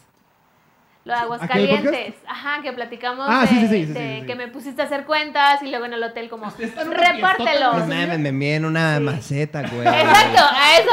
Lo de ¿Aquel Aguascalientes. Ajá, que platicamos Ah, de, sí, sí, sí, de sí, sí. que me pusiste a hacer cuentas y luego en el hotel como, fiestota, repártelo. No mames, me envié en una Sí. maceta, güey. Exacto, a eso,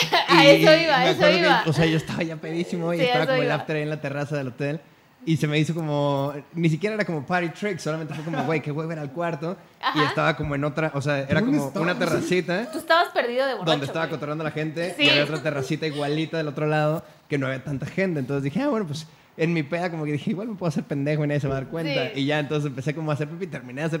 a Y eso iba, a eso acuerdo que, iba. o sea, yo estaba ya pedísimo y Sí, estaba como el iba. after ahí en la terraza del hotel. Y se me hizo como. Ni siquiera era como party trick, solamente fue como, güey, que voy a ver al cuarto. Y Ajá. estaba como en otra. O sea, era ¿Dónde como estabas? una terracita Tú estabas perdido de borracho. donde estaba cotorreando la gente. Sí. Y había otra terracita igualita del otro lado que no había tanta gente. Entonces dije, ah, bueno, pues en mi peda como que dije, igual me puedo hacer pendejo y nadie se va a dar cuenta. Sí. Y ya entonces empecé como a hacer pipí, terminé de hacer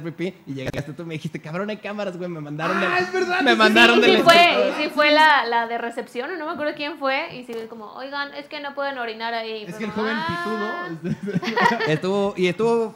pipí y llegaste tú y me dijiste, cabrón, hay cámaras, güey, me mandaron Ah, es verdad, Me sí, mandaron Sí, del sí fue, sí fue la, la de recepción, no me acuerdo quién fue, y sí como, oigan, es que no pueden orinar ahí. Es que el joven "Ah". pitudo. Estuvo, y estuvo.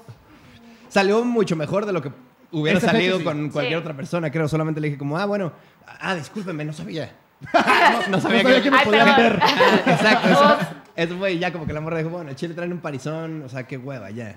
Salió mucho mejor de lo que hubiera salido sí. con cualquier Sí. otra persona, creo. Solamente le dije, como, ah, bueno, ah, discúlpeme, no sabía. no, no sabía No sabía que me Ay, podían ver. Ah, exacto, eso, fue y ya como que la morra dijo, bueno, el chile traen un parizón, o sea, qué hueva, ya.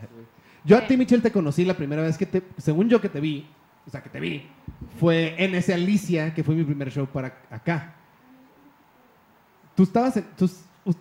Yo a ti, Michelle, te conocí la primera vez que te, según yo que te vi, o sea, que te vi, fue en ese Alicia, que fue mi primer show para acá. Tú estabas en, tus,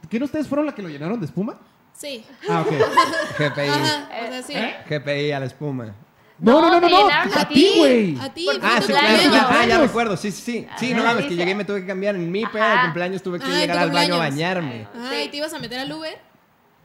¿quién ustedes fueron la que lo llenaron de espuma? Sí. Ah, ok. GPI. Ajá, o sea, sí. ¿Eh? GPI a la espuma. No, no, no, No, no, a ti, güey. A ti, Ah, sí, claro, ah, ya recuerdo, sí, sí, sí. Sí, no mames, que llegué y me tuve que cambiar en mi peda de cumpleaños, tuve que llegar al baño a bañarme. Ajá, Sí. y te ibas a meter al Uber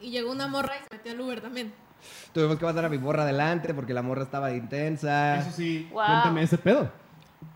y llegó una morra y se metió al Uber también. Tuvimos que pasar a mi borra adelante porque la morra estaba intensa. Eso sí, Wow. cuéntame ese pedo.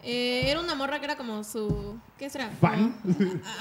Eh, era una morra que era como su. ¿Qué será? ¿Fan?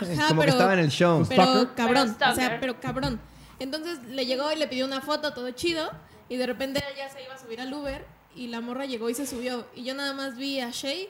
Ajá, como que estaba en el show. Stalker. Pero cabrón, Pero o sea, pero cabrón. Entonces le llegó y le pidió una foto, todo chido, y de repente ella se iba a subir al Uber y la morra llegó y se subió. Y yo nada más vi a Shay,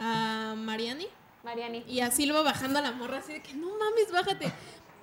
a Mariani Mariani. y a Silva bajando a la morra así de que no mames, bájate.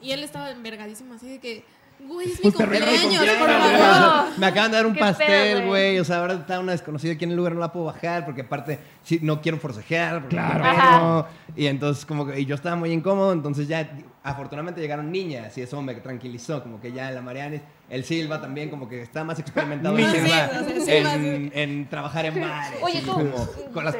Y él estaba envergadísimo así de que, güey, es mi Pues cumpleaños, por cumpleaños, favor. Me acaban de dar un ¿Qué pedo, pastel, güey? O sea, ahora está una desconocida aquí en el lugar, no la puedo bajar porque aparte sí, no quiero forcejear. Claro. Y entonces como que y yo estaba muy incómodo, entonces ya afortunadamente llegaron niñas y eso me tranquilizó, como que ya la Marianis, el Silva también como que está más experimentado el Silva en, en trabajar en bares. Oye, y tú- como con las sí.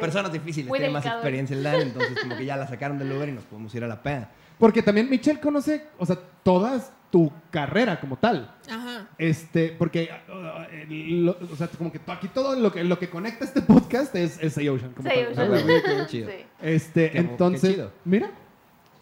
personas difíciles, Muy tiene más delicado. experiencia el Dan, entonces como que ya la sacaron del Uber y nos podemos ir a la peda. Porque también Michelle conoce, o sea, toda tu carrera como tal. Ajá. Este, porque, uh, lo- o sea, como que aquí todo lo que, lo que conecta este podcast es, es Say Ocean. como Say tal, Ocean. ¿no? Qué chido. Sí. Este, Qué- entonces, qué chido. mira,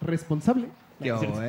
responsable. ¿Qué hubo,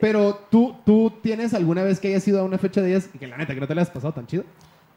Pero tú, tú tienes alguna vez que hayas ido a una fecha de ellas y que la neta que no te la has pasado tan chido.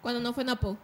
Cuando no fue Napo.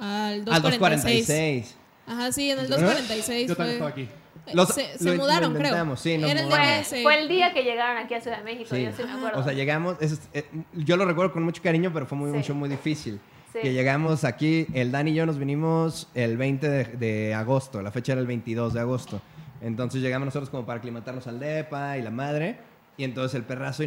Al Al 246. 246. Ajá, sí, en el 246 Yo también estaba aquí. Eh, Los- se se lo- lo mudaron, creo. intentamos, sí, nos Era mudamos. Fue, fue el día que llegaron aquí a Ciudad de México, Sí. yo sí me acuerdo. O sea, llegamos, es- eh, yo lo recuerdo con mucho cariño, pero fue muy, un Sí. show muy difícil. Sí. Que llegamos aquí, el Dan y yo nos vinimos el 20 de, de agosto, la fecha era el 22 de agosto. Entonces llegamos nosotros como para aclimatarnos al DEPA y la madre. Y entonces el perrazo y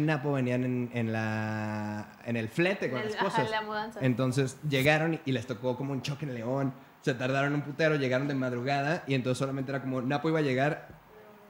Napo venían en, en la, en el flete con el- las cosas. la mudanza. Entonces llegaron y, y les tocó como un choque en León. Se tardaron un putero, llegaron de madrugada y entonces solamente era como Napo iba a llegar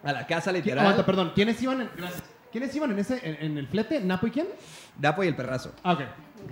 a la casa ¿Qui- literal. aguanta, perdón, ¿quiénes iban en, gracias. ¿Quiénes iban en ese en, en el flete? ¿Napo y quién? Napo y el perrazo. Ah, ok.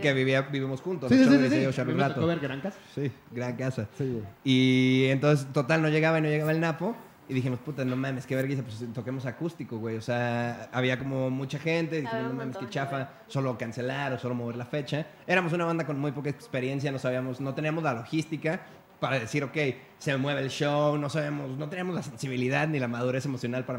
que vivía, vivimos juntos. Sí, sí, sí, me Rato. tocó ver gran casa. Sí, gran casa. Sí. Y entonces, total, no llegaba y no llegaba el Napo. Y dijimos, puta, no mames, qué vergüenza, pues toquemos acústico, güey. O sea, había como mucha gente. Dijimos, no mames, qué chafa, solo cancelar o solo mover la fecha. Éramos una banda con muy poca experiencia, no sabíamos, no teníamos la logística para decir, ok, se mueve el show, no sabemos, no teníamos la sensibilidad ni la madurez emocional para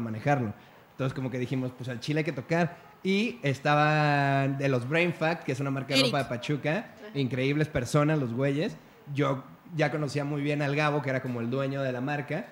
manejarlo. Entonces, como que dijimos, pues al chile hay que tocar. Y estaba de los Brain Fact, que es una marca de ropa de Pachuca. Increíbles personas, los güeyes. Yo ya conocía muy bien al Gabo, que era como el dueño de la marca,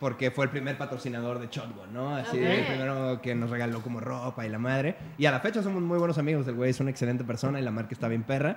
porque fue el primer patrocinador de Shotgun, ¿no? Así, Ok. el primero que nos regaló como ropa y la madre. Y a la fecha somos muy buenos amigos. El güey es una excelente persona y la marca está bien perra.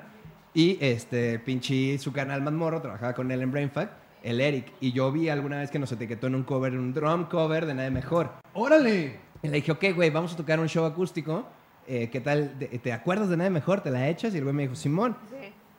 Y este, pinche, su canal más morro, trabajaba con él en Brain Fact, el Eric. Y yo vi alguna vez que nos etiquetó en un cover, en un drum cover de Nada Mejor. ¡Órale! Y le dije, ok, güey, vamos a tocar un show acústico. Eh, ¿Qué tal? ¿Te, acuerdas de nada mejor? ¿Te la echas? Y el güey me dijo, Simón.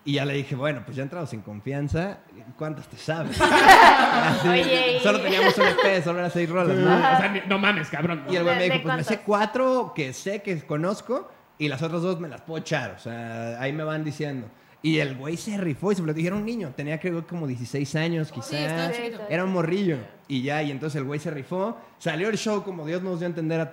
Y ya le dije, bueno, pues ya entrado sin confianza. ¿Cuántas te sabes? Así, Oye, Solo teníamos un EP, solo eran seis rolas, O ¿no? sea, ni- no mames, cabrón. Y el güey me ¿De- dijo, de pues me sé cuántas? cuatro que sé que conozco y las otras dos me las puedo echar. O sea, ahí me van diciendo. Y el güey se rifó y se lo dije, era un niño. Tenía creo como 16 años quizás. Chiquito. Era un morrillo. Y ya, y entonces el güey se rifó. Salió el show como Dios nos dio a entender a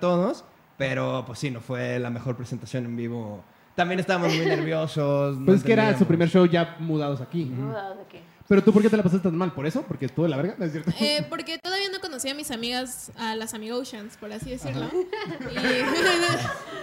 todos. Pero pues sí, no fue la mejor presentación en vivo también estábamos muy nerviosos. no Pues es que era su primer show ya mudados aquí. Mudados aquí. Pero tú, ¿por qué te la pasaste tan mal? ¿Por eso? ¿Porque estuvo de la verga? ¿No es cierto? Eh, porque todavía no conocía a mis amigas, a las Amigotions, por así decirlo.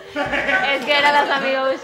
Es que eran las amigos. Y,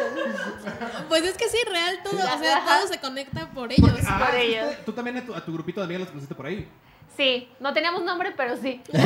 pues es que sí, real, todo, o sea, todo se conecta por ellos. Ah, por ¿sí ellos. Tú también a tu, a tu grupito de amigas los conociste por ahí. Sí, no teníamos nombre, pero sí. pero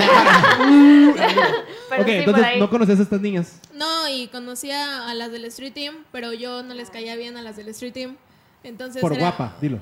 ok, sí, por entonces ahí. no conocías a estas niñas. No, y conocía a las del Street Team, pero yo no les caía bien a las del Street Team. Entonces Por era- guapa, dilo.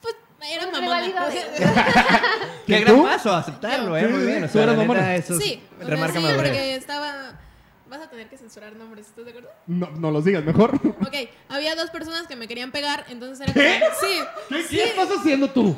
Pues era mamona. Qué gran paso aceptarlo, ¿eh? Muy sí, bien. O tú sea, eras la mamona. neta, eso Sí, o sea, remarca sí, madurez. porque estaba... Vas a tener que censurar nombres, ¿estás de acuerdo? No, no los digas, mejor. Ok, había dos personas que me querían pegar, entonces era como... Sí, ¿Qué, qué estás haciendo tú?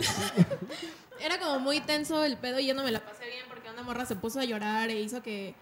era como muy tenso el pedo y yo no me la pasé bien porque una morra se puso a llorar e hizo que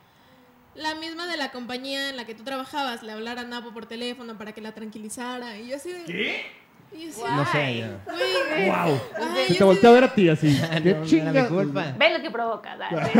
la misma de la compañía en la que tú trabajabas le hablara a Napo por teléfono para que la tranquilizara y yo así de... ¿Qué? Y yo así, No sé, ya. güey, ¡Wow! ay, Se yo te volteó a ver a ti así. ¿Qué no era chinga? mi culpa. Ve lo que provoca. dale.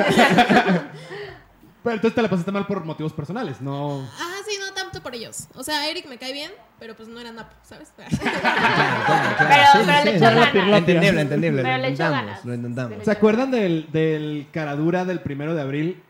Pero entonces te la pasaste mal por motivos personales, no. Ajá, sí, no tanto por ellos. O sea, Eric me cae bien, pero pues no era Napo, ¿sabes? Claro, claro, Pero- claro. pero le echó ganas. Entendible, entendible. Pero Lo le echó intentamos, ganas. lo intentamos. ¿Se acuerdan del, del caradura del primero de abril?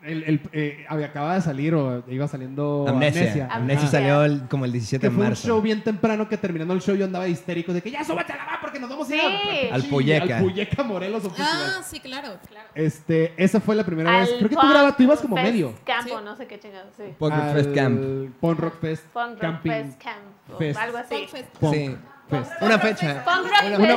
El, el, eh, había, acaba de salir o iba saliendo Amnesia. Amnesia, Ajá. salió el- como el 17 Que de fue un marzo. show bien temprano que terminando el show yo andaba histérico de que ya súbete a la va porque nos vamos a ir Sí. Al Puyeca. Al Puyeca Morelos o ah, sí, claro, claro. Este, esa fue la primera vez. Al Creo que tú grabas, tú ibas como Fest medio. Campo, Sí. no sé qué chingados, sí. Punk Rock Fest Camp. Punk Rock Fest. Punk Rock Fest Camp. o Fest. Algo así. Punk Fest. Punk Sí. Fest. Una fecha. Una- Fest Una,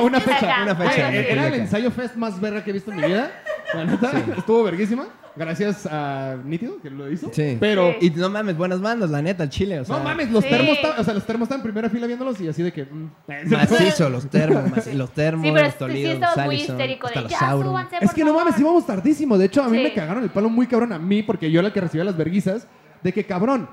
una fecha. Una fecha. Era el ensayo fest más verga que he visto en mi vida. La neta, estuvo verguísima. Gracias a Nítido, que lo hizo. Sí. Pero, Y no mames, buenas bandas, la neta, el Chile. O sea, no mames, los Sí. termos, estaban- o sea, los termos estaban en primera fila viéndolos y así de que... mm, Macizo, los termos, macizo, los termos, Sí, pero los Tolidos, sí los estaba muy histérico hasta de los ya súbanse, Es que no mames, favor". íbamos tardísimo. De hecho, a mí Sí. me cagaron el palo muy cabrón a mí, porque yo era el que recibía las verguizas, de que cabrón,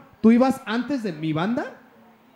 tú ibas antes de mi banda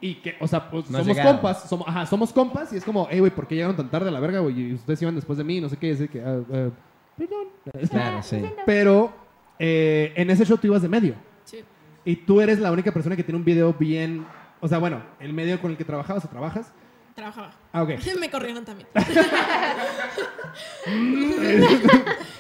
y que, o sea, pues No somos compas, somos, ajá, somos compas y es como, hey, güey, ¿por qué llegaron tan tarde a la verga, güey? Y ustedes iban después de mí, no sé qué, y así que, ah, ah, perdón. Claro, sí. Pero eh, en ese show tú ibas de medio. Sí. Y tú eres la única persona que tiene un video bien. O sea, bueno, el medio con el que trabajabas o trabajas. Trabajaba. Ah, ok. me corrieron también.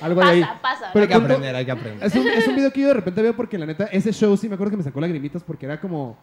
Algo de ahí. Pasa, pasa. Pero Hay que aprender, hay que aprender. Es un, es un video que yo de repente veo porque la neta, ese show sí me acuerdo que me sacó lagrimitas porque era como.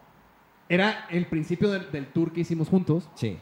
Era el principio del, del tour que hicimos juntos. Sí,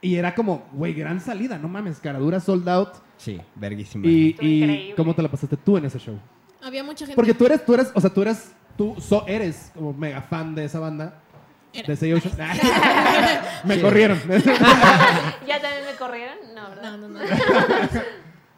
Y era como, güey, gran salida, no mames, caradura sold out. sí, verguísima. Y. ¿cómo te la pasaste tú en ese show? Había mucha gente. Porque tú eres, tú eres, o sea, tú eres, tú so- eres como mega fan de esa banda. Era. De Say Ocean. me corrieron. ¿Ya también me corrieron? No, ¿verdad? No, no, no.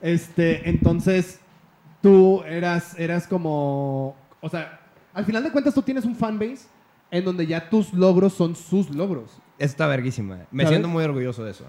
Este, entonces, tú eras, eras como, o sea, al final de cuentas tú tienes un fanbase en donde ya tus logros son sus logros. Eso está verguísima. Me ¿Sabes? siento muy orgulloso de eso.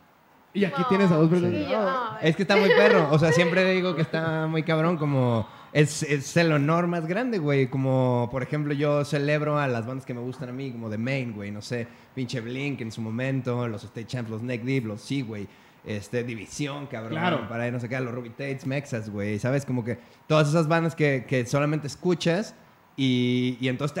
Y aquí No, tienes a dos sí, personas. yo, no, Es que está muy perro. O sea, siempre digo que está muy cabrón como... Es, es el honor más grande, güey. Como, por ejemplo, yo celebro a las bandas que me gustan a mí, como The Main, güey. No sé, pinche Blink en su momento, los State Champs, los Neck Deep, los Sí, güey. Este, División, cabrón. Claro. Para ahí no sé qué, los Ruby Tates, Mexas, güey. ¿Sabes? Como que todas esas bandas que, que solamente escuchas y, y entonces te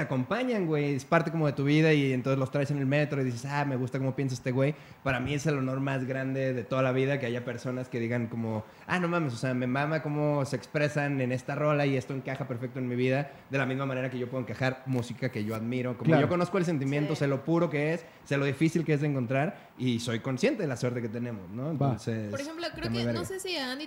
acompañan, güey. Es parte como de tu vida y entonces los traes en el metro y dices, ah, me gusta cómo piensa este güey. Para mí es el honor más grande de toda la vida que haya personas que digan como, ah, no mames, o sea, me mama cómo se expresan en esta rola y esto encaja perfecto en mi vida. De la misma manera que yo puedo encajar música que yo admiro. Como Claro. yo conozco el sentimiento, Sí. sé lo puro que es, sé lo difícil que es de encontrar y soy consciente de la suerte que tenemos, ¿no? Entonces, Por ejemplo, creo que, verga. no sé si a Andy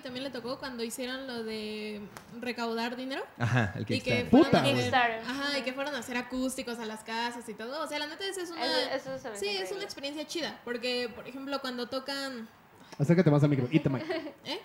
también le tocó cuando hicieron lo de recaudar dinero. Ajá, el Y que Kickstarter. Puta, hacer, Kickstarter. ajá, y que fueron a hacer acústicos a las casas y todo. O sea, la neta esa es una Eso- eso Sí, es una experiencia chida, porque por ejemplo, cuando tocan Acércate más al micrófono. Eat the mic. ¿eh?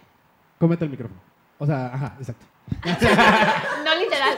Cómete el micrófono. O sea, ajá, exacto. No literal.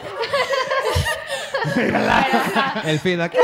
Pero. El feedback.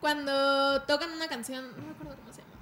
Cuando tocan una canción, no me acuerdo cómo se llama.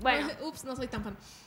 Bueno, Ups, no soy tan fan.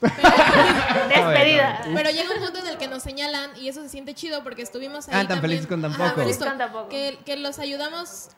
despedida. Pero llega un punto en el que nos señalan y eso se siente chido porque estuvimos ahí Ah, tan también. felices con tan Ajá, Con tan poco. Que, que los ayudamos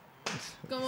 como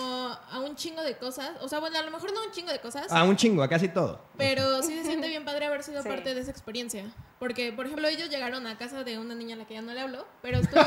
a un chingo de cosas. O sea, bueno, a lo mejor no un chingo de cosas. A un chingo, a casi todo. Pero sí se siente bien padre haber sido Sí. parte de esa experiencia. Porque, por ejemplo, ellos llegaron a casa de una niña a la que ya no le hablo, pero estuvo...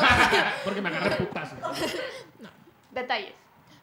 Porque me agarré putazo. Detalles.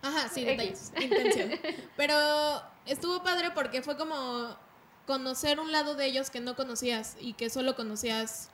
Ajá, sí, detalles, intención. Pero estuvo padre porque fue como conocer un lado de ellos que no conocías y que solo conocías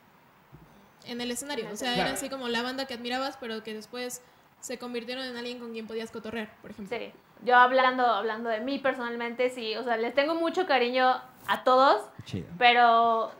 en el escenario. O sea, Claro. era así como la banda que admirabas, pero que después se convirtieron en alguien con quien podías cotorrear, por ejemplo. Sí. Yo hablando, hablando de mí personalmente, sí, o sea, les tengo mucho cariño a todos, Chido. pero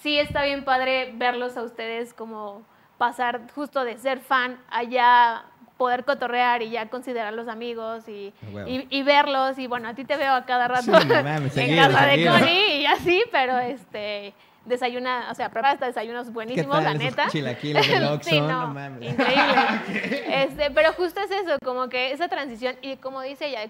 sí está bien padre verlos a ustedes como pasar justo de ser fan a ya poder cotorrear y ya considerarlos amigos y, y, y verlos y bueno, a ti te veo a cada rato Sí, no mames, en seguido, casa de. Connie y así, pero este desayuna, o sea, prepara hasta desayunos ¿Qué buenísimos, la neta. chilaquiles del Oxxo? Sí, no, no, mames. increíble. Este, pero justo es eso, como que esa transición y como dice ella,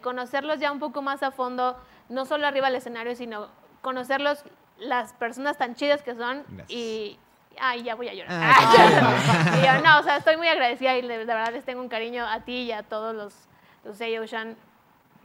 conocerlos ya un poco más a fondo, no solo arriba del escenario, sino conocerlos las personas tan chidas que son Gracias. y ay, ya voy a llorar. Ah, y yo, no, o sea, estoy muy agradecida y de, de verdad les tengo un cariño a ti y a todos los los Ocean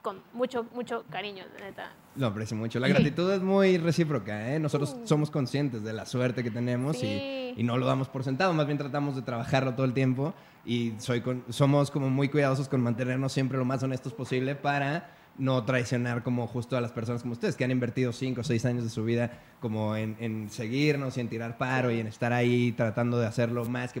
con mucho mucho cariño, de neta. Lo aprecio mucho. La gratitud es muy recíproca, ¿eh? Nosotros somos conscientes de la suerte que tenemos Sí. y, y no lo damos por sentado. Más bien tratamos de trabajarlo todo el tiempo y soy con- somos como muy cuidadosos con mantenernos siempre lo más honestos posible para no traicionar como justo a las personas como ustedes que han invertido 5 o 6 años de su vida como en, en seguirnos y en tirar paro y en estar ahí tratando de hacer lo más que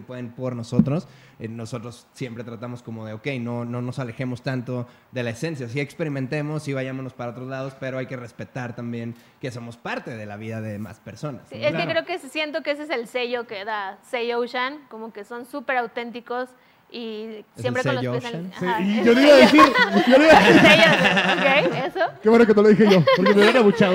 pueden por nosotros. Eh, nosotros siempre tratamos como de, ok, no, no nos alejemos tanto de la esencia, sí experimentemos, sí vayámonos para otros lados, pero hay que respetar también que somos parte de la vida de más personas. Sí, ¿no? es Claro. que creo que siento que ese es el sello que da Say Ocean, como que son súper auténticos y siempre con los pies en? Sí, y yo le iba a decir, yo le iba a decir, ok, eso. qué bueno que te lo dije yo, porque me hubieran abuchado.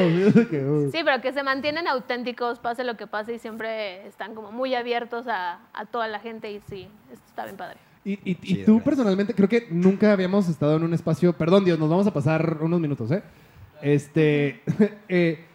Uh. Sí, pero que se mantienen auténticos, pase lo que pase, y siempre están como muy abiertos a, a toda la gente, y sí, esto está bien padre. Y, y- y Chido, tú personalmente, creo que nunca habíamos estado en un espacio. Perdón, Dios, nos vamos a pasar unos minutos, ¿eh? Este. eh,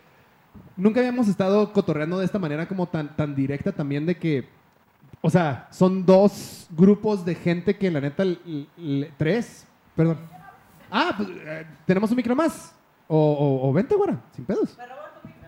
nunca habíamos estado cotorreando de esta manera como tan, tan directa también de que. O sea, son dos grupos de gente que la neta. tres. Perdón. Ah, pues, eh, tenemos un micro más. O, o, o vente, güera, sin pedos.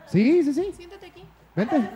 Sí, sí, sí. Siéntate aquí. Vente.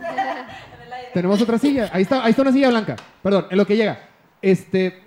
Tenemos otra silla. Ahí está, ahí está una silla blanca. Perdón, en lo que llega. Este.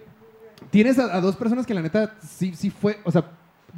Tienes a, a dos personas que la neta sí, sí fue. O sea,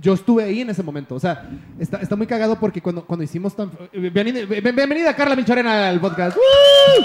yo estuve ahí en ese momento. O sea, está, está muy cagado porque cuando, cuando hicimos tan. Bienvenida, bien- bienvenida Carla Michorena al podcast. ¡Woo!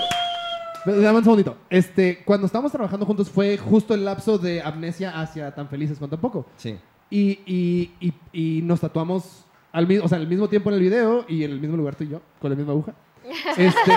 Dame un segundito. Este, cuando estábamos trabajando juntos fue justo el lapso de amnesia hacia tan felices con tan poco. Sí. Y, y, y, y nos tatuamos al, mi- o sea, al mismo tiempo en el video y en el mismo lugar tú y yo, con la misma aguja. Este,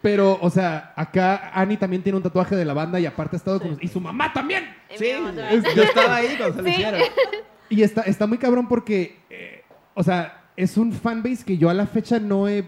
pero, o sea, acá Ani también tiene un tatuaje de la banda y aparte ha estado con... Y su mamá también. Y Sí, mamá es- yo estaba ahí cuando se lo Sí. hicieron. Y está, está muy cabrón porque, eh, o sea, es un fanbase que yo a la fecha no he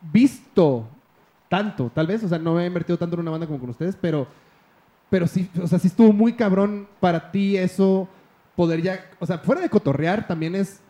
visto tanto, tal vez. O sea, no he invertido tanto en una banda como con ustedes, pero, pero sí, o sea, sí estuvo muy cabrón para ti eso, poder ya, o sea, fuera de cotorrear, también es,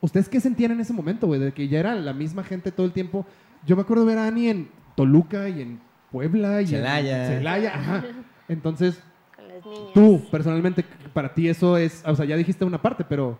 ¿ustedes qué sentían en ese momento, güey? De que ya era la misma gente todo el tiempo. Yo me acuerdo ver a Ani en Toluca y en Puebla y Celaya. en Celaya, ajá. Entonces, Con las niñas. Tú, personalmente, para ti eso es, o sea, ya dijiste una parte, pero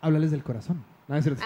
háblales del corazón. No, es cierto.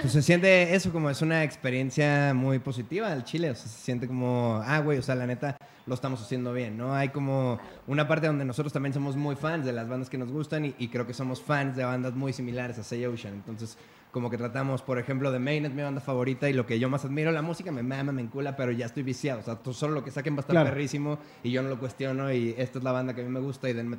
Pues se siente eso como es una experiencia muy positiva al Chile. O sea, se siente como, ah, güey, o sea, la neta lo estamos haciendo bien, ¿no? Hay como una parte donde nosotros también somos muy fans de las bandas que nos gustan y, y creo que somos fans de bandas muy similares a Say Ocean. Entonces, como que tratamos, por ejemplo, The Main es mi banda favorita y lo que yo más admiro, la música me mama, me encula, pero ya estoy viciado. O sea, solo lo que saquen va a estar Claro. perrísimo y yo no lo cuestiono y esta es la banda que a mí me gusta y denme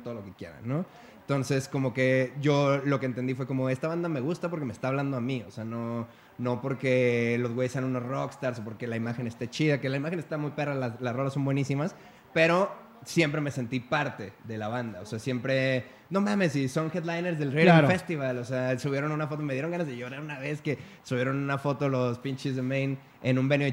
todo lo que quieran, ¿no? Entonces, como que yo lo que entendí fue como, esta banda me gusta porque me está hablando a mí, o sea, no, no porque los güeyes sean unos rockstars o porque la imagen esté chida, que la imagen está muy perra, las, las rolas son buenísimas, pero siempre me sentí parte de la banda, o sea, siempre, no mames, si son headliners del Rhythm Claro. Festival, o sea, subieron una foto, me dieron ganas de llorar una vez que subieron una foto los pinches de Maine en un venue de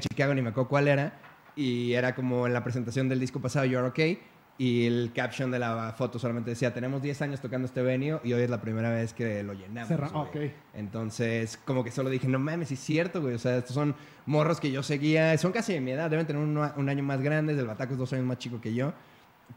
Chicago, ni me acuerdo cuál era, y era como en la presentación del disco pasado, You're Okay, y el caption de la foto solamente decía, tenemos 10 años tocando este venue y hoy es la primera vez que lo llenamos. Cerra- güey". ok. Entonces, como que solo dije, no mames, es cierto, güey. O sea, estos son morros que yo seguía, son casi de mi edad, deben tener un, un año más grandes, el Bataco es dos años más chico que yo.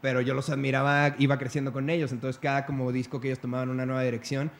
Pero yo los admiraba, iba creciendo con ellos. Entonces, cada como disco que ellos tomaban una nueva dirección,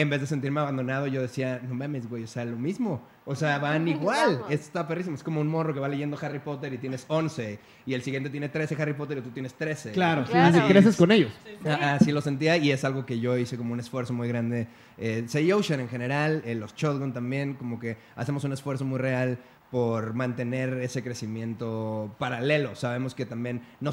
en vez de sentirme abandonado, yo decía, no mames, güey, o sea, lo mismo. O sea, van igual. Esto está perrísimo. Es como un morro que va leyendo Harry Potter y tienes 11. Y el siguiente tiene 13 Harry Potter y tú tienes 13. Claro, sí, Claro. sí, creces con ellos. Ah, Así lo sentía y es algo que yo hice como un esfuerzo muy grande. Eh, Say Ocean en general, eh, los Shotgun también, como que hacemos un esfuerzo muy real por mantener ese crecimiento paralelo. Sabemos que también no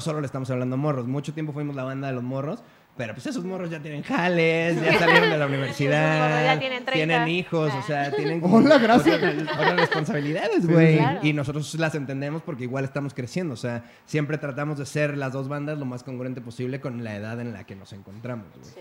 solo le estamos hablando a morros, mucho tiempo fuimos la banda de los morros, pero pues esos morros ya tienen jales, ya salieron de la universidad, ya tienen 30. hijos, o sea, tienen Hola, gracias. otras, otras responsabilidades, Sí, güey. claro. Y nosotros las entendemos porque igual estamos creciendo, o sea, siempre tratamos de ser las dos bandas lo más congruente posible con la edad en la que nos encontramos. güey. Sí.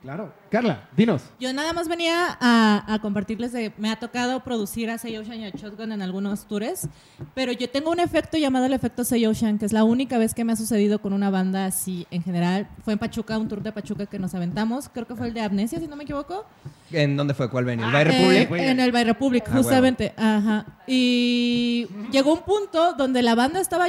Claro. Carla, dinos. Yo nada más venía a, a compartirles de, me ha tocado producir a Say Ocean y a Shotgun en algunos tours, pero yo tengo un efecto llamado el efecto Say Ocean, que es la única vez que me ha sucedido con una banda así en general. Fue en Pachuca, un tour de Pachuca que nos aventamos, creo que fue el de Amnesia, si no me equivoco. ¿En dónde fue? ¿Cuál venía? ¿El Ah, By eh, Republic? en el By Republic, Ah, justamente. Ajá. Y llegó un punto donde la banda estaba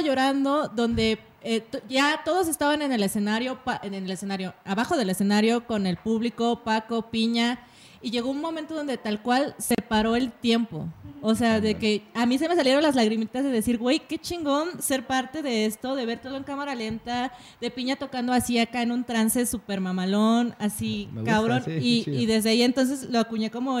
llorando, donde eh, ya todos estaban en el escenario, en el escenario, abajo del escenario con el público, Paco, Piña. Y llegó un momento donde tal cual se paró el tiempo. O sea, de que a mí se me salieron las lagrimitas de decir, güey, qué chingón ser parte de esto, de ver todo en cámara lenta, de Piña tocando así acá en un trance súper mamalón, así gusta, cabrón. sí, y, y desde ahí entonces lo acuñé como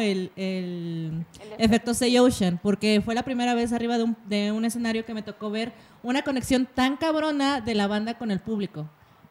el, el El efecto Say Ocean, porque fue la primera vez arriba de un, de un escenario que me tocó ver una conexión tan cabrona de la banda con el público.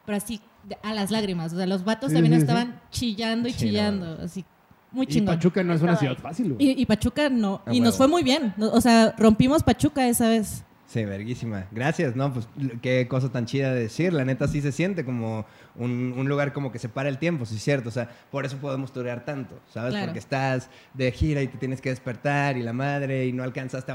Pero así, de- a las lágrimas. O sea, los vatos Sí, también sí, sí. estaban chillando y chillando. Así, muy Y chingón. Pachuca no es una ciudad fácil, güey. Y, y Pachuca no. A y nos fue muy bien. O sea, rompimos Pachuca esa vez. Sí, verguísima. Gracias, ¿no? Pues qué cosa tan chida de decir. La neta sí se siente como un, un lugar como que se para el tiempo, sí es cierto. O sea, por eso podemos turear tanto, ¿sabes? Claro. Porque estás de gira y te tienes que despertar y la madre y no alcanzaste a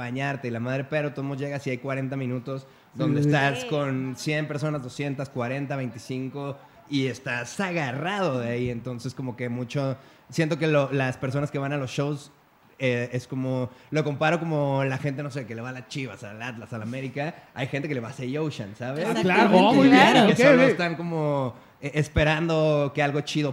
bañarte y la madre, pero tú llegas y hay 40 minutos donde Sí. estás con 100 personas, 200, 40, 25 y estás agarrado de ahí. Entonces como que mucho... Siento que lo- las personas que van a los shows eh, es como, lo comparo como la gente, no sé, que le va a las Chivas, al Atlas, al América. Hay gente que le va a Say Ocean, ¿sabes? Ah, claro, oh, muy bien. Claro. Que solo están como eh, esperando que algo chido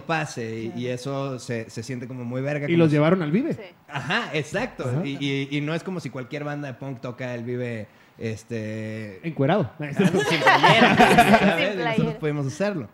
pase y, y eso se, se siente como muy verga. Y los si- llevaron al Vive. Sí. Ajá, exacto. Ajá. Y, y- y no es como si cualquier banda de punk toca el Vive este, Encuerado. sin playera. Sin playera. Nosotros podemos hacerlo.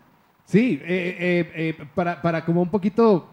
Sí, eh, eh, eh, para, para como un poquito...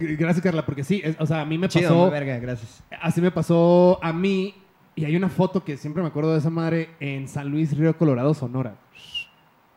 Gracias, Carla, porque sí, es- o sea, a mí me Chido, pasó... verga, gracias. Así me pasó a mí. Y hay una foto que siempre me acuerdo de esa madre en San Luis, Río Colorado, Sonora.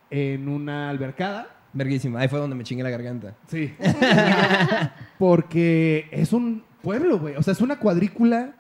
En una albercada. Verguísima. Ahí fue donde me chingué la garganta. Sí. Porque es un pueblo, güey. O sea, es una cuadrícula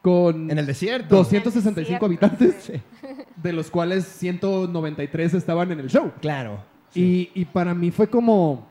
con En el desierto. 265 En el desierto, habitantes, sí. de los cuales 193 estaban en el show. Claro. Y, y para mí fue como,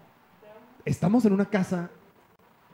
estamos en una casa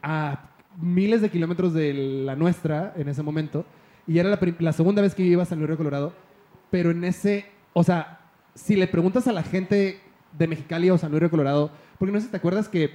a miles de kilómetros de la nuestra en ese momento, y era la, la segunda vez que yo iba a San Luis Río Colorado, pero en ese, o sea, si le preguntas a la gente de Mexicali o San Luis Río Colorado, porque no sé si te acuerdas que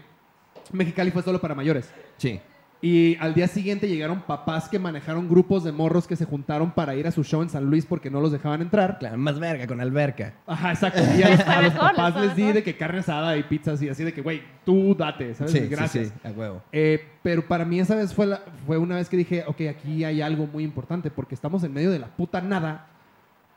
Mexicali fue solo para mayores. Sí. Y al día siguiente llegaron papás que manejaron grupos de morros que se juntaron para ir a su show en San Luis porque no los dejaban entrar. Claro, más verga, con alberca. Ajá, exacto. Y a los, a los papás les di de que carne asada y pizzas y así de que, güey, tú date, ¿sabes? Sí, Gracias. sí, sí, a huevo. Eh, pero para mí esa vez fue, la- fue una vez que dije, ok, aquí hay algo muy importante porque estamos en medio de la puta nada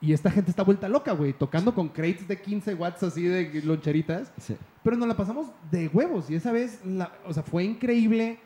y esta gente está vuelta loca, güey, tocando con crates de 15 watts así de loncheritas, Sí. pero nos la pasamos de huevos y esa vez, la- o sea, fue increíble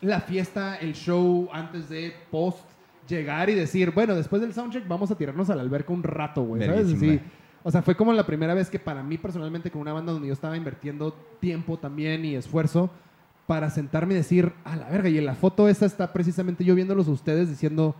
la fiesta, el show antes de post llegar y decir, bueno, después del soundcheck vamos a tirarnos a la alberca un rato, güey, ¿sabes? Así, o sea, fue como la primera vez que para mí personalmente con una banda donde yo estaba invirtiendo tiempo también y esfuerzo para sentarme y decir, a la verga, y en la foto esa está precisamente yo viéndolos a ustedes diciendo,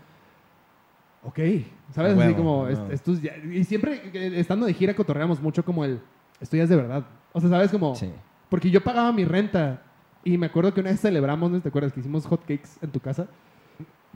ok, ¿sabes? A Así como, a est- huevo. esto es ya- y siempre eh, estando de gira cotorreamos mucho como el, esto ya es de verdad. O sea, ¿sabes? Como, Sí. porque yo pagaba mi renta y me acuerdo que una vez celebramos, ¿no te acuerdas? Que hicimos hot cakes en tu casa.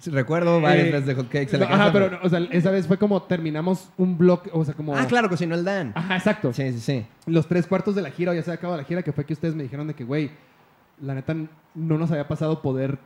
Sí, Recuerdo varias Eh, veces de hotcakes en la No, ajá, pero, no, o sea, esa vez fue como terminamos un bloque, o sea, como... Ah, claro, cocinó el Dan. Ajá, exacto. Sí, sí, sí. Los tres cuartos de la gira, o ya se acabó la gira, que fue que ustedes me dijeron de que, güey, la neta no nos había pasado poder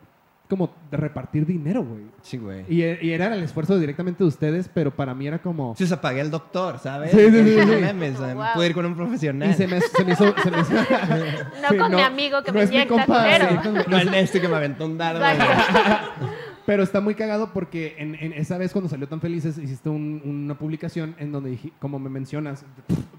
como de repartir dinero, güey. Sí, güey. Y, y era el esfuerzo directamente de ustedes, pero para mí era como... Sí, o sea, pagué al doctor, ¿sabes? Sí, sí, sí, No sí. Wow. pude ir con un profesional. Y se me, se me hizo... se me hizo- No Sí, con mi amigo que me es mi inyecta compa, dinero. sí, no, No el este que me aventó un dardo. Pero está muy cagado porque en, en esa vez cuando salió Tan Felices hiciste un- una publicación en donde dije, como me mencionas,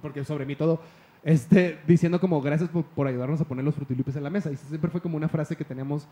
porque sobre mí todo, este, diciendo como gracias por, por ayudarnos a poner los frutilupes en la mesa. Y siempre fue como una frase que teníamos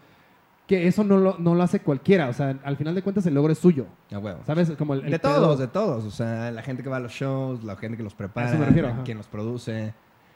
que eso no lo, no lo hace cualquiera. O sea, al final de cuentas el logro es suyo. A huevo. ¿Sabes? Como el, el De pedo- todos, de todos. O sea, la gente que va a los shows, la gente que los prepara, A eso me refiero, ajá. quien los produce.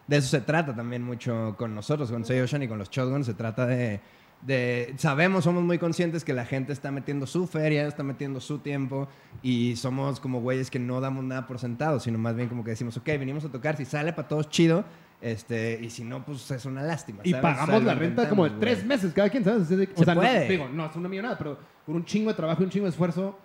De eso se trata también mucho con nosotros, con Say Ocean y con los Shotguns. Se trata de, de- Sabemos, somos muy conscientes que la gente está metiendo su feria, está metiendo su tiempo y somos como güeyes que no damos nada por sentado, sino más bien como que decimos, ok, venimos a tocar, si sale para todos chido, este, y si no, pues es una lástima. Y ¿sabes? O sea, pagamos la renta como de tres meses cada quien, ¿sabes? De- o Se sea, no- puede. digo, no es una millonada, pero por un chingo de trabajo y un chingo de esfuerzo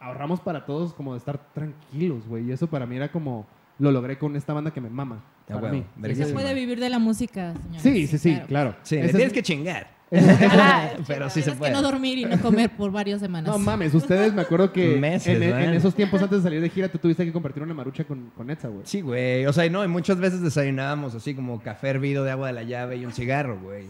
ahorramos para todos como de estar tranquilos, güey. Y eso para mí era como lo logré con esta banda que me mama. Ah, Para mí. Se sí, puede vivir de la música, señores. Sí, sí, sí, claro. Sí, le Ese tienes es- que chingar. Ah, Pero sí se puede. que no dormir y no comer por varias semanas. No mames, ustedes me acuerdo que Meses, en, en esos tiempos antes de salir de gira tú tuviste que compartir una marucha con, con Etza, güey. Sí, güey. O sea, y no, y muchas veces desayunábamos así como café hervido de agua de la llave y un cigarro, güey.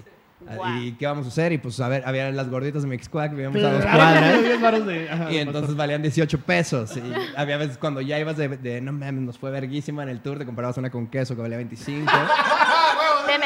Ah. ¿Y qué vamos a hacer? Y pues, a ver, había las gorditas de Mixquack, vivíamos a dos cuadras. de- ajá, Y entonces valían 18 pesos. Y había veces cuando ya ibas de, de, no mames, nos fue verguísima en el tour, te comprabas una con queso que valía 25.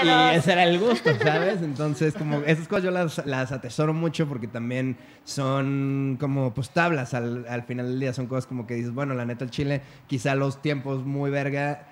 Y ese era el gusto, ¿sabes? Entonces, como esas cosas yo las, las atesoro mucho porque también son como, pues, tablas al, al final del día. Son cosas como que dices, bueno, la neta, el Chile, quizá los tiempos muy verga.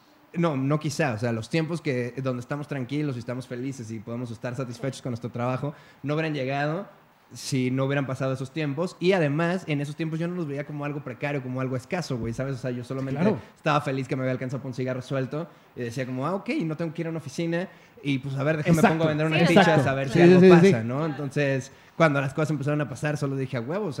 No, no quizá, o sea, los tiempos que donde estamos tranquilos y estamos felices y podemos estar satisfechos con nuestro trabajo no hubieran llegado si no hubieran pasado esos tiempos. Y además, en esos tiempos yo no los veía como algo precario, como algo escaso, güey, ¿sabes? O sea, yo solamente Claro. estaba feliz que me había alcanzado por un cigarro suelto y decía como, ah, ok, no tengo que ir a una oficina y pues a ver, déjame Exacto. pongo a vender unas Sí, fichas a ver si Sí, algo sí, pasa, sí. ¿no? Entonces, cuando las cosas empezaron a pasar, solo dije a huevos,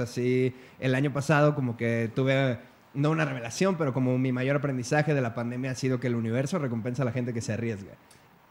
así el año pasado como que tuve no una revelación, pero como mi mayor aprendizaje de la pandemia ha sido que el universo recompensa a la gente que se arriesga.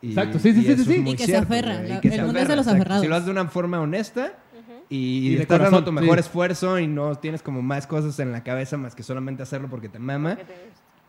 Y- Exacto, sí, sí, y sí, sí, Y que se cierto, aferra, güey, la- y que el se mundo es de aferra, los aferrados. Si lo haces de una forma honesta y, Y de estás dando corazón, tu mejor sí. esfuerzo y no tienes como más cosas en la cabeza más que solamente hacerlo porque te mama,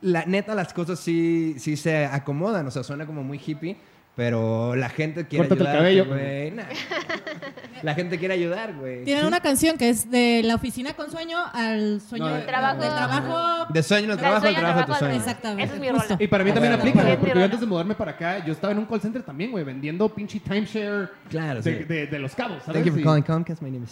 la neta las cosas sí, sí se acomodan, o sea, suena como muy hippie, pero la gente quiere Córtate el ayudar, cabello. güey. nah. La gente quiere ayudar, güey. Tienen una canción que es de la oficina con sueño al sueño No, del trabajo. del trabajo. De sueño al Del trabajo, al sueño al trabajo, tu trabajo, sueño. Exactamente. Esa es mi rola. Y para mí también Bueno, aplica, güey, porque yo antes de mudarme para acá, yo estaba en un call center también, güey, vendiendo pinche timeshare Claro, de, sí. de, de los cabos, ¿sabes? Thank you for Y- calling Comcast. My name is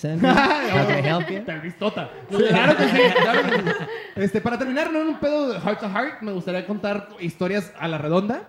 Sandy. How can I help you? Terroristota. Claro que sí, claro que sí. Este, para terminar, no en un pedo de heart to heart, me gustaría contar historias a la redonda.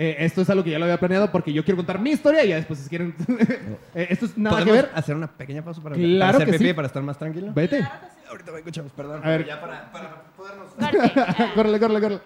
Eh, esto es algo que ya lo había planeado porque yo quiero contar mi historia y ya después si quieren... Eh, esto es nada que ¿Podemos ver. hacer una pequeña pausa para, Claro para hacer que pipí sí. para estar más tranquilo? Vete. Ahorita vengo, chavos, perdón. A ver. Ya para, para podernos... Corte. córrele, córrele, córrele.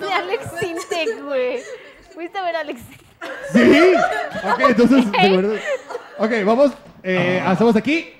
De Alex Sintek, güey. ¿Fuiste a ver a Alex Sintek? Sí. Ok, entonces, de verdad. Ok, vamos. eh, Hacemos aquí.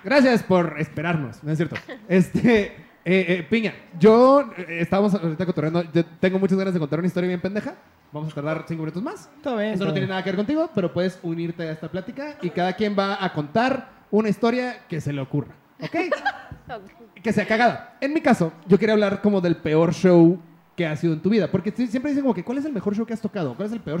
Gracias por esperarnos, ¿no es cierto? Este, eh, eh, Piña, yo eh, estábamos ahorita cotorreando. Yo tengo muchas ganas de contar una historia bien pendeja. Vamos a tardar cinco minutos más. Está bien, Eso está no tiene bien. nada que ver contigo, pero puedes unirte a esta plática y cada quien va a contar una historia que se le ocurra. ¿Ok? que sea cagada. En mi caso, yo quería hablar como del peor show que ha sido en tu vida. Porque siempre dicen como que, ¿cuál es el mejor show que has tocado? ¿Cuál es el peor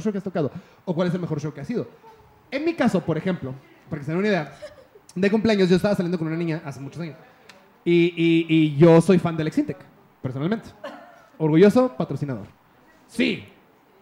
show que has tocado? ¿O cuál es el mejor show que ha sido? En mi caso, por ejemplo, para que se den una idea, de cumpleaños yo estaba saliendo con una niña hace muchos años. Y, y- y yo soy fan del Exintec, personalmente. Orgulloso patrocinador. Sí.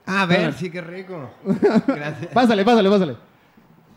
Ah, a ver, Claro. sí, qué rico. Gracias. Pásale, pásale, pásale.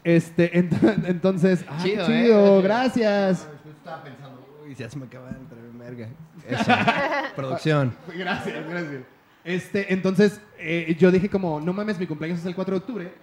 Este, ent- entonces, ah, Chido, qué ¿eh? chido, gracias. Yo estaba pensando, uy, ya se me acaba de entrar en verga. Eso. Producción. Gracias, gracias. Este, entonces, eh, yo dije como, no mames, mi cumpleaños es el 4 de octubre.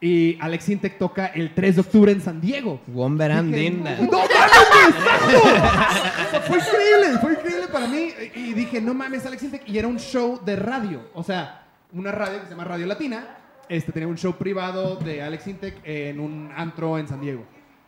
Y Alex Intec toca el 3 de octubre en San Diego. Womberan Dije, Dinda. ¡No mames, exacto! fue increíble, fue increíble para mí. Y dije, no mames, Alex Intec. Y era un show de radio. O sea, una radio que se llama Radio Latina. Este, tenía un show privado de Alex Intec en un antro en San Diego.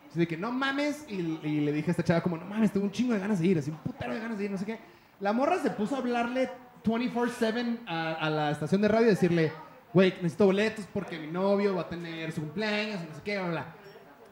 Así de que, no mames. Y, y le dije a esta chava como, no mames, tengo un chingo de ganas de ir. Así, un putero de ganas de ir, no sé qué. La morra se puso a hablarle 24-7 a, a la estación de radio y decirle, güey, necesito boletos porque mi novio va a tener su cumpleaños y no sé qué, bla, bla.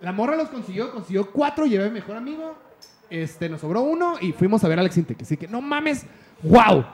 La morra los consiguió, consiguió cuatro, llevé a mi mejor amigo. Este, nos sobró uno y fuimos a ver a Alex Intec. Así que no mames, wow.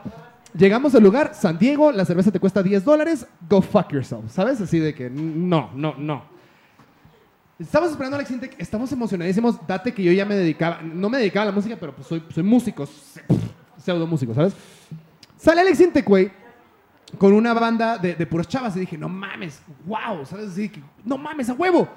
Llegamos al lugar, San Diego, la cerveza te cuesta 10 dólares, go fuck yourself, ¿sabes? Así de que no, no, no. Estamos esperando a Alex Intec, estamos emocionadísimos. Date que yo ya me dedicaba, no me dedicaba a la música, pero pues soy, soy músico, pseudo músico, ¿sabes? Sale Alex Intec, güey, con una banda de, de puras chavas y dije, no mames, wow, ¿sabes? Así que, no mames, a huevo.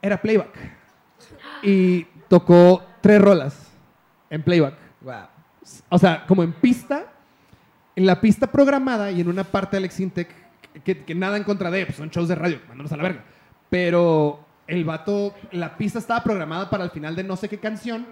Era playback. Y tocó tres rolas en playback. Wow. O sea, como en pista, en la pista programada y en una parte de Alex Intec, que, que nada en contra de, pues son shows de radio, mandamos a la verga. Pero el vato, la pista estaba programada para el final de no sé qué canción,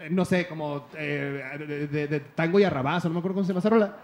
eh, no sé, como eh, de, de- de tango y arrabazo, no me acuerdo cómo se llama esa rola.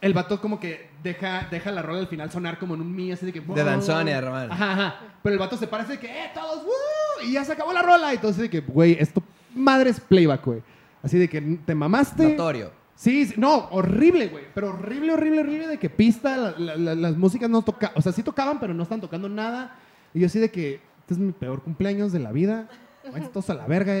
El vato como que deja, deja la rola al final sonar como en un mi, así de que... De danzón arrabal. Ajá, ajá. Pero el vato se parece de que, eh, todos, ¡woo! Y ya se acabó la rola. Y entonces de que, güey, esto madre es playback, güey. Así de que te mamaste. Notorio. Sí, sí, no, horrible, güey. Pero horrible, horrible, horrible de que pista, la- la- la- las músicas no tocaban. O sea, sí tocaban, pero no están tocando nada. Y yo así de que, este es mi peor cumpleaños de la vida. Váyanse todos a la verga.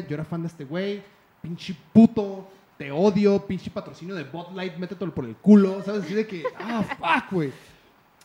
Yo era fan de este güey. Pinche puto. Te odio. Pinche patrocinio de Bot Light. Métetelo por el culo. ¿Sabes? Así de que, ah, fuck, güey.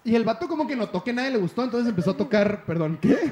Y el vato como que notó que a nadie le gustó, entonces empezó a tocar, perdón, ¿qué?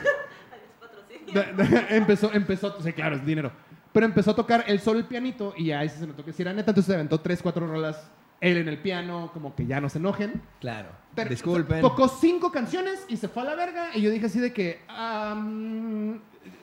De- de- empezó, empezó, sí, claro, es dinero. Pero empezó a tocar él solo el pianito y ahí se notó que sí era neta, entonces se aventó tres, cuatro rolas él en el piano, como que ya no se enojen. Claro. Pero- Disculpen. Tocó cinco canciones y se fue a la verga. Y yo dije así de que am,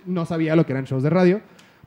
no sabía lo que eran shows de radio.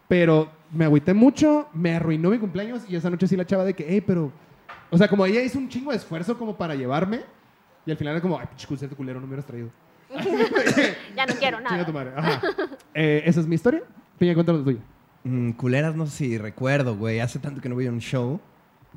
Pero me agüité mucho, me arruinó mi cumpleaños. Y esa noche sí la chava de que, hey, pero. O sea, como ella hizo un chingo de esfuerzo como para llevarme. Y al final era como, ay, pinche culero, no me hubieras traído. Ya no quiero Chinga tu nada. madre. Ajá. Eh, esa es mi historia. Piña, cuéntanos la tuya. Mm, culeras, no sé si recuerdo, güey. Hace tanto que no voy a un show.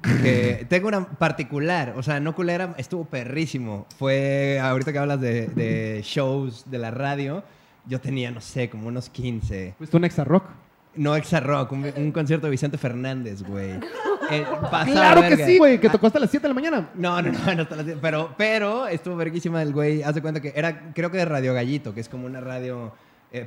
Que tengo una particular, o sea, no culera, estuvo perrísimo. Fue, ahorita que hablas de, de shows de la radio, yo tenía, no sé, como unos 15. Fuiste un exa rock. No Exa Rock, un, un concierto de Vicente Fernández, güey. Eh, Claro que sí, güey, que Ah, tocó hasta las 7 de la mañana. No, no, no, no hasta las diez, pero, pero estuvo verguísima el güey. Haz de cuenta que era, creo que de Radio Gallito, que es como una radio eh,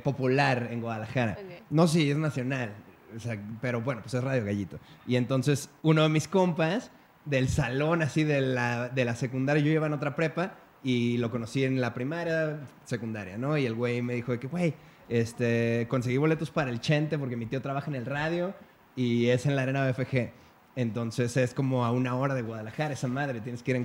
popular en Guadalajara. No sé si es nacional, o sea, pero bueno, pues es Radio Gallito. Y entonces uno de mis compas del salón así de la, de la secundaria, yo iba en otra prepa y lo conocí en la primaria, secundaria, ¿no? Y el güey me dijo de que, güey, este, conseguí boletos para el Chente porque mi tío trabaja en el radio y es en la arena BFG. Entonces es como a una hora de Guadalajara, esa madre, tienes que ir en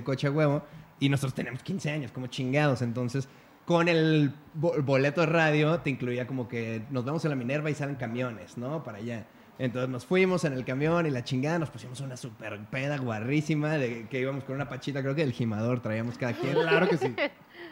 coche a huevo. Y nosotros tenemos 15 años, como chingados. Entonces, con el bo- boleto de radio, te incluía como que nos vamos a la Minerva y salen camiones, ¿no? Para allá. Entonces nos fuimos en el camión y la chingada, nos pusimos una super peda guarrísima, de que íbamos con una pachita, creo que del gimador traíamos cada quien. Claro que sí.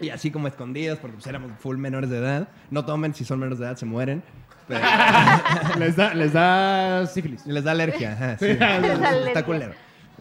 Y así como escondidas, porque pues éramos full menores de edad. No tomen, si son menores de edad se mueren. Pero les, da, les da sífilis. les da alergia. Ajá, sí. Está culero.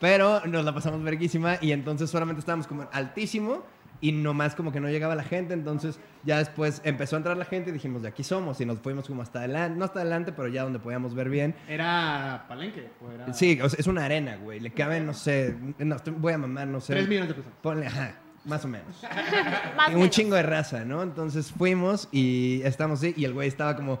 Pero nos la pasamos verguísima y entonces solamente estábamos como altísimo y nomás como que no llegaba la gente. Entonces ya después empezó a entrar la gente y dijimos, de aquí somos. Y nos fuimos como hasta adelante, no hasta adelante, pero ya donde podíamos ver bien. ¿Era palenque? o era- Sí, o sea, es una arena, güey. Le caben, no sé, no, voy a mamar, no sé. Tres millones de personas. Ponle, ajá, más o menos. Más un menos. chingo de raza, ¿no? Entonces fuimos y estamos así, y el güey estaba como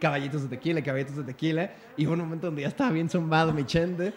caballitos de tequila, caballitos de tequila, y hubo un momento donde ya estaba bien zumbado mi chente,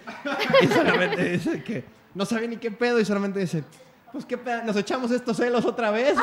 y solamente dice que no sabía ni qué pedo, y solamente dice, pues qué pedo, nos echamos estos celos otra vez.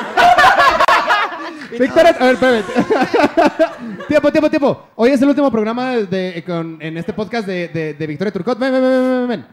Y Víctor, a ver, espérame. tiempo, tiempo, tiempo. Hoy es el último programa de, con- en este podcast de, de, de Victoria Turcot. Ven, ven, ven, ven, ven.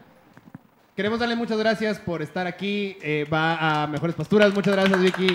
Queremos darle muchas gracias por estar aquí. Eh, va a Mejores Posturas. Muchas gracias, Vicky.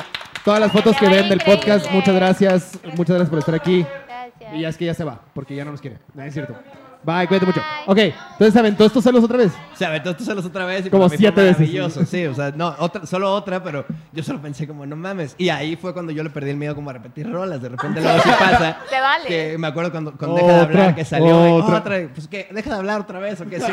Todas las fotos que ven del podcast, muchas gracias. Muchas gracias por estar aquí. Gracias. Y ya es que ya se va, porque ya no nos quiere. No, es cierto. Bye, cuídate mucho. Ok, entonces se aventó estos celos otra vez. Se aventó estos celos otra vez. Y Como siete veces. maravilloso, Sí, o sea, no, otra, solo otra, pero yo solo pensé como, no mames. Y ahí fue cuando yo le perdí el miedo como a repetir rolas. De repente luego sí pasa. Te vale. Que me acuerdo cuando, cuando Deja de Otra, hablar que salió. y, otra. otra. Pues que, deja de hablar otra vez o qué. Sí,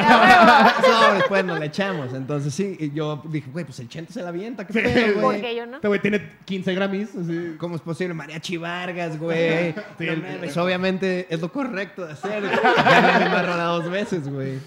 no, después nos le echamos. Entonces sí, y yo dije, güey, pues el chente se la avienta. ¿Qué pedo, ¿Por güey? qué yo no? Este güey tiene 15 Grammys. así. ¿Cómo es posible? Mariachi Vargas, güey. Sí, No el- mames, obviamente es lo correcto de hacer. Rola dos veces, güey.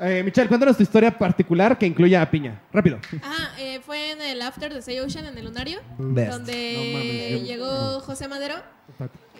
Eh, Michelle, cuéntanos tu historia particular que incluya a Piña. Rápido. Ah, eh, fue en el after de Say Ocean en el Lunario, Best. donde No mames, yo- llegó José Madero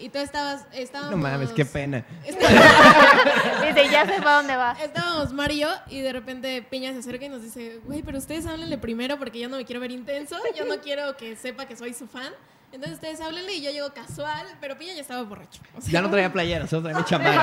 Y tú estabas, estábamos... No mames, qué pena. Dice, ya sé para dónde va. Estábamos Mario y de repente Piña se acerca y nos dice, güey, pero ustedes háblenle primero porque yo no me quiero ver intenso, yo no quiero que sepa que soy su fan. Entonces ustedes háblenle y yo llego casual, pero Piña ya estaba borracho. O sea, Ya no traía playera, solo traía mi chamarra.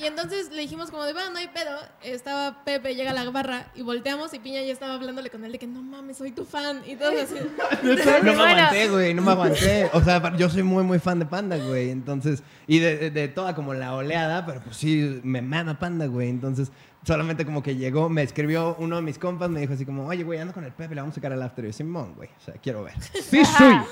Y entonces le dijimos como de, bueno, no hay pedo. Estaba Pepe, llega a la barra y volteamos y Piña ya estaba hablándole con él de que no mames, soy tu fan. Y todos así. No me aguanté, güey, no me aguanté. O sea, yo soy muy, muy fan de Panda, güey. Entonces, y de, de- de toda como la oleada, pero pues sí, me mama Panda, güey. Entonces, solamente como que llegó, me escribió uno de mis compas, me dijo así como, oye, güey, ando con el Pepe, le vamos a sacar al after. Y yo, Simón, güey, o sea, quiero ver. Sí, soy.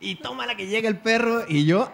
Y toma la que llega el perro y yo,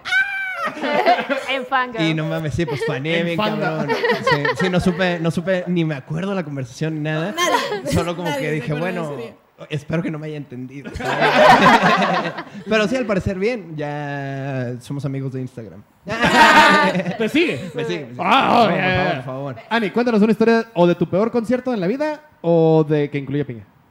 en fango. y no mames, sí, pues Fanda. cabrón. Sí, sí, no supe, no supe, ni me acuerdo la conversación ni nada. Nadie. Solo como Nadie que dije, bueno. Espero que no me haya entendido. Pero sí, al parecer bien. Ya somos amigos de Instagram. ¿Te sigue? Me sigue, me sigue. Ah, por, ya, ya, favor, por favor. Ani, cuéntanos una historia o de tu peor concierto en la vida o de que incluya piña.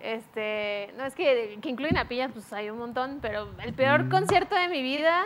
Este, no es que, que incluyen a pillas, pues hay un montón, pero el Mm. peor concierto de mi vida,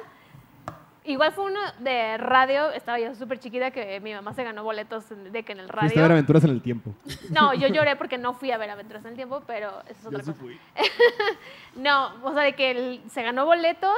igual fue uno de radio, estaba yo súper chiquita que mi mamá se ganó boletos de que en el Fuiste a ver radio. aventuras en el tiempo. No, yo lloré porque no fui a ver Aventuras en el Tiempo, pero eso es otra cosa. No, o sea, de que él se ganó boletos,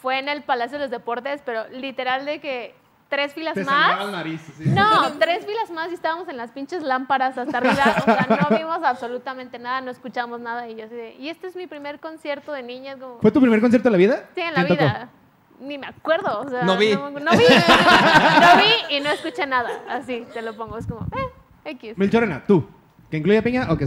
fue en el Palacio de los Deportes, pero literal de que tres filas más. nariz. No, tres filas más y estábamos en las pinches lámparas hasta arriba. O sea, no vimos absolutamente nada, no escuchamos nada. Y yo así de, y este es mi primer concierto de niñas. Como, ¿Fue tu primer concierto de la vida? sí, en la ¿Quién tocó? Ni me acuerdo. O sea, No vi. No, no vi. no vi y no escuché nada. Así, te lo pongo. Es como, eh, X. Melchorena, tú. ¿Que incluya piña o que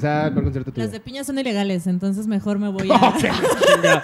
sea el peor concierto tuyo? Las de piña son ilegales, entonces mejor me voy a.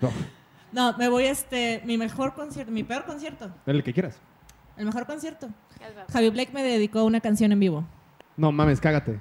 No, No, me voy a este. Mi mejor concierto, mi peor concierto. el que quieras. El mejor concierto. Javi Blake me dedicó una canción en vivo. No mames, cágate.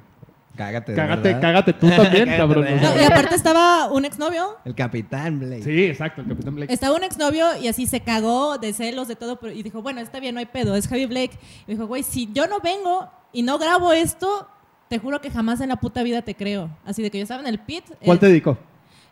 Cágate. de Cágate, verdad. cágate tú también, Cágate cabrón. de o sea. No, y aparte estaba un exnovio. El capitán Blake. Sí, exacto, el Capitán Blake. Estaba un exnovio y así se cagó de celos, de todo, pero- y dijo, bueno, está bien, no hay pedo, es Javi Blake. Y dijo, güey, si yo no vengo y no grabo esto, te juro que jamás en la puta vida te creo. Así de que yo estaba en el pit. ¿Cuál eh, te dedicó?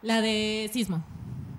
La de Sismo.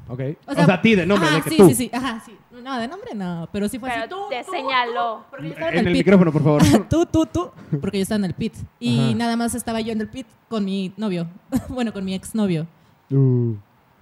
Ok. O sea, a ti de nombre, ajá, de que sí, tú. sí, sí, ajá, sí. No, de nombre no, pero sí fue Pero así. Tú, te tú, señaló. tú, porque yo estaba En el pit. micrófono, por favor. tú, tú, tú, porque yo estaba en el pit. Y Ajá. nada más estaba yo en el pit con mi novio. bueno, con mi exnovio. Uh.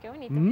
Qué bonito. ¿Mm?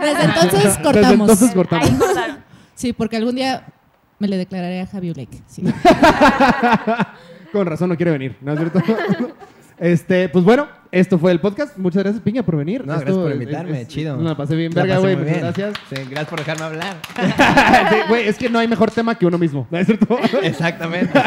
Desde entonces Desde cortamos. entonces cortamos. Ahí cortaron. Sí, porque algún día me le declararé a Javi Blake. Sí. Con razón no quiere venir, ¿no es cierto? este, pues bueno, esto fue el podcast. Muchas gracias, Piña, por venir. No, Esto gracias por invitarme, es- chido. Me la pasé bien, La verga, güey. Muchas gracias. Sí, gracias por dejarme hablar. Sí, Güey, es que no hay mejor tema que uno mismo, ¿no es cierto? Exactamente.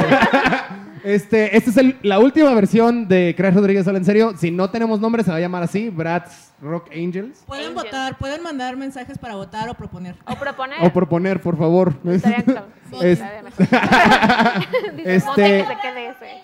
Este, esta es el- la última versión de Crash Rodríguez Habla en Serio. Si no tenemos nombre, se va a llamar así: Brad's Rock Angels. Pueden Angel. votar, pueden mandar mensajes para votar o proponer. O proponer. O proponer, por favor. Estaría claro. Sí, Es- Este- "Voten que se quede ese".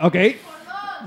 Ok.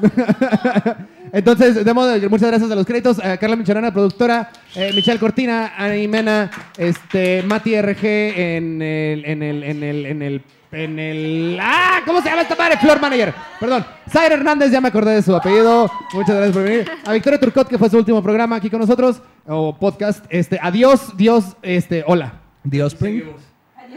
Entonces, demos muchas gracias a los créditos. A Carla Micharana, productora. eh, Michelle Cortina, Ani Mena, este, Mati RG en el, en el, en el, en el, en el. ¡Ah! ¿Cómo se llama esta madre? Floor Manager. Perdón. Zaire Hernández, ya me acordé de su apellido. Muchas gracias por venir. A Victoria Turcot, que fue su último programa aquí con nosotros. O podcast. Este, adiós, Dios, este, hola. Dios.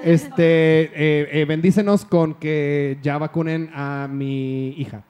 Este, eh, eh, bendícenos con que ya vacunen a mi hija.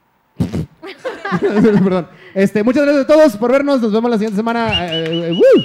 Perdón. Este, muchas gracias a todos por vernos. Nos vemos la siguiente semana. Eh, eh, ¡woo!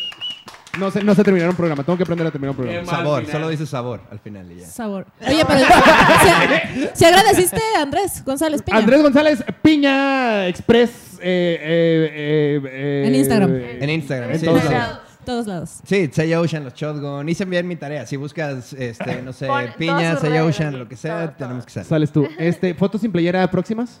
No se, no se terminaron un programa. Tengo que aprender a terminar un programa. Sabor, solo dice sabor al final y ya. Sabor. Oye, pero si, si agradeciste a Andrés González Peña. Andrés González Piña Express. eh, eh, eh, eh, En Instagram. eh, En Instagram. En sí, todos sí. lados. Todos lados. Sí, Say Ocean, los Shotgun. Hice bien mi tarea. Si buscas, este, no sé, Pon todas piña, sus redes Ocean, lo que sea, todo, todo. tenemos que salir. Sales tú. Este, ¿Fotos sin playera próximas?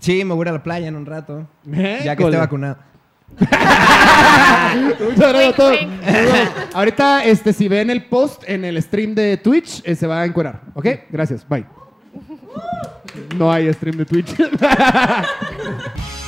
Sí, me voy a ir a la playa en un rato. Ya que esté vacunado. Muchas gracias a todos. Wink, Ahorita, este, si ven el post en el stream de Twitch, eh, se va a encuerar. ¿Ok? Gracias. Bye. No hay stream de Twitch.